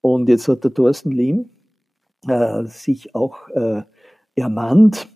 Und jetzt hat der Thorsten Lim äh, sich auch äh, ermannt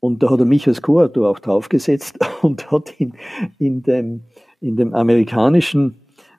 und da hat er mich als Co-Autor auch draufgesetzt und hat in, in, dem, in dem amerikanischen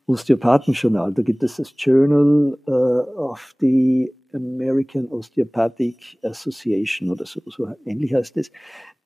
Osteopathenjournal. Da gibt es das Journal uh, of the American Osteopathic Association oder so, so ähnlich heißt es,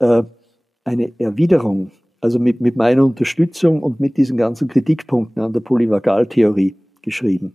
uh, eine Erwiderung, also mit, mit meiner Unterstützung und mit diesen ganzen Kritikpunkten an der Polyvagaltheorie geschrieben.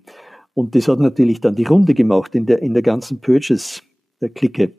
Und das hat natürlich dann die Runde gemacht in der, in der ganzen Purchase-Clique.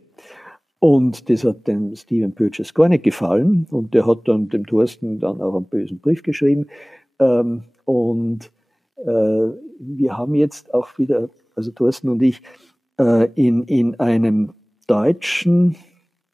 Und das hat dem Stephen Purchase gar nicht gefallen. Und der hat dann dem Thorsten dann auch einen bösen Brief geschrieben. Ähm, und äh, wir haben jetzt auch wieder, also Thorsten und ich, äh, in, in einem deutschen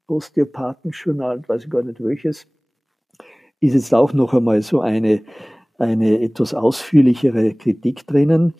Osteopathenjournal, weiß ich gar nicht welches, ist jetzt auch noch einmal so eine, eine etwas ausführlichere Kritik drinnen,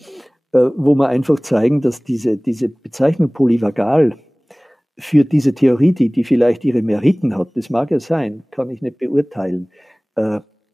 wo wir einfach zeigen, dass diese, diese Bezeichnung polyvagal für diese Theorie, die, die vielleicht ihre Meriten hat, das mag ja sein, kann ich nicht beurteilen,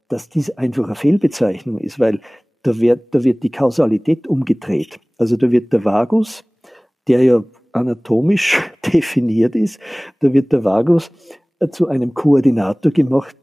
dass dies einfach eine Fehlbezeichnung ist, weil da wird, da wird die Kausalität umgedreht. Also da wird der Vagus, der ja anatomisch definiert ist, da wird der Vagus äh, zu einem Koordinator gemacht,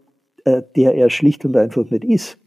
äh, der er schlicht und einfach nicht ist.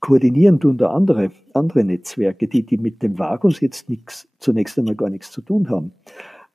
Koordinieren tun da andere, andere Netzwerke, die, die mit dem Vagus jetzt nichts, zunächst einmal gar nichts zu tun haben.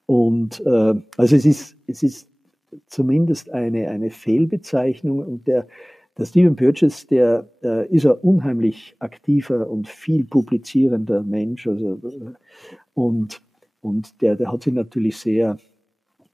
Und äh, also es ist, es ist zumindest eine, eine Fehlbezeichnung und der, der Stephen Purchase, der äh, ist ein unheimlich aktiver und viel publizierender Mensch. Also, äh, und und der, der hat sich natürlich sehr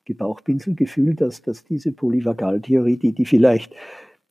gebauchpinselt gefühlt, dass, dass diese Polyvagaltheorie, die, die vielleicht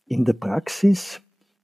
in der Praxis,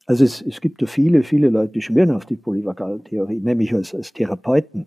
also es, es gibt ja viele, viele Leute, die schwören auf die Polyvagaltheorie, nämlich als, als Therapeuten.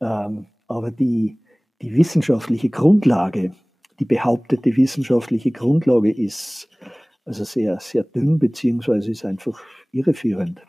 Ähm, aber die, die wissenschaftliche Grundlage, die behauptete wissenschaftliche Grundlage ist also sehr, sehr dünn, beziehungsweise ist einfach irreführend.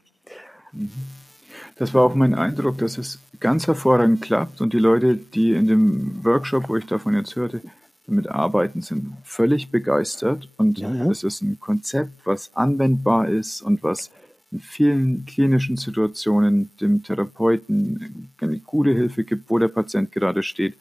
Das war auch mein Eindruck, dass es ganz hervorragend klappt und die Leute, die in dem Workshop, wo ich davon jetzt hörte, damit arbeiten, sind völlig begeistert und ja, ja. es ist ein Konzept, was anwendbar ist und was in vielen klinischen Situationen dem Therapeuten eine gute Hilfe gibt, wo der Patient gerade steht,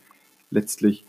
letztlich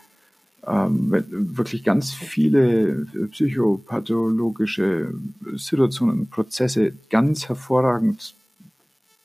ähm, wirklich ganz viele psychopathologische Situationen und Prozesse ganz hervorragend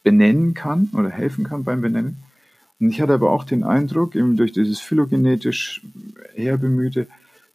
benennen kann oder helfen kann beim Benennen. Und ich hatte aber auch den Eindruck, eben durch dieses phylogenetisch herbemühte,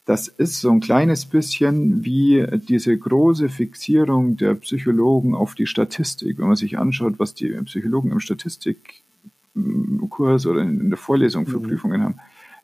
das ist so ein kleines bisschen wie diese große Fixierung der Psychologen auf die Statistik. Wenn man sich anschaut, was die Psychologen im Statistikkurs oder in der Vorlesung für mhm. Prüfungen haben,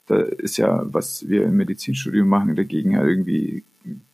da ist ja, was wir im Medizinstudium machen, dagegen ja irgendwie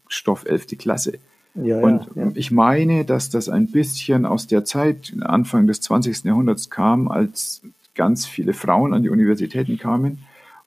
Stoff 11. Klasse. Ja, und ja, ja. ich meine, dass das ein bisschen aus der Zeit, Anfang des 20. Jahrhunderts kam, als ganz viele Frauen an die Universitäten kamen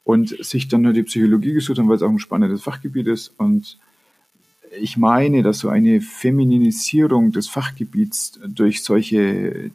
und sich dann nur die Psychologie gesucht haben, weil es auch ein spannendes Fachgebiet ist. Und ich meine, dass so eine Femininisierung des Fachgebiets durch solche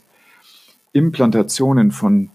Implantationen von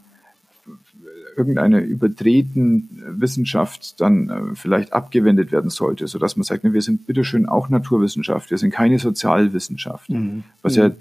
irgendeiner überdrehten Wissenschaft dann äh, vielleicht abgewendet werden sollte, so dass man sagt, ne, wir sind bitteschön auch Naturwissenschaft, wir sind keine Sozialwissenschaft, mhm. was ja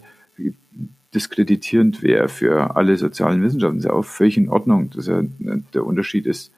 diskreditierend wäre für alle sozialen Wissenschaften, das ist ja auch völlig in Ordnung, dass ja der Unterschied ist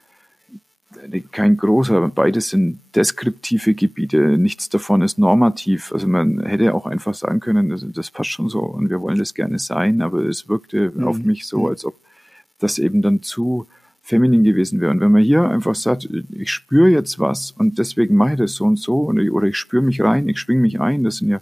kein großer, beides sind deskriptive Gebiete, nichts davon ist normativ. Also man hätte auch einfach sagen können, das, das passt schon so und wir wollen das gerne sein, aber es wirkte mhm. auf mich so, mhm. als ob das eben dann zu feminin gewesen wäre. Und wenn man hier einfach sagt, ich spüre jetzt was und deswegen mache ich das so und so, oder, oder ich spüre mich rein, ich schwinge mich ein, das sind ja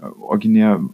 äh, originär,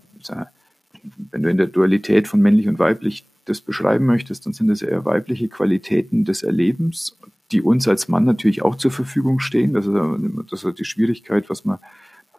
wenn du in der Dualität von männlich und weiblich das beschreiben möchtest, dann sind das eher weibliche Qualitäten des Erlebens, die uns als Mann natürlich auch zur Verfügung stehen. Das ist, das ist die Schwierigkeit, was man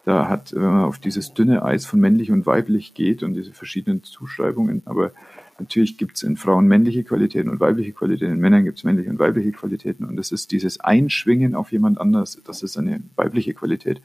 da hat, wenn man auf dieses dünne Eis von männlich und weiblich geht und diese verschiedenen Zuschreibungen. Aber Natürlich gibt es in Frauen männliche Qualitäten und weibliche Qualitäten, in Männern gibt es männliche und weibliche Qualitäten. Und das ist dieses Einschwingen auf jemand anders, das ist eine weibliche Qualität.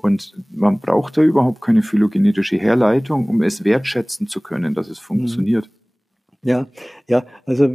Und man braucht da überhaupt keine phylogenetische Herleitung, um es wertschätzen zu können, dass es mhm. funktioniert. Ja, ja, also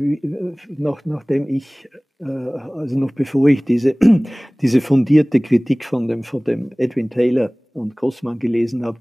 noch, nachdem ich, äh, also noch bevor ich diese, diese fundierte Kritik von dem, von dem Edwin Taylor und Grossmann gelesen habe,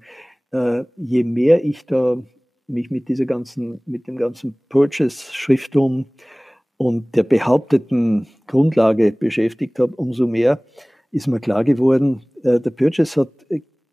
äh, je mehr ich da mich mit dieser ganzen, mit dem ganzen Purchase-Schrifttum und der behaupteten Grundlage beschäftigt habe, umso mehr ist mir klar geworden, äh, der Purchase hat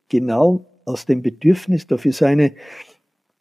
genau aus dem Bedürfnis dafür seine,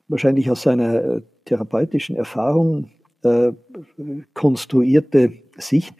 wahrscheinlich aus seiner äh, therapeutischen Erfahrung äh, konstruierte Sicht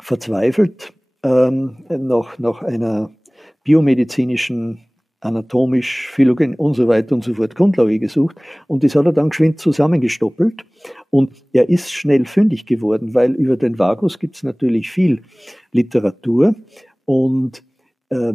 verzweifelt ähm, nach, nach einer biomedizinischen anatomisch, Phylogenie und so weiter und so fort Grundlage gesucht. Und das hat er dann geschwind zusammengestoppelt. Und er ist schnell fündig geworden, weil über den Vagus gibt es natürlich viel Literatur. Und äh,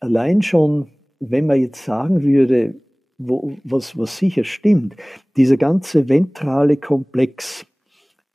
allein schon, wenn man jetzt sagen würde, wo, was, was sicher stimmt, dieser ganze ventrale Komplex,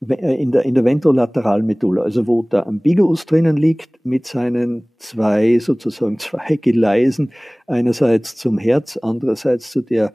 äh, in der, in der ventrolateralen Medulla, also wo der Ambiguus drinnen liegt, mit seinen zwei, sozusagen zwei Gleisen, einerseits zum Herz, andererseits zu der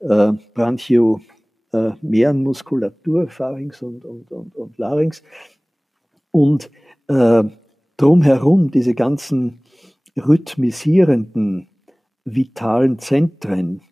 äh, Branchio äh, Meerenmuskulatur, Pharynx und, und, und, und Larynx. Und äh, drumherum diese ganzen rhythmisierenden, vitalen Zentren,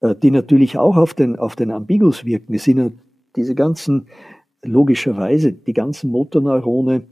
äh, die natürlich auch auf den, auf den Ambigus wirken. Es sind ja diese ganzen logischerweise die ganzen Motorneurone,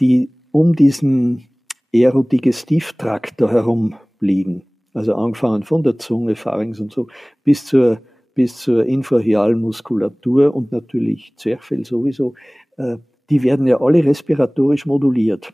die um diesen Aerodigestivtrakt da herum liegen. Also angefangen von der Zunge, Pharynx und so, bis zur, bis zur infrahialen Muskulatur und natürlich Zwerchfell sowieso, äh, die werden ja alle respiratorisch moduliert.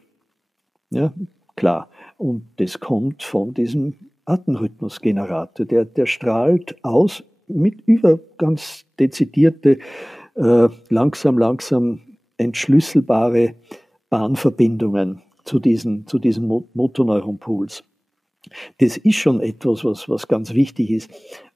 Ja, klar. Und das kommt von diesem Atemrhythmusgenerator. Der, der strahlt aus mit über ganz dezidierte äh, langsam, langsam entschlüsselbare Bahnverbindungen zu diesen, zu diesen Motorneuronpools. Das ist schon etwas, was, was ganz wichtig ist,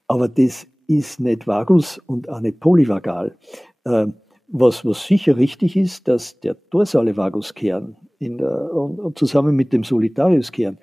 aber das ist nicht vagus und auch nicht polyvagal. Äh, was, was sicher richtig ist, dass der dorsale Vaguskern in der, und, zusammen mit dem Solitariuskern,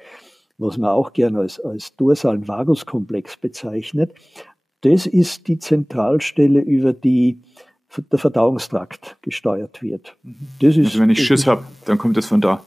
was man auch gerne als, als dorsalen Vaguskomplex bezeichnet, das ist die Zentralstelle, über die der Verdauungstrakt gesteuert wird. Das ist, also wenn ich Schiss habe, dann kommt das von da.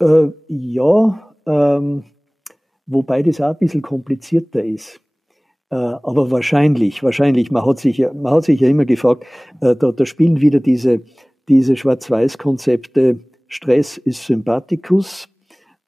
Äh, ja, ähm, wobei das auch ein bisschen komplizierter ist. Äh, aber wahrscheinlich, wahrscheinlich, man hat sich ja, man hat sich ja immer gefragt, äh, da, da spielen wieder diese, diese Schwarz-Weiß-Konzepte, Stress ist Sympathikus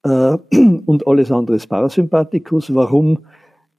äh, und alles andere ist Parasympathikus. Warum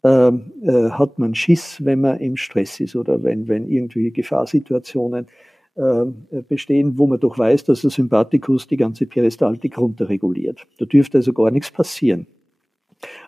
ähm, äh, hat man Schiss, wenn man im Stress ist oder wenn, wenn irgendwie Gefahrsituationen äh, bestehen, wo man doch weiß, dass der Sympathikus die ganze Peristaltik runterreguliert. Da dürfte also gar nichts passieren.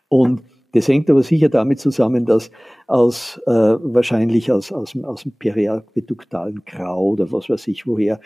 Und das hängt aber sicher damit zusammen, dass aus, äh, wahrscheinlich aus, aus, aus dem periaqueduktalen Grau oder was weiß ich woher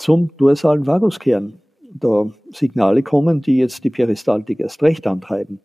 zum dorsalen Vaguskern da Signale kommen, die jetzt die Peristaltik erst recht antreiben.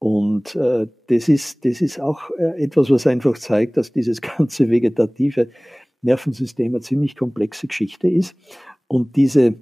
Und äh, das, ist, das ist auch äh, etwas, was einfach zeigt, dass dieses ganze vegetative Nervensystem eine ziemlich komplexe Geschichte ist. Und diese,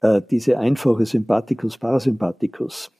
äh, diese einfache Sympathikus-Parasympathikus,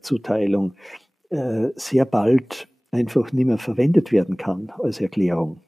Zuteilung sehr bald einfach nicht mehr verwendet werden kann als Erklärung.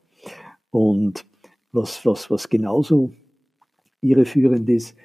Und was, was, was genauso irreführend ist,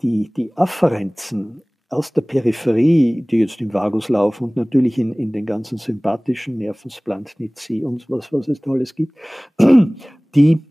die, die Afferenzen aus der Peripherie, die jetzt im Vagus laufen und natürlich in, in den ganzen sympathischen Nerven, Splantnici und was, was es da alles gibt, die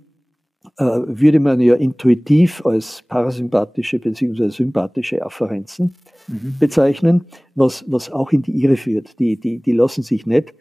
äh, würde man ja intuitiv als parasympathische bzw. sympathische Afferenzen mhm. bezeichnen, was, was auch in die Irre führt. Die, die, die lassen sich nicht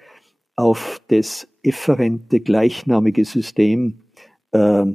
auf das efferente gleichnamige System äh,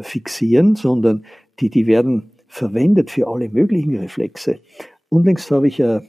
fixieren, sondern die, die werden verwendet für alle möglichen Reflexe. Unlängst habe ich ein,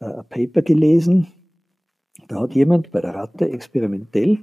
ein Paper gelesen, da hat jemand bei der Ratte experimentell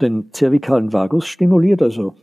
den zervikalen Vagus stimuliert, also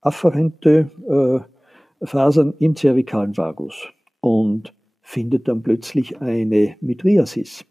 afferente äh, Fasern im zervikalen Vagus und findet dann plötzlich eine Mitriasis.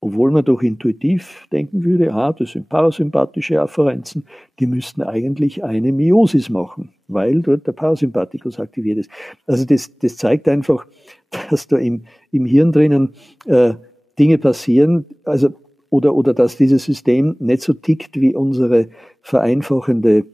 Obwohl man doch intuitiv denken würde, ah, das sind parasympathische Afferenzen, die müssten eigentlich eine Miosis machen, weil dort der Parasympathikus aktiviert ist. Also das, das zeigt einfach, dass da im, im Hirn drinnen äh, Dinge passieren, also oder, oder dass dieses System nicht so tickt wie unsere vereinfachende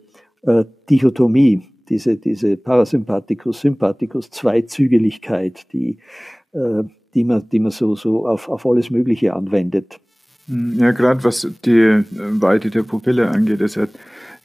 äh, Dichotomie, diese, diese Parasympathikus-Sympathikus-Zweizügeligkeit, die äh, die man, die man so, so auf, auf alles Mögliche anwendet. Hm, ja, gerade was die äh, Weite der Pupille angeht, ist ja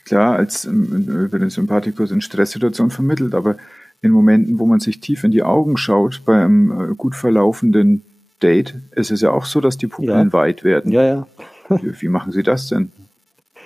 klar als ähm, über den Sympathikus in Stresssituationen vermittelt, aber in Momenten, wo man sich tief in die Augen schaut, bei einem äh, gut verlaufenden Date, ist es ja auch so, dass die Pupillen ja. weit werden. Ja, ja. Wie machen Sie das denn?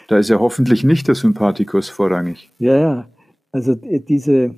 Da ist ja hoffentlich nicht der Sympathikus vorrangig. Ja, ja. Also äh, diese,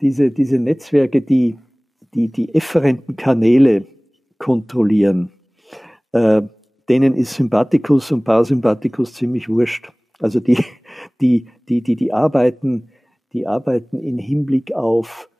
diese, diese Netzwerke, die, die die efferenten Kanäle kontrollieren, äh, denen ist Sympathikus und Parasympathikus ziemlich wurscht. Also die, die, die, die, die arbeiten, die arbeiten in Hinblick auf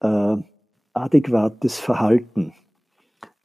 äh, adäquates Verhalten.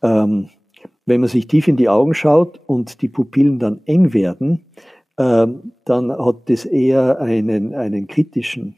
Ähm, wenn man sich tief in die Augen schaut und die Pupillen dann eng werden, ähm, dann hat das eher einen, einen kritischen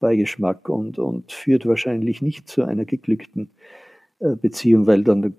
Beigeschmack und, und führt wahrscheinlich nicht zu einer geglückten äh, Beziehung, weil dann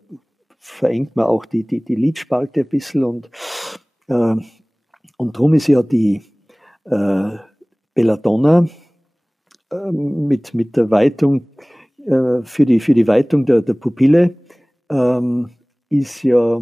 verengt man auch die, die, die Lidspalte ein bisschen und, äh, und darum ist ja die äh, Belladonna äh, mit, mit der Weitung, äh, für, die, für die Weitung der, der Pupille ähm, ist, ja,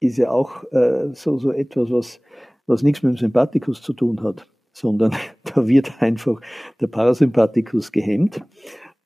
ist ja auch äh, so, so etwas, was, was nichts mit dem Sympathikus zu tun hat sondern da wird einfach der Parasympathikus gehemmt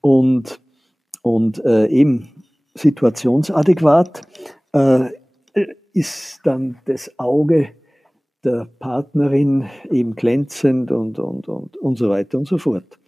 und, und äh, eben situationsadäquat äh, ist dann das Auge der Partnerin eben glänzend und, und, und, und so weiter und so fort.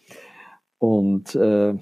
Und äh,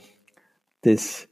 das,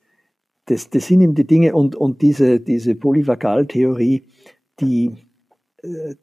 das, das sind eben die Dinge und, und diese, diese Polyvagaltheorie, die, äh,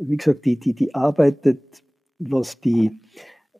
wie gesagt, die, die, die arbeitet was die,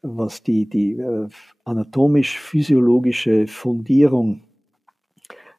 was die, die äh, anatomisch-physiologische Fundierung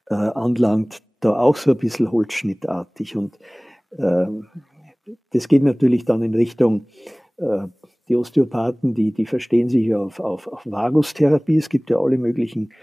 äh, anlangt, da auch so ein bisschen holzschnittartig. Und äh, das geht natürlich dann in Richtung, äh, die Osteopathen, die, die verstehen sich auf, auf, auf Vagustherapie. Es gibt ja alle möglichen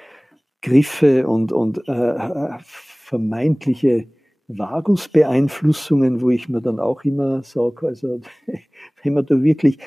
Griffe und, und äh, vermeintliche Vagusbeeinflussungen, wo ich mir dann auch immer sage, also wenn man da wirklich,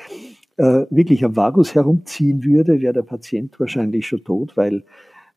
äh, wirklich am Vagus herumziehen würde, wäre der Patient wahrscheinlich schon tot, weil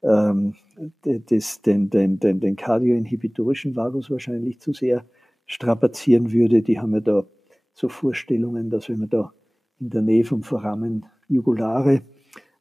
ähm, das, den, den, den, den kardioinhibitorischen Vagus wahrscheinlich zu sehr strapazieren würde. Die haben ja da so Vorstellungen, dass wenn man da in der Nähe vom Foramen jugulare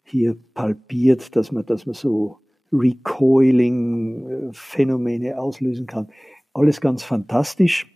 hier palpiert, dass man, dass man so Recoiling-Phänomene auslösen kann. Alles ganz fantastisch,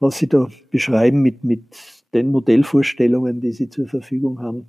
was Sie da beschreiben mit, mit den Modellvorstellungen, die Sie zur Verfügung haben.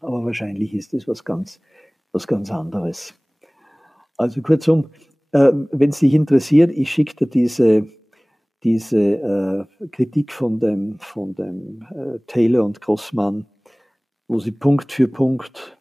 Aber wahrscheinlich ist es was ganz, was ganz anderes. Also kurzum, äh, wenn es dich interessiert, ich schicke dir diese, diese äh, Kritik von dem, von dem äh, Taylor und Grossmann, wo sie Punkt für Punkt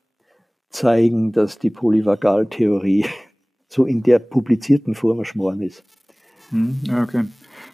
zeigen, dass die Polyvagaltheorie so in der publizierten Form erschmoren ist. Hm, okay.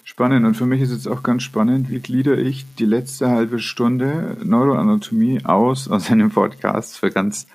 Spannend. Und für mich ist jetzt auch ganz spannend, wie glieder ich die letzte halbe Stunde Neuroanatomie aus aus einem Podcast für ganz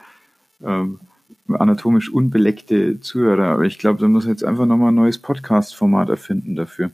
ähm, anatomisch unbeleckte Zuhörer, aber ich glaube, da muss jetzt einfach nochmal ein neues Podcast-Format erfinden dafür.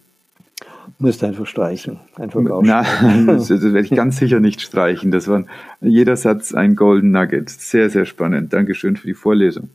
Du musst einfach streichen. Einfach Nein, das, das werde ich ganz sicher nicht streichen. Das war jeder Satz ein Golden Nugget. Sehr, sehr spannend. Dankeschön für die Vorlesung.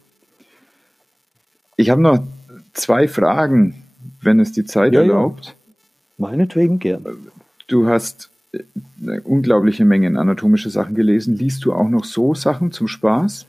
Ich habe noch zwei Fragen, wenn es die Zeit ja, erlaubt. Ja. Meinetwegen gern. Du hast eine unglaubliche Menge anatomische Sachen gelesen. Liest du auch noch so Sachen zum Spaß?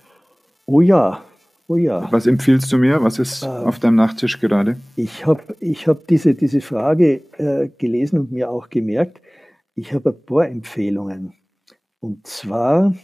Oh ja, oh ja. Was empfiehlst du mir? Was ist äh, auf deinem Nachttisch gerade? Ich habe ich hab diese, diese Frage äh, gelesen und mir auch gemerkt. Ich habe ein paar Empfehlungen. Und zwar,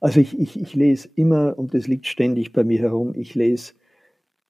also ich, ich, ich lese immer, und das liegt ständig bei mir herum, ich lese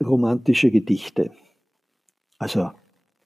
romantische Gedichte. Also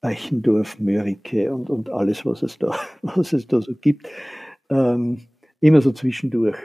Eichendorf, Mörike und, und alles, was es da, was es da so gibt. Ähm, immer so zwischendurch.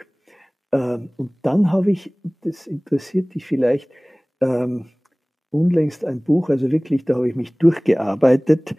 Ähm, und dann habe ich, das interessiert dich vielleicht, ähm, unlängst ein Buch, also wirklich, da habe ich mich durchgearbeitet,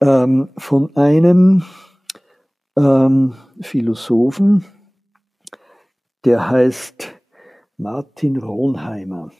ähm, von einem ähm, Philosophen, der heißt Martin Ronheimer.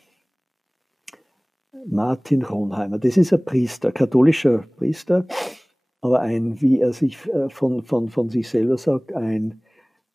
Martin Ronheimer. Das ist ein Priester, katholischer Priester, aber ein, wie er sich äh, von, von, von sich selber sagt, ein,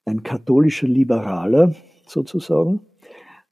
ein katholischer Liberaler sozusagen.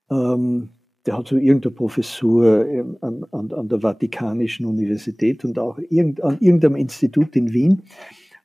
Ähm, der hat so irgendeine Professur an, an, an, der Vatikanischen Universität und auch irgend, an irgendeinem Institut in Wien.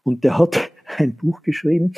Und der hat ein Buch geschrieben,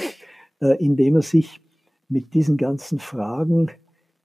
äh, in dem er sich mit diesen ganzen Fragen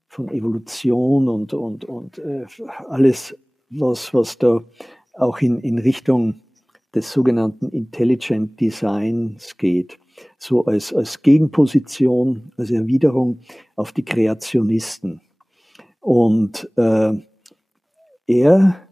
von Evolution und, und, und äh, alles, was, was da auch in, in Richtung des sogenannten Intelligent Designs geht. So als, als Gegenposition, als Erwiderung auf die Kreationisten. Und äh, er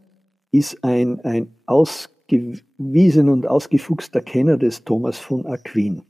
ist ein, ein ausgewiesen und ausgefuchster Kenner des Thomas von Aquin.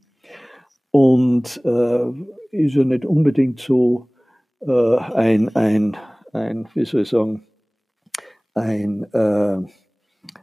Und äh, ist ja nicht unbedingt so äh, ein, ein, ein, wie soll ich sagen, ein, äh,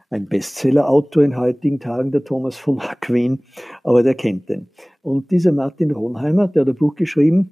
ein Bestseller-Autor in heutigen Tagen, der Thomas von Aquin, aber der kennt den. Und dieser Martin Ronheimer, der hat ein Buch geschrieben,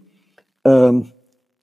ähm,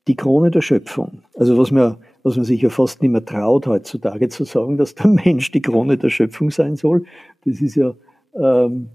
Die Krone der Schöpfung. Also was man, was man sich ja fast nicht mehr traut heutzutage zu sagen, dass der Mensch die Krone der Schöpfung sein soll. Das ist ja ähm,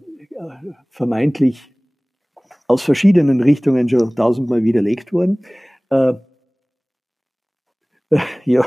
vermeintlich aus verschiedenen Richtungen schon tausendmal widerlegt worden. Äh, ja,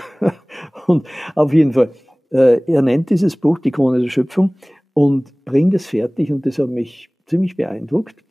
und auf jeden Fall, äh, er nennt dieses Buch Die Krone der Schöpfung und bringt es fertig, und das hat mich ziemlich beeindruckt,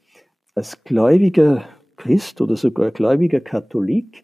als gläubiger Christ oder sogar gläubiger Katholik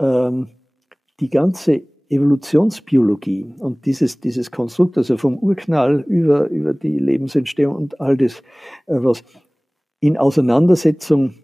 ähm, die ganze Evolutionsbiologie und dieses, dieses Konstrukt, also vom Urknall über, über die Lebensentstehung und all das, äh, was in Auseinandersetzung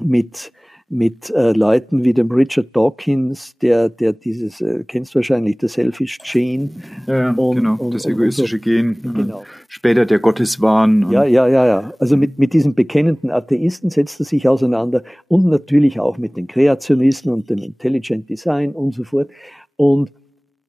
mit mit äh, Leuten wie dem Richard Dawkins, der, der dieses, äh, kennst du wahrscheinlich, der Selfish Gene. Ja, und, genau, und, das egoistische und Gen. Genau. Später der Gotteswahn. Ja, ja, ja, ja. Also mit, mit diesen bekennenden Atheisten setzt er sich auseinander und natürlich auch mit den Kreationisten und dem Intelligent Design und so fort. Und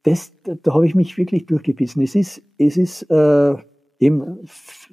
das, da, da habe ich mich wirklich durchgebissen. Es ist, es ist äh, eben,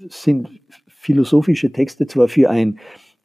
sind philosophische Texte zwar für ein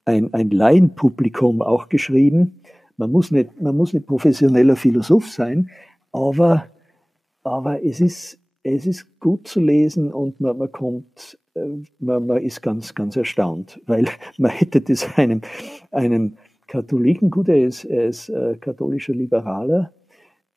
ein, ein Laienpublikum auch geschrieben. Man muss, nicht, man muss nicht professioneller Philosoph sein, aber, aber es, ist, es ist gut zu lesen und man, man kommt, äh, man, man ist ganz, ganz erstaunt, weil man hätte das einem, einem Katholiken, gut, er ist, er ist äh, katholischer Liberaler,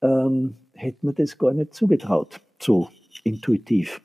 ähm, hätte man das gar nicht zugetraut, so intuitiv.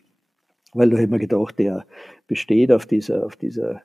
Weil da hätte man gedacht, der besteht auf dieser, auf dieser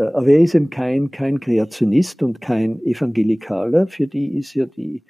aber er ist eben kein, kein Kreationist und kein Evangelikaler. Für die ist ja die,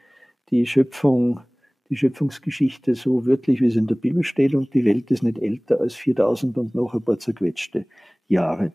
die Schöpfung, die Schöpfungsgeschichte so wörtlich, wie es in der Bibel steht, und die Welt ist nicht älter als 4000 und noch ein paar zerquetschte Jahre.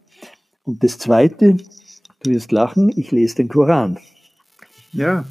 Und das Zweite, du wirst lachen, ich lese den Koran. Ja.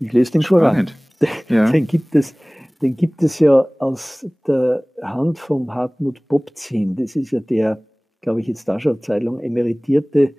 Ich lese den Spannend. Koran. Ja. Den, gibt es, den gibt es ja aus der Hand vom Hartmut Bobzin. Das ist ja der glaube ich, jetzt da schon eine Zeit lang emeritierte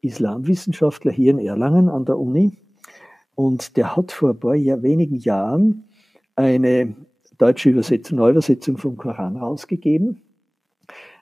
Islamwissenschaftler hier in Erlangen an der Uni. Und der hat vor ein paar Jahr, wenigen Jahren eine deutsche Übersetzung, Neuübersetzung vom Koran rausgegeben,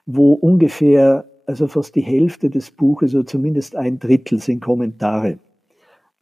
wo ungefähr, also fast die Hälfte des Buches, oder zumindest ein Drittel sind Kommentare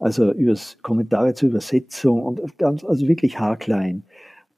also übers Kommentare zur Übersetzung und ganz, also wirklich haarklein.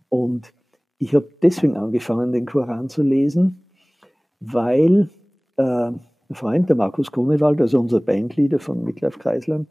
Und ich habe deswegen angefangen, den Koran zu lesen, weil ein Freund, der Markus Grunewald, also unser Bandleader von Midlife Kreisler,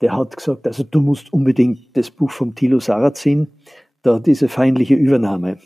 der hat gesagt, also du musst unbedingt das Buch vom Thilo Sarrazin, da diese feindliche Übernahme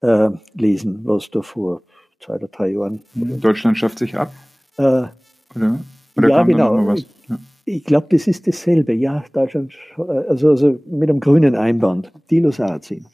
äh, lesen, was da vor zwei oder drei Jahren. Deutschland schafft sich ab? Äh, oder? oder ja, genau. Ja. Ich glaube, das ist dasselbe. Ja, Deutschland, also, also mit einem grünen Einband, Thilo Sarrazin,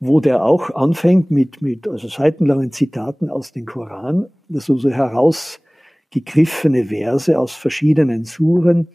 wo der auch anfängt mit, mit also seitenlangen Zitaten aus dem Koran, das so, so herausgegriffene Verse aus verschiedenen Suren,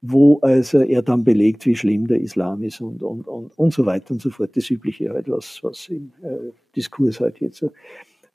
wo also er dann belegt, wie schlimm der Islam ist und, und, und, und so weiter und so fort. Das Übliche halt, was, was im äh, Diskurs halt jetzt so.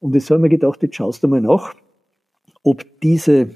Und jetzt habe ich mir gedacht, jetzt schaust du mal nach, ob diese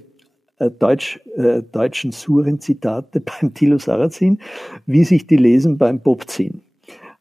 äh, Deutsch, äh, deutschen Suren-Zitate beim Thilo Sarrazin, wie sich die lesen beim Bob ziehen.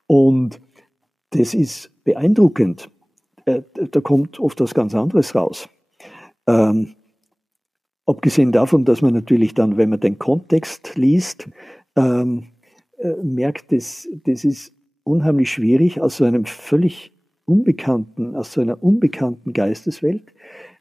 Und das ist beeindruckend. Äh, da kommt oft was ganz anderes raus. Ähm, Abgesehen davon, dass man natürlich dann, wenn man den Kontext liest, ähm, äh, merkt, dass das ist unheimlich schwierig, aus so einem völlig unbekannten, aus so einer unbekannten Geisteswelt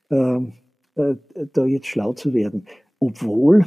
ähm, äh, da jetzt schlau zu werden. Obwohl,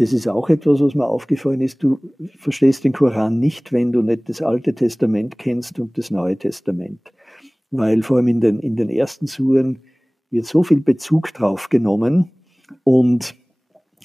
das ist auch etwas, was mir aufgefallen ist, du verstehst den Koran nicht, wenn du nicht das Alte Testament kennst und das Neue Testament. Weil vor allem in den, in den ersten Suren wird so viel Bezug drauf genommen, und,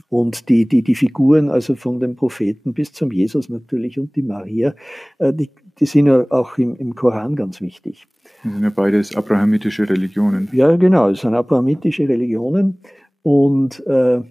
und die, die, die Figuren, also von den Propheten bis zum Jesus natürlich und die Maria, äh, die, die sind ja auch im, im Koran ganz wichtig. Das sind ja beides abrahamitische Religionen. Ja, genau, es sind abrahamitische Religionen. Und äh,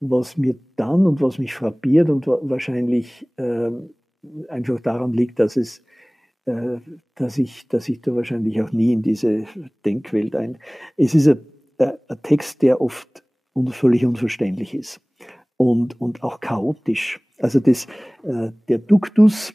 was mir dann und was mich frappiert und wahrscheinlich äh, einfach daran liegt, dass es äh, dass ich, dass ich da wahrscheinlich auch nie in diese Denkwelt ein. Es ist ein, ein Text, der oft und völlig unverständlich ist und, und auch chaotisch. Also das, äh, der Duktus,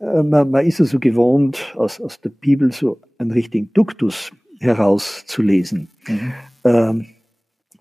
äh, man, man ist also gewohnt, aus, aus der Bibel so einen richtigen Duktus herauszulesen. Mhm. Ähm,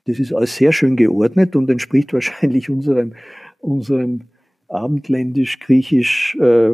das ist alles sehr schön geordnet und entspricht wahrscheinlich unserem, unserem abendländisch-griechisch äh,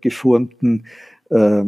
geformten äh,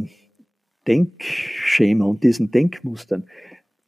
Denkschema und diesen Denkmustern.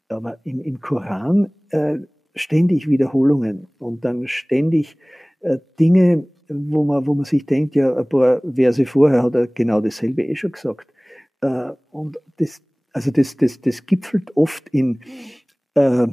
Aber im, im Koran äh, ständig Wiederholungen und dann ständig äh, Dinge, wo man, wo man sich denkt, ja, ein paar Verse vorher hat er genau dasselbe eh schon gesagt. Äh, und das, also das, das, das gipfelt oft in, äh,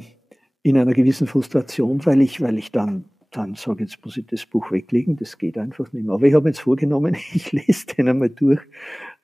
in einer gewissen Frustration, weil ich, weil ich dann, dann sage, jetzt muss ich das Buch weglegen, das geht einfach nicht mehr. Aber ich habe mir jetzt vorgenommen, ich lese den einmal durch,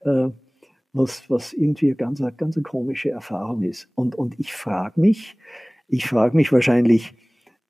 äh, was, was irgendwie eine ganz, eine ganz komische Erfahrung ist. Und, und ich frage mich, ich frage mich wahrscheinlich,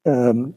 ähm,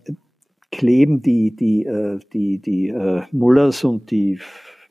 kleben die, die, äh, die, die äh, Mullahs und die,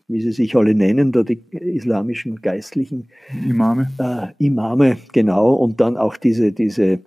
wie sie sich alle nennen, da die islamischen Geistlichen Imame. Äh, Imame, genau, und dann auch diese, diese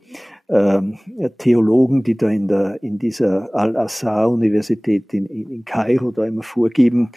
Theologen, die da in, der, in dieser Al-Azhar-Universität in, in Kairo da immer vorgeben,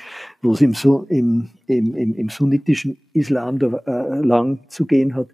wo es im, im, im, im, sunnitischen Islam da äh, lang zu gehen hat.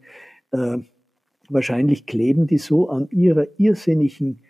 Äh, Wahrscheinlich kleben die so an ihrer irrsinnigen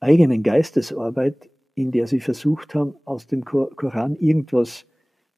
eigenen Geistesarbeit, in der sie versucht haben, aus dem Koran irgendwas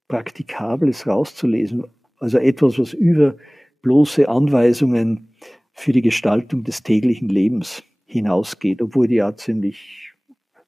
Praktikables rauszulesen. Also etwas, was über bloße Anweisungen für die Gestaltung des täglichen Lebens hinausgeht, obwohl die ja ziemlich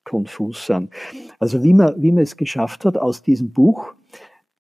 konfus sind. Also wie man, wie man es geschafft hat, aus diesem Buch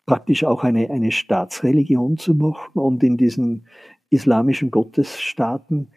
praktisch auch eine, eine Staatsreligion zu machen und in diesen islamischen Gottesstaaten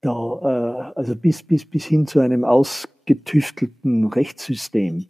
da, äh, also bis, bis, bis hin zu einem ausgetüftelten Rechtssystem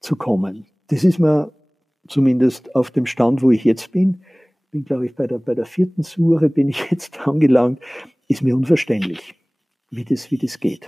zu kommen. Das ist mir zumindest auf dem Stand, wo ich jetzt bin, bin glaube ich bei der, bei der vierten Sure bin ich jetzt angelangt, ist mir unverständlich, wie das, wie das geht.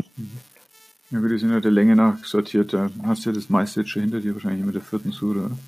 Ja, wir sind ja der Länge nach sortiert, da hast du ja das meiste jetzt schon hinter dir, wahrscheinlich mit der vierten Sure, oder?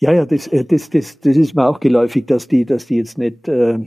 Ja, ja, das, äh, das, das, das ist mir auch geläufig, dass die, dass die jetzt nicht äh,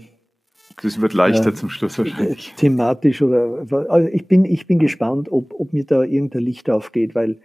das wird leichter äh, zum Schluss wahrscheinlich. Thematisch oder also ich bin, ich bin gespannt, ob, ob mir da irgendein Licht aufgeht, weil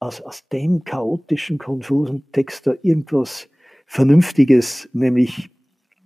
aus, aus dem chaotischen, konfusen Text da irgendwas Vernünftiges, nämlich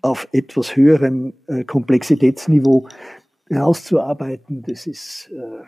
auf etwas höherem äh, Komplexitätsniveau herauszuarbeiten, das ist, äh,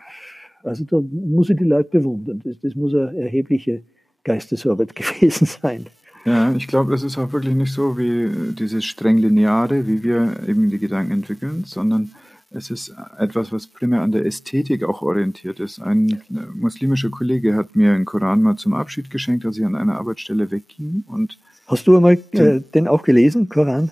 Also da muss ich die Leute bewundern. Das, das muss eine erhebliche Geistesarbeit gewesen sein. Ja, ich glaube, das ist auch wirklich nicht so wie dieses streng lineare, wie wir eben die Gedanken entwickeln, sondern es ist etwas, was primär an der Ästhetik auch orientiert ist. Ein muslimischer Kollege hat mir einen Koran mal zum Abschied geschenkt, als ich an einer Arbeitsstelle wegging. Und Hast du einmal äh, den auch gelesen, Koran?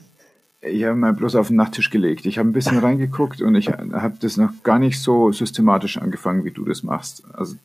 Ich habe mal bloß auf den Nachttisch gelegt. Ich habe ein bisschen reingeguckt und ich habe das noch gar nicht so systematisch angefangen, wie du das machst. Also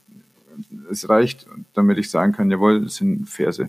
es reicht, damit ich sagen kann, jawohl, das sind Verse.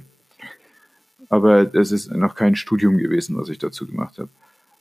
Aber es ist noch kein Studium gewesen, was ich dazu gemacht habe.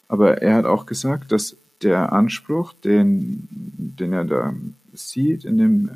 Aber er hat auch gesagt, dass der Anspruch, den, den er da sieht in dem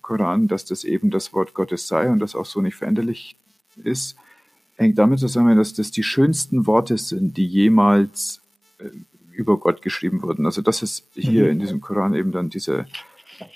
Koran, dass das eben das Wort Gottes sei und das auch so nicht veränderlich ist, hängt damit zusammen, dass das die schönsten Worte sind, die jemals äh, über Gott geschrieben wurden. Also das ist hier mhm. in diesem Koran eben dann diese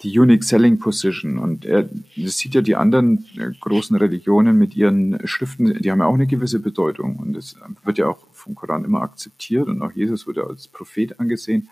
die Unique Selling Position. Und er das sieht ja die anderen äh, großen Religionen mit ihren Schriften, die haben ja auch eine gewisse Bedeutung. Und es wird ja auch vom Koran immer akzeptiert und auch Jesus wurde als Prophet angesehen.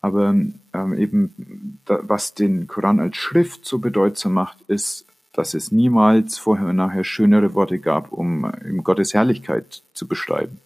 Aber ähm, eben, da, was den Koran als Schrift so bedeutsam macht, ist, dass es niemals vorher und nachher schönere Worte gab, um Gottes Herrlichkeit zu beschreiben.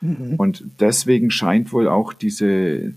Mhm. Und deswegen scheint wohl auch diese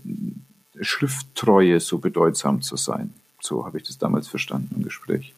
Schrifttreue so bedeutsam zu sein. So habe ich das damals verstanden im Gespräch.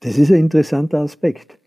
Das ist ein interessanter Aspekt,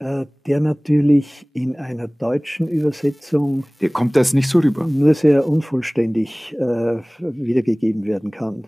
äh, der natürlich in einer deutschen Übersetzung. Der kommt das nicht so rüber. Nur sehr unvollständig äh, wiedergegeben werden kann.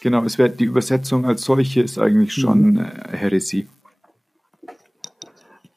Genau, es wird die Übersetzung als solche ist eigentlich schon mhm. Äh, Heresie.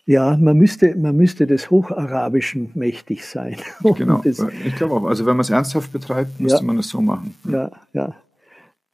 Ja, man müsste, man müsste des Hocharabischen mächtig sein. Genau, das, ich glaube auch. Also wenn man es ernsthaft betreibt, müsste ja, man das so machen. Ja, ja.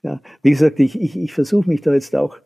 ja. Wie gesagt, ich, ich, ich versuche mich da jetzt auch,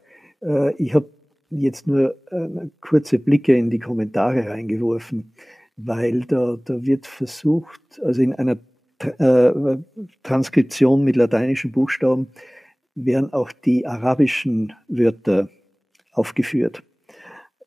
äh, ich habe jetzt nur äh, kurze Blicke in die Kommentare reingeworfen, weil da, da wird versucht, also in einer äh, Transkription mit lateinischen Buchstaben werden auch die arabischen Wörter aufgeführt.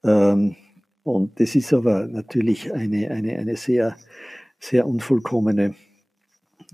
Ähm, und das ist aber natürlich eine, eine, eine sehr, sehr unvollkommene,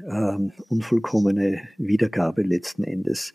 ähm, unvollkommene Wiedergabe letzten Endes.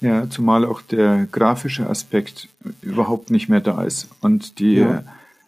Ja, zumal auch der grafische Aspekt überhaupt nicht mehr da ist. Und die ja.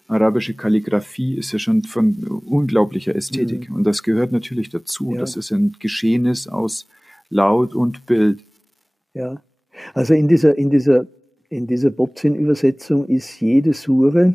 arabische Kalligraphie ist ja schon von unglaublicher Ästhetik. Mhm. Und das gehört natürlich dazu. Ja. Das ist ein Geschehnis aus Laut und Bild. Ja, also in dieser, in dieser in dieser Bobzin-Übersetzung ist jede Sure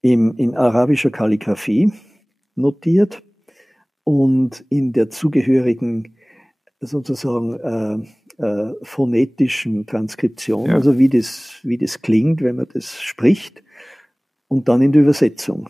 im, in arabischer Kalligraphie notiert und in der zugehörigen sozusagen äh, äh, phonetischen Transkription, ja. also wie das, wie das klingt, wenn man das spricht, und dann in der Übersetzung.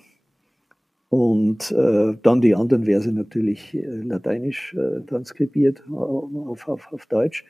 Und äh, dann die anderen Verse natürlich äh, lateinisch äh, transkribiert auf, auf, auf Deutsch.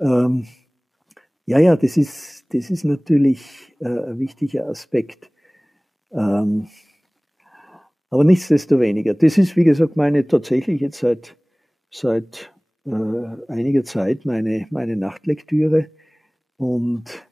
Ähm, ja, ja, das ist, das ist natürlich äh, ein wichtiger Aspekt. Ähm, aber nichtsdestoweniger, das ist, wie gesagt, meine tatsächlich jetzt seit, seit äh, einiger Zeit meine, meine Nachtlektüre. Und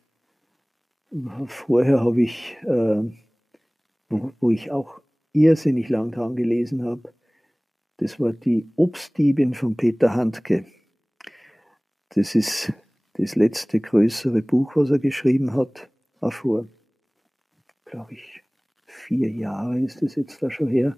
vorher habe ich, äh, wo, wo, ich auch irrsinnig lang dran gelesen habe, das war die Obstdiebin von Peter Handke. Das ist das letzte größere Buch, was er geschrieben hat, vor, glaube ich, vier Jahre ist es jetzt da schon her.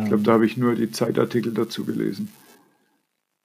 Ich glaube, da habe ich nur die Zeitartikel dazu gelesen.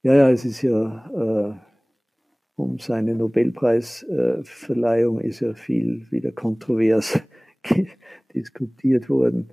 Ja, ja, es ist ja äh, um seine Nobelpreisverleihung ist ja viel wieder kontrovers diskutiert worden.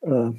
Äh,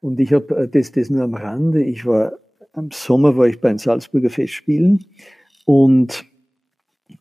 und ich habe äh, das, das nur am Rande. Ich war am Sommer war ich beim Salzburger Festspielen und,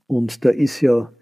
und da ist ja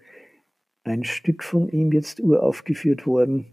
ein Stück von ihm jetzt uraufgeführt worden.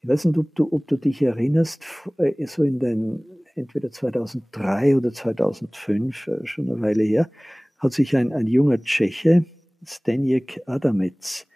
Ich weiß nicht, ob du, ob du dich erinnerst, äh, so in den, entweder 2003 oder 2005, äh, schon eine Weile her, hat sich ein, ein junger Tscheche, Stenjek Adamec,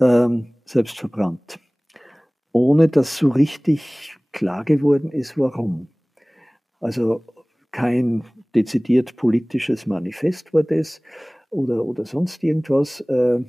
ähm, selbst verbrannt. Ohne dass so richtig klar geworden ist, warum. Also kein dezidiert politisches Manifest war das oder, oder sonst irgendwas. Äh,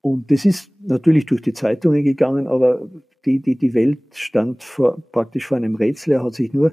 und das ist natürlich durch die Zeitungen gegangen, aber die, die, die Welt stand vor, praktisch vor einem Rätsel. Er hat sich nur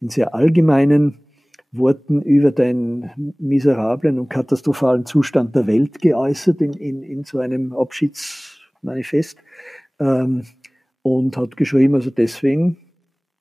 in sehr allgemeinen Worten über den miserablen und katastrophalen Zustand der Welt geäußert in, in, in so einem Abschiedsmanifest ähm, und hat geschrieben, also deswegen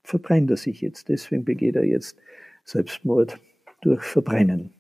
verbrennt er sich jetzt, deswegen begeht er jetzt Selbstmord durch Verbrennen.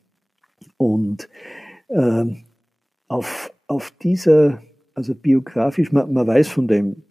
Und ähm, auf, auf dieser, also biografisch, man, man weiß von dem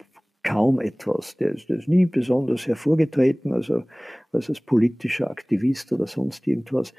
kaum etwas. Der ist, der ist nie besonders hervorgetreten, also, also als politischer Aktivist oder sonst irgendwas.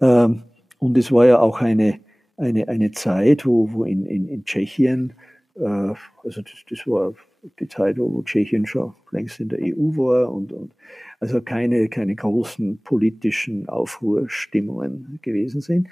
Ähm, und es war ja auch eine, eine, eine Zeit, wo, wo in, in, in Tschechien, äh, also das, das war die Zeit, wo, Tschechien schon längst in der EU war und, und also keine, keine großen politischen Aufruhrstimmungen gewesen sind.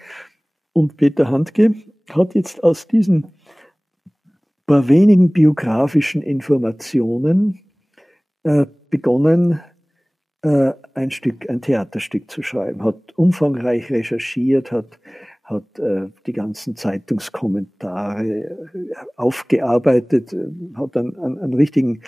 Und Peter Handke hat jetzt aus diesen paar wenigen biografischen Informationen äh, begonnen, äh, ein Stück, ein Theaterstück zu schreiben, hat umfangreich recherchiert, hat, hat äh, die ganzen Zeitungskommentare äh, aufgearbeitet, äh, hat einen, einen, einen richtigen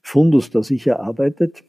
Fundus da sich erarbeitet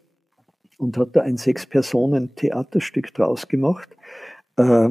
und hat da ein Sechs-Personen-Theaterstück draus gemacht, äh,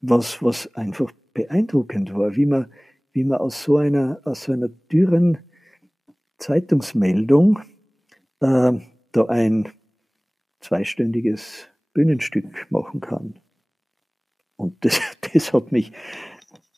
was, was einfach beeindruckend war, wie man wie man aus so einer, aus so einer dürren Zeitungsmeldung äh, da ein zweistündiges Bühnenstück machen kann. Und das, das, hat mich,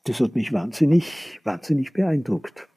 das hat mich wahnsinnig, wahnsinnig beeindruckt.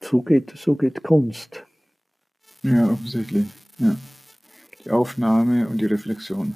So geht, so geht Kunst. Ja, offensichtlich. Ja. Die Aufnahme und die Reflexion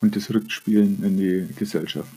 und das Rückspielen in die Gesellschaft.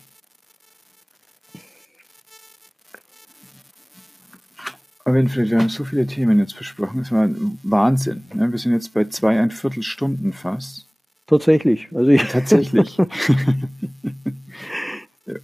Aber Winfried, wir haben so viele Themen jetzt besprochen, es war Wahnsinn. Ne? Wir sind jetzt bei zweieinviertel Stunden fast. Tatsächlich. Also ich Tatsächlich.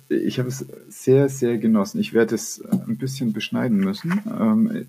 ich habe es sehr, sehr genossen. Ich werde es ein bisschen beschneiden müssen. Ähm,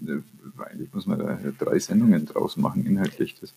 eigentlich muss man da drei Sendungen draus machen, inhaltlich. Das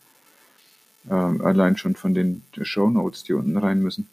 ähm, allein schon von den Show Notes, die unten rein müssen.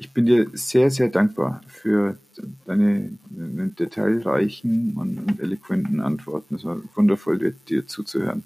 Ich bin dir sehr, sehr dankbar für deine detailreichen und eloquenten Antworten. Es war wundervoll, dir, dir zuzuhören.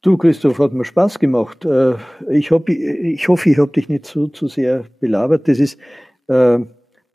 Du, Christoph, hat mir Spaß gemacht. Äh, ich, hab, ich hoffe, ich habe dich nicht zu, zu sehr belabert. Das ist, äh,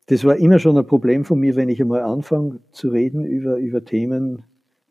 das war immer schon ein Problem von mir, wenn ich einmal anfange zu reden über, über Themen,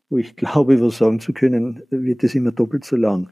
wo ich glaube, was sagen zu können, wird es immer doppelt so lang.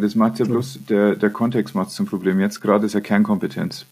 Das macht ja bloß, der, der Kontext macht es zum Problem. Jetzt gerade ist ja Kernkompetenz.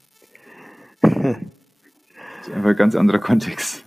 das ist einfach ein ganz anderer Kontext.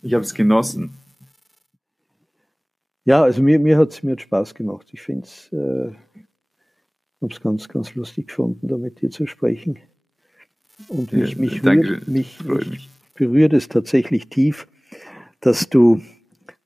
Ich habe es genossen. Ja, also mir, mir hat es mir Spaß gemacht. Ich finde es, äh, habe es ganz, ganz lustig gefunden, da mit dir zu sprechen. Und mich, ja, mich, rührt, mich, mich berührt es tatsächlich tief, dass du,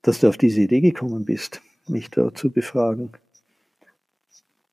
dass du auf diese Idee gekommen bist, mich da zu befragen.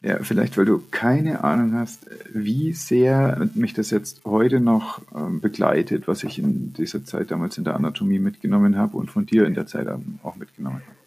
Ja, vielleicht, weil du keine Ahnung hast, wie sehr mich das jetzt heute noch ähm, begleitet, was ich in dieser Zeit damals in der Anatomie mitgenommen habe und von dir in der Zeit auch mitgenommen habe.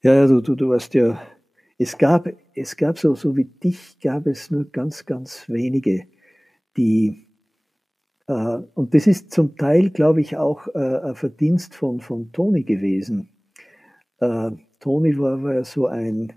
Ja, du, du, du hast ja, es gab, es gab so, so wie dich, gab es nur ganz, ganz wenige, die, äh, und das ist zum Teil, glaube ich, auch äh, ein Verdienst von, von Toni gewesen. Äh, Toni war, war so ein,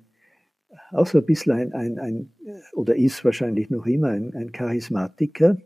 auch so ein bisschen ein, ein, ein oder ist wahrscheinlich noch immer ein, ein Charismatiker,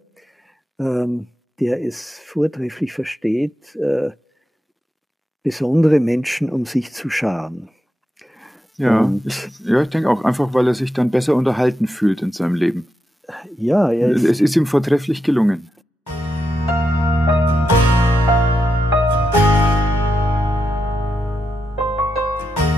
ähm, der es vortrefflich versteht, äh, besondere Menschen um sich zu scharen. Ja, ich, ja, ich denke auch einfach, weil er sich dann besser unterhalten fühlt in seinem Leben. Ja, er ist, es ist ihm vortrefflich gelungen.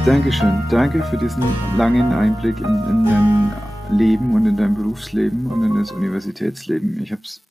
Dankeschön. Danke für diesen langen Einblick in, in dein Leben und in dein Berufsleben und in das Universitätsleben. Ich habe es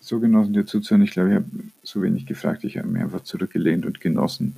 so genossen, dir zuzuhören. Ich glaube, ich habe so wenig gefragt. Ich habe mich einfach zurückgelehnt und genossen.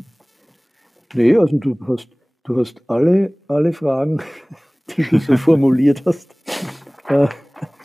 Nee, also du hast, du hast alle, alle Fragen, die du so formuliert hast, äh,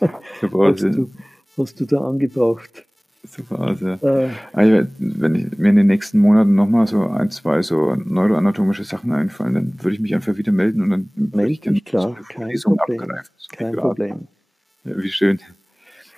hast, du, hast du da angebracht. Super, also, äh, also wenn ich, mir in den nächsten Monaten nochmal so ein, zwei so neuroanatomische Sachen einfallen, dann würde ich mich einfach wieder melden und dann würde ich dann klar, so kein Lesung Problem, abgreifen. Kein Problem. Ja, wie schön.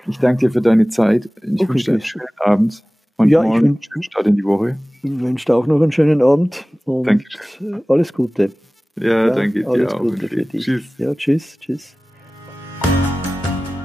Ich danke dir für deine Zeit. Ich okay, wünsche dir einen schönen Abend und ja, morgen einen schönen Start in die Woche. Ich wünsche dir auch noch einen schönen Abend und Dankeschön. alles Gute. Ja, ja danke dir auch. Gute für dich. Tschüss. Ja, tschüss, tschüss.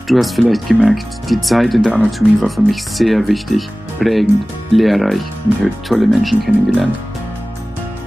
Du hast vielleicht gemerkt, die Zeit in der Anatomie war für mich sehr wichtig, prägend, lehrreich und ich habe tolle Menschen kennengelernt.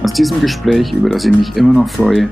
Aus diesem Gespräch, über das ich mich immer noch freue,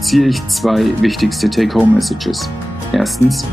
ziehe ich zwei wichtigste Take-Home-Messages. Erstens,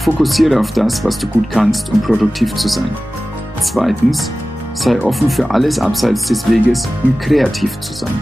fokussiere auf das, was du gut kannst, um produktiv zu sein. Zweitens, sei offen für alles abseits des Weges, um kreativ zu sein.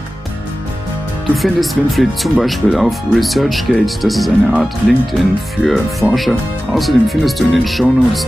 Du findest Winfried zum Beispiel auf ResearchGate, das ist eine Art LinkedIn für Forscher. Außerdem findest du in den Show Notes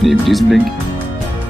neben diesem Link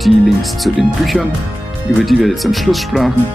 die Links zu den Büchern, über die wir jetzt am Schluss sprachen.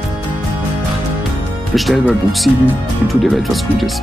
Bestell bei Buch 7 und tu dir etwas Gutes.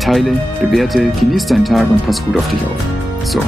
Teile, bewerte, genieß deinen Tag und pass gut auf dich auf. So,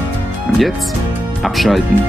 und jetzt abschalten.